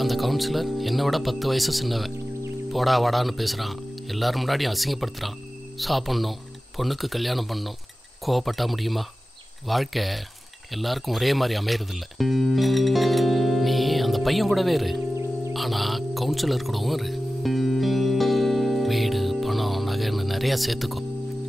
அந்த கவுன்சிலர் என்னை விட பத்து வயசு சின்னவன். போடா வாடான்னு பேசுகிறான் எல்லாரும் முன்னாடியும் அசிங்கப்படுத்துகிறான் சாப்பிட்ணும் பொண்ணுக்கு கல்யாணம் பண்ணணும். கோவப்பட்டா முடியுமா? வாழ்க்கை எல்லாருக்கும் ஒரே மாதிரி அமையறதில்ல. நீ அந்த பையன் கூடவே இரு. ஆனால் கவுன்சிலர் கூடவும் இரு. வீடு பணம் நகைன்னு நிறையா சேர்த்துக்கோ.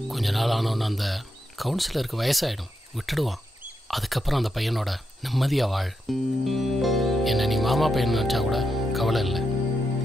கொஞ்ச நாள் ஆனோன்னு அந்த கவுன்சிலருக்கு வயசாயிடும். விட்டுடுவான். அதுக்கப்புறம் அந்த பையனோட நிம்மதியாக வாழ். என்ன நீ மாமா பையன் நினச்சா கூட கவலை இல்லை.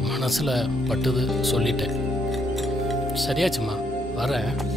மனசில் பட்டுது சொல்லிட்டேன். சரியாச்சும்மா. வரேன்.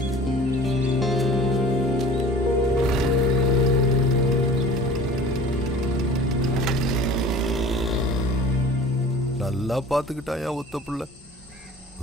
நல்லா பார்த்துக்கிட்டாயா ஒத்த புள்ள?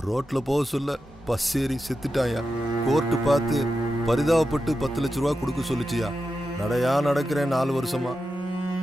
ரோட்ல போக சொல்ல பஸ் ஏறி செத்துட்டாயா? கோர்ட்டு பார்த்து பரிதாபப்பட்டு பத்து லட்ச ரூபா கொடுக்க சொல்லுச்சியா? நடையா நடக்கிறேன் நாலு வருஷமா.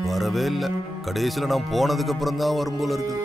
வரவே இல்லை. கடைசியில் நான் போனதுக்கு அப்புறம் தான் வரும் போல இருக்குது.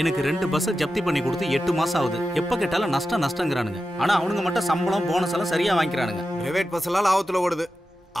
எனக்கு ரெண்டு பஸ்ஸை ஜப்தி பண்ணி கொடுத்து எட்டு மாசம் ஆகுது. எப்ப கேட்டாலும் நஷ்டம் நஷ்டங்கிறானுங்க. ஆனா அவனுங்க மட்டும் சம்பளம் போனஸ் எல்லாம் சரியா வாங்கிக்கிறானுங்க. பிரைவேட் பஸ் எல்லாம் லாபத்தில் ஓடுது.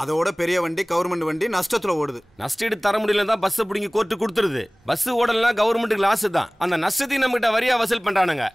அதோட பெரிய வண்டி கவர்மெண்ட் வண்டி நஷ்டத்தில் ஓடுது. நஷ்டீடு தர முடியல தான் பஸ்ஸை பிடிங்கி கோர்ட்டு கொடுத்துருது. பஸ் ஓடலாம் கவர்மெண்ட்டுக்கு லாஸ் தான். அந்த நஷ்டத்தையும் நம்மகிட்ட வரியா வசூல் பண்றானுங்க.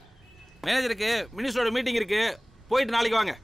மேனேஜருக்கு மினிஸ்டரோட மீட்டிங் இருக்கு. போயிட்டு நாளைக்கு வாங்க.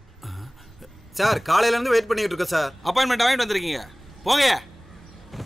சார் காலையிலேருந்து வெயிட் பண்ணிட்டு இருக்கோம் சார். அப்பாயின்மெண்ட் வாங்கிட்டு வந்திருக்கீங்க. போங்க.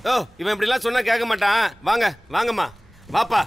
ஓ இவன் இப்படிலாம் சொன்னா கேட்க மாட்டான். வாங்க வாங்கம்மா. வாப்பா.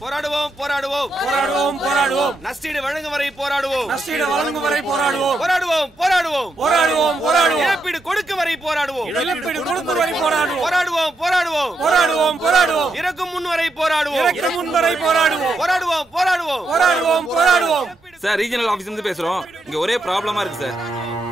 போராடுவோம் போராடுவோம் போராடுவோம், போராடுவோம். நஷ்டீடு வழங்கும் வரை போராடுவோம் நஷ்டீடு வழங்கும் வரை போராடுவோம். போராடுவோம் போராடுவோம் போராடுவோம், போராடுவோம். இழப்பீடு கொடுக்க வரை போராடுவோம் இழப்பீடு கொடுக்கும் வரை போராடுவோம். போராடுவோம் போராடுவோம் போராடுவோம், போராடுவோம். இறக்கும் முன் வரை போராடுவோம் இறக்கும் முன் வரை போராடுவோம். போராடுவோம் போராடுவோம் போராடுவோம் போராடுவோம் சார் ரீஜனல் ஆபீஸ்ல இருந்து பேசுறோம் இங்க ஒரே ப்ராப்ளமா இருக்கு சார்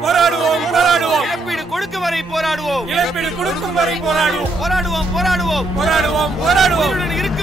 போராடுவோம் போராடுவோம் இழப்பீடு கொடுக்க வரை போராடுவோம் இழப்பீடு கொடுக்கும் வரை போராடுவோம் போராடுவோம் போராடுவோம் போராடுவோம் போராடுவோம்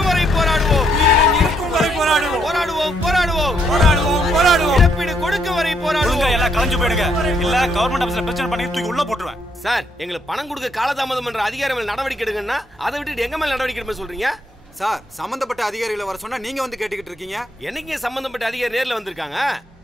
இருக்கும் வரை போராடுவோம். இருக்கும் வரை போராடுவோம். போராடுவோம் போராடுவோம். போராடுவோம் போராடுவோம். இழப்பீடு கொடுக்க வரை போராடுவோம். எல்லாம் கலைஞ்சு போயிடுங்க. இல்ல கவர்மெண்ட் ஆபீஸ்ல பிரச்சனை பண்ணி தூக்கி உள்ள போட்டுருவேன். சார் எங்களுக்கு பணம் கொடுக்க காலதாமதம் பண்ற அதிகாரி மேல நடவடிக்கை எடுங்கன்னா அதை விட்டுட்டு எங்க மேல நடவடிக்கை எடுக்க சொல்றீங்க? சார் சம்பந்தப்பட்ட அதிகாரிகளை வர சொன்னா நீங்க வந்து கேட்டுக்கிட்டு இருக்கீங்க. என்னைக்கு சம்பந்தப்பட்ட அதிகாரி நேர்ல வந்திருக்காங்க?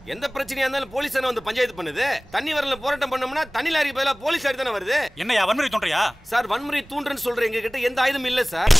எந்த பிரச்சனையா இருந்தாலும் போலீஸ் தானே வந்து பஞ்சாயத்து பண்ணுது? தண்ணி வரல போராட்டம் பண்ணோம்னா தண்ணி லாரி பதிலா போலீஸ் லாரி தானே வருது? என்னையா வன்முறை தோன்றியா? சார் வன்முறை தூண்டுறேன்னு சொல்ற எங்க கிட்ட எந்த ஆயுதம் இல்ல சார்.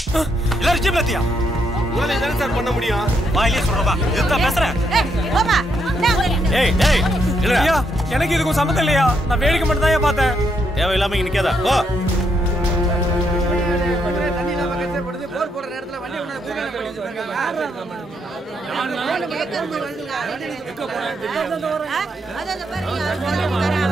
எல்லாரும் ஜீப்ல ஏத்தியா உங்களால தானே சார் பண்ண முடியும்? வாயிலே சொல்றவா இதுதான் பேசுறேன் ஏய் ஏய் இல்லையா எனக்கு இதுக்கும் சம்மந்தம் இல்லையா? நான் வேடிக்கை மட்டும் தான் பார்த்தேன். தேவையில்லாம இங்க நிக்காதா. போ.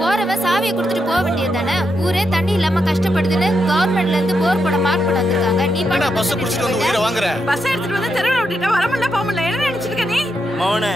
போறவன் சாவியை கொடுத்துட்டு போக வேண்டியது தானே? ஊரே தண்ணி இல்லாம கஷ்டப்படுதுன்னு கவர்மெண்ட்ல இருந்து போர் போட மார்க் பண்ண வந்திருக்காங்க. நீ என்னடா பஸ் புடிச்சிட்டு வந்து உயிரை வாங்குற? பஸ் எடுத்துட்டு வந்து தெருவில் விட்டுட்டா வர முடியல போக முடியல. என்ன நினைச்சிட்டு இருக்க நீ? மவனே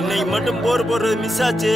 இன்னைக்கு மட்டும் போர் போடுறது மிஸ் ஆச்சு.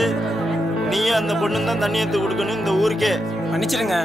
நீயும் அந்த பொண்ணு தான் தண்ணி எடுத்து கொடுக்கணும் இந்த ஊருக்கே. மன்னிச்சிடுங்க.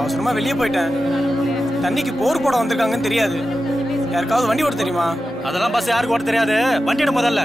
அவசரமா வெளியே போயிட்டேன். தண்ணிக்கு போர் போட வந்திருக்காங்கன்னு தெரியாது. யாருக்காவது வண்டி ஓட்ட தெரியுமா? அதெல்லாம் பஸ் யாருக்கு ஓட்ட தெரியாது. வண்டி எடு முதல்ல.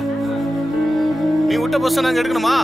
நீ விட்ட பஸ் நாங்க எடுக்கணுமா?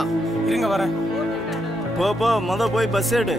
இருங்க வரேன். போ போ முத போய் பஸ் எடு.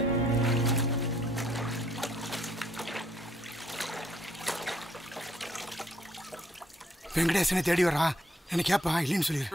வெங்கடேசனை தேடி வரான் என்ன கேட்பான் இல்லைன்னு சொல்லிடு.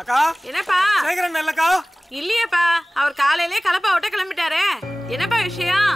அக்கா? என்னப்பா? சேகரன் இல்லக்கா. இல்லையேப்பா. அவர் காலையிலே கலப்பா விட்ட கிளம்பிட்டாரே. என்னப்பா விஷயம்?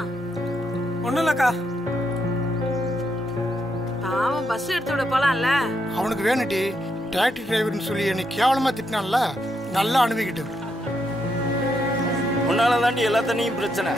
ஒண்ணும் இல்லக்கா. பாவம் பஸ் எடுத்து விட போலாம்ல. அவனுக்கு வேணுட்டி டாக்ஸி டிரைவர்னு சொல்லி என்னை கேவலமா திட்டினான்ல. நல்லா அனுபவிக்கிட்டு. உன்னால தாண்டி எல்லா தண்ணியும் பிரச்சனை.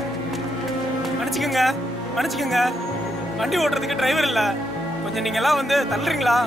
மன்னிச்சுக்கோங்க மன்னிச்சுக்கோங்க. வண்டி ஓட்டுறதுக்கு டிரைவர் இல்ல. கொஞ்சம் நீங்க எல்லாம் வந்து தள்ளுறீங்களா?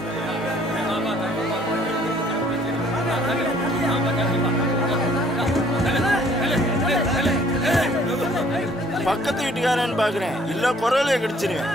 பக்கத்து வீட்டுக்காரன்னு பாக்குறேன். இல்ல குரலே கிடைச்சிருவேன்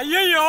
ஐயோ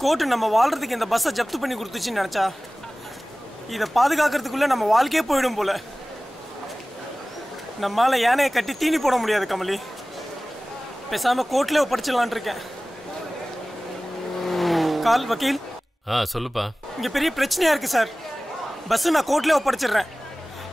கோர்ட்டு நம்ம வாழ்றதுக்கு இந்த பஸ்ஸை ஜப்து பண்ணி கொடுத்துச்சுன்னு நினச்சா? இதை பாதுகாக்கிறதுக்குள்ள நம்ம வாழ்க்கையே போயிடும் போல. நம்மால யானையை கட்டி தீனி போட முடியாது கமலி. பேசாம கோர்ட்ல ஒப்படைச்சிடலான் இருக்கேன். கால் வக்கீல். ஆ சொல்லுப்பா. இங்க பெரிய பிரச்சனையா இருக்கு சார். பஸ் நான் கோர்ட்ல ஒப்படைச்சிடுறேன்.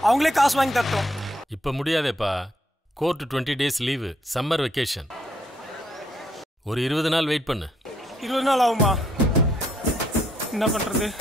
அவங்களே காசு வாங்கி தரட்டும். இப்போ முடியாதேப்பா. Court twenty days leave summer vacation. ஒரு இருபது நாள் வெயிட் பண்ணு. இருபது நாள் ஆகுமா? என்ன பண்றது?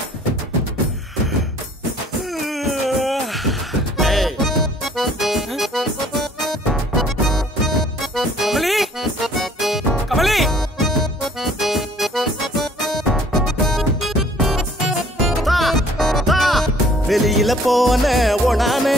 வெளியில போன ஒனானே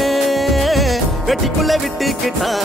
வெட்டிக்குள்ள விட்டுக்கிட்டான்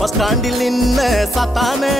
பஸ் ஸ்டாண்டில் நின்ன சத்தானே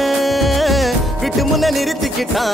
விட்டு முன்ன நிறுத்திக்கிட்டான்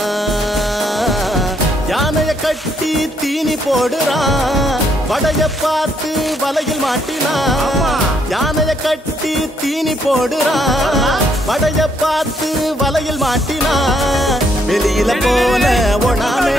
யானைய கட்டி தீனி போடுறான் வடைய பார்த்து வலையில் மாட்டினான் யானைய கட்டி தீனி போடுறான் வடைய பார்த்து வலையில் மாட்டினான் வெளியில போன ஒனானே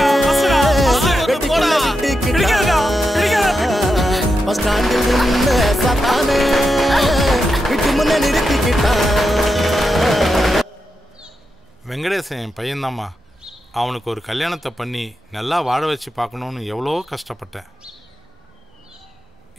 வெட்டிக்குள்ள விட்டுக்கிட்டான் பஸ் ஸ்டாண்டில் நின்று சத்தானே. விட்டு முன்ன நிறுத்திக்கிட்டான் வெங்கடேசன் என் பையன்தாம்மா. அவனுக்கு ஒரு கல்யாணத்தை பண்ணி நல்லா வாழ வச்சு பார்க்கணுன்னு எவ்வளோ கஷ்டப்பட்டேன்.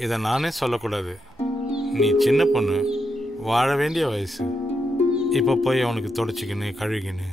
இதை நானே சொல்லக்கூடாது. நீ சின்ன பொண்ணு வாழ வேண்டிய வயசு. இப்போ போய் அவனுக்கு தொடச்சிக்கின்னு கழுவிக்கின்னு.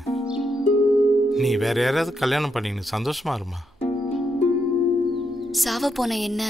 நீ வேற யாராவது கல்யாணம் பண்ணிக்கின்னு சந்தோஷமா இருமா? சாவ போன என்ன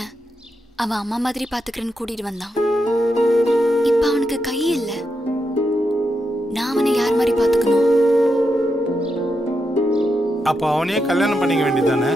அவன் அம்மா மாதிரி பாத்துக்கிறேன்னு கூட்டிட்டு வந்தான். இப்ப அவனுக்கு கை இல்ல. நான் அவனை யார் மாதிரி பாத்துக்கணும்? அப்போ அவனையே கல்யாணம் பண்ணிக்க வேண்டியதானே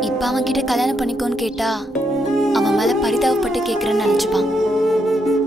இப்ப அவன் கிட்ட கல்யாணம் பண்ணிக்கோன்னு கேட்டா அவன் மேல பரிதாபப்பட்டு கேக்குறேன்னு நினைச்சுப்பான்.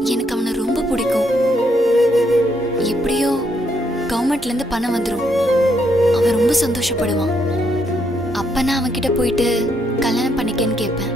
எனக்கு அவனை ரொம்ப பிடிக்கும். எப்படியோ கவர்மெண்ட்ல இருந்து பணம் வந்துடும் அவன் ரொம்ப சந்தோஷப்படுவான். அப்ப நான் அவன் கிட்ட போயிட்டு கல்யாணம் பண்ணிக்கன்னு கேட்பேன்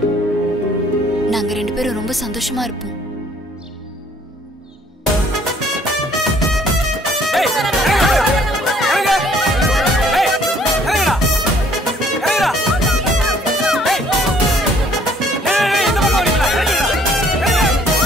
நாங்க ரெண்டு பேரும் ரொம்ப சந்தோஷமா இருப்போம்.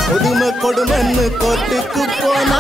கொடுமை கொடுமைன்னு கோர்ட்டுக்கு போனா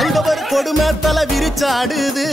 அங்க ஒரு கொடுமை தலை விரிச்சாடுது.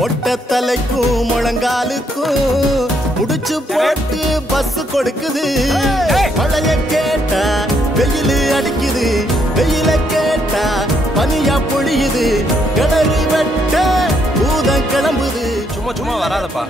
மொட்டை தலைக்கும் முழங்காலுக்கும் முடிச்சு போட்டு பஸ் கொடுக்குது. மழைய கேட்டா வெயில் அடிக்குது. வெயில கேட்டா பனியா பொழியுது. கிணறு வெட்ட பூதம் கிளம்புது. சும்மா சும்மா வராதப்பா.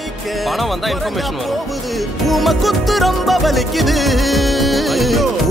பணம் வந்தா இன்ஃபர்மேஷன் வரும். பூம குத்து ரொம்ப வலிக்குது.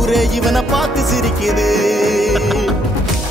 ஊரே இவனை பார்த்து சிரிக்குது.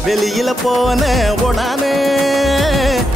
வெளியில போன ஓடானே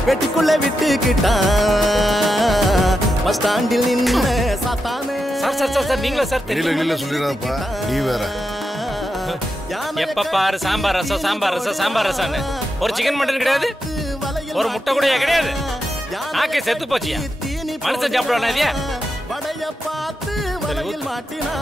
வெட்டிக்குள்ள விட்டுக்கிட்டான். பஸ் ஸ்டாண்டில் நின்ன சாத்தானே. சார் சார் சார் சார் நீங்களா சார்? இல்ல இல்ல சொல்லிடாதப்பா நீ வேற. எப்ப பாரு சாம்பார் ரசம் சாம்பார் ரசம் சாம்பார் ரசம்னு. ஒரு சிக்கன் மட்டன் கிடையாது? ஒரு முட்டை கூடயா கிடையாது? நாக்கே செத்து போச்சியா? மனுஷன் சாப்பிடுவானா வடைய பார்த்து வலையில் மாட்டினா.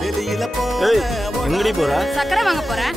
வெளியில எங்கடி போற? சக்கரை வாங்க போறேன்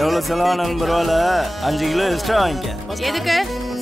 எவ்வளவு செலவானாலும் பரவாயில்ல. அஞ்சு கிலோ எக்ஸ்ட்ரா வாங்கிக்க. எதுக்கு?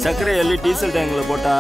சர்க்கரை எள்ளி டீசல் டேங்க்ல போட்டா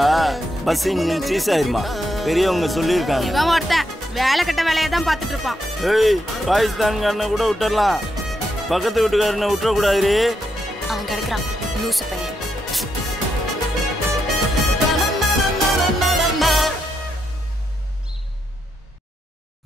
பஸ் இன்ஜின் சீஸ் ஆயிருமா? பெரியவங்க சொல்லியிருக்காங்க. இவன் ஒருத்தன். வேலை கட்ட வேலையை தான் பார்த்துட்டு இருப்பான். ஏய் பாகிஸ்தான்காரனை கூட விட்டுறலாம். பக்கத்து வீட்டுக்காரனை விட்டுறக்கூடாதுரி அவன் கிடக்குறான். லூசு பையன்.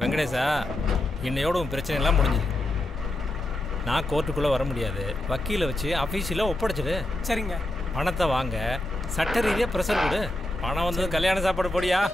வெங்கடேசா இன்னையோட உன் பிரச்சனை எல்லாம் முடிஞ்சுது. நான் கோர்ட்டுக்குள்ளே வர முடியாது. வக்கீலை வச்சு அஃபீஷியலாக ஒப்படைச்சிடு. சரிங்க. பணத்தை வாங்க. சட்ட ரீதியாக ப்ரெஷர் கொடு. பணம் வந்தது கல்யாண சாப்பாடு போடியா?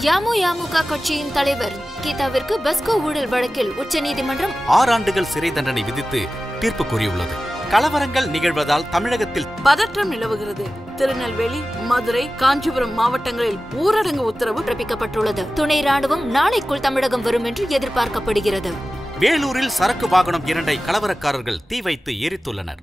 யாமுயாமுகா கட்சியின் தலைவர் கீதாவிற்கு பஸ்கோ ஊழல் வழக்கில் உச்சநீதிமன்றம் ஆறு ஆண்டுகள் சிறை தண்டனை விதித்து தீர்ப்பு கூறியுள்ளது. கலவரங்கள் நிகழ்வதால் தமிழகத்தில் பதற்றம் நிலவுகிறது. திருநெல்வேலி மதுரை காஞ்சிபுரம் மாவட்டங்களில் ஊரடங்கு உத்தரவு பிறப்பிக்கப்பட்டுள்ளது. துணை ராணுவம் நாளைக்குள் தமிழகம் வரும் என்று எதிர்பார்க்கப்படுகிறது. வேலூரில் சரக்கு வாகனம் இரண்டை கலவரக்காரர்கள் தீ வைத்து எரித்துள்ளனர்.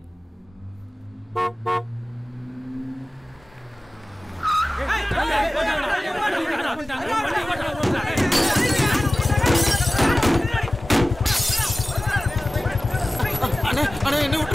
என்ன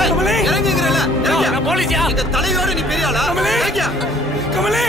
கமலி! இந்த தலையோட நீ பெரிய ஆளா கமலி கமலி!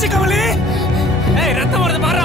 என்னாச்சு கமலி? ஏய் ரத்தம் வருது பாரு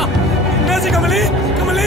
என்னாச்சு கமலி? கமலி?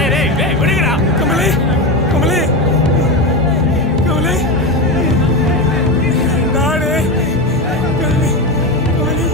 ஏய் டேய் டேய் விடுங்கடா. கமலி? கமலி? கமலி? நானே. கமலி? கமலி?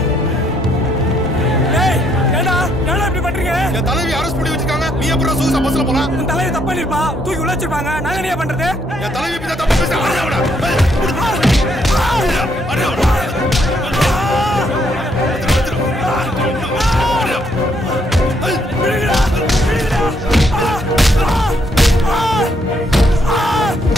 ஏய் ஏடா ஏடா இப்படி பண்றீங்க? என் தலைவி அரெஸ்ட் பண்ணி வச்சிருக்காங்க. நீ அப்புறம் சூசா பஸ்ல போனா? உன் தலையை தப்பு பண்ணிருப்பா. தூக்கி உள்ள வச்சிருப்பாங்க. நாங்க என்ன பண்றது? என் தலைவி இப்படி தப்பு பேசுறேன்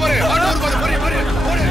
வருது பாரு. ஆட்டோ வருது பாரு பாரு பாரு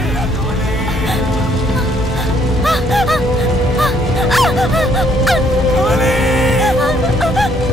கமலி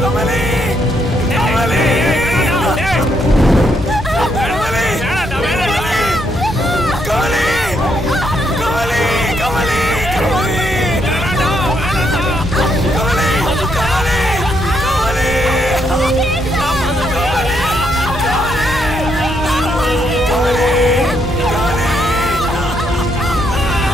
கமலி கமலி.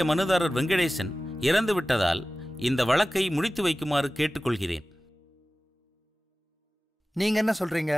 கேஸுடைய மனுதாரர் வெங்கடேசன் இறந்து விட்டதால் இந்த வழக்கை முடித்து வைக்குமாறு கேட்டுக்கொள்கிறேன். நீங்க என்ன சொல்றீங்க?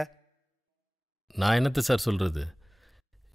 நான் என்னத்த சார் சொல்கிறது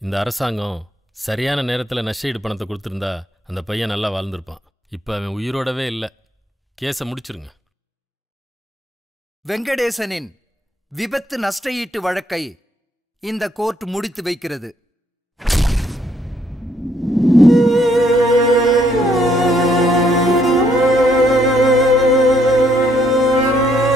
இந்த அரசாங்கம் சரியான நேரத்தில் நஷ்டஈடு பணத்தை கொடுத்துருந்தா அந்த பையன் நல்லா வாழ்ந்திருப்பான். இப்போ அவன் உயிரோடவே இல்லை. கேஸை முடிச்சிருங்க. வெங்கடேசனின் விபத்து நஷ்டஈட்டு வழக்கை இந்த கோர்ட் முடித்து வைக்கிறது.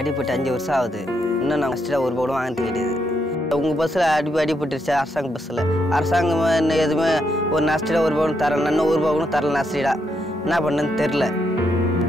அடிபட்டு அஞ்சு வருஷம் ஆகுது. இன்னும் நான் ஃபஸ்ட்டாக ஒரு பவுடம் வாங்கிட்டு கிடையாது. உங்கள் பஸ்ஸில் அடி அடிபட்டுருச்சு அரசாங்க பஸ்ஸில் அரசாங்கம் என்ன எதுவுமே ஒரு நஷ்டீடா ஒரு பவுன் தரல. இன்னும் ஒரு பவுனும் தரல நஷ்டீடா என்ன பண்ணுன்னு தெரில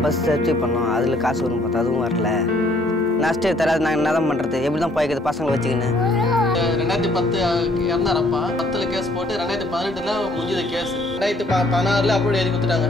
பஸ் சர்ச்சை பண்ணோம். அதில் காசு வரும் பார்த்தா அதுவும் வரல. நஷ்டம் தராது. நாங்கள் என்ன தான் பண்ணுறது எப்படி தான் போய்க்குது பசங்களை வச்சுக்கின்னு? ரெண்டாயிரத்தி பத்து இறந்தாரப்பா. பத்தில் கேஸ் போட்டு ரெண்டாயிரத்தி பதினெட்டுல முடிஞ்சது கேஸ் ரெண்டாயிரத்தி ப பதினாறுல அப்படி எழுதி கொடுத்துட்டாங்க.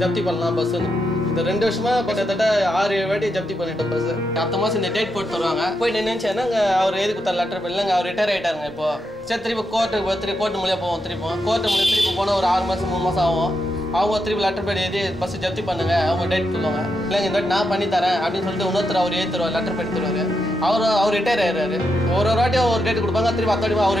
ஜப்தி பண்ணலாம் பஸ்ஸுன்னு இந்த ரெண்டு வருஷமா கிட்டத்தட்ட ஆறு ஏழு வாட்டி ஜப்தி பண்ணிட்டோம் பஸ் அடுத்த மாதம் இந்த டேட் போட்டு தருவாங்க. போய் நினைச்சேன்னா அவர் எழுதி கொடுத்த லெட்டர் இல்லைங்க அவர் ரிட்டையர் ஆயிட்டாருங்க இப்போ. சரி திருப்பி கோர்ட்டுக்கு போய் திருப்பி கோர்ட்டு மூலியம் போவோம் திருப்பி கோர்ட்டு மூலியம் திருப்பி போனால் ஒரு ஆறு மாதம் மூணு மாதம் ஆகும். அவங்க திருப்பி லெட்டர் பேட் எழுதி பஸ் ஜப்தி பண்ணுங்க அவங்க டேட் சொல்லுவாங்க இல்லைங்க இந்த வாட்டி நான் பண்ணி தரேன் அப்படின்னு சொல்லிட்டு இன்னொருத்தர் அவர் எழுதி தருவார் லெட்டர் பேட் தருவார். அவர் அவர் ரிட்டையர் ஆயிடுறாரு. ஒரு ஒரு வாட்டி ஒரு டேட் கொடுப்பாங்க திருப்பி அத்தாடி அவர்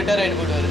ரிட்டையர் ஆகிட்டு போயிடுவார்.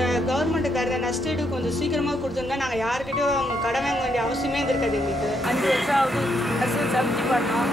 இந்த கவர்மெண்ட் தர நஷ்டீடு கொஞ்சம் சீக்கிரமாக கொடுத்துருந்தா நாங்கள் யாருக்கிட்டையும் கடன் வாங்க வேண்டிய அவசியமே இருந்திருக்காது எங்களுக்கு. அஞ்சு வருஷம் ஆகுது. பஸ் சப்ஜி பண்ணோம்.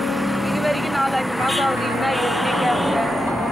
இது வரைக்கும் நாலு அஞ்சு மாதம் ஆகுது. என்ன எப்படி கேட்கல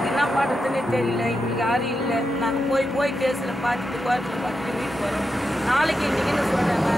என்ன பண்ணுறதுன்னே தெரியல. எங்களுக்கு யாரும் இல்லை. நாங்கள் போய் போய் கேஸில் பார்த்துட்டு கோர்ட்டில் பார்த்துட்டு வீட்டுக்கு வரோம். நாளைக்கு இன்றைக்கின்னு சொல்கிறாங்க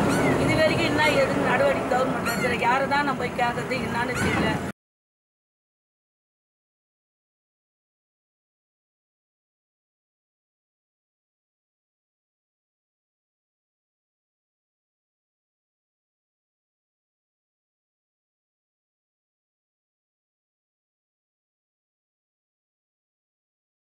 இது வரைக்கும் என்ன எதுக்கு நடவடிக்கை கவர்மெண்ட் எடுக்கிற யாரை தான் நான் போய் கேட்கறது என்னன்னு தெரியல.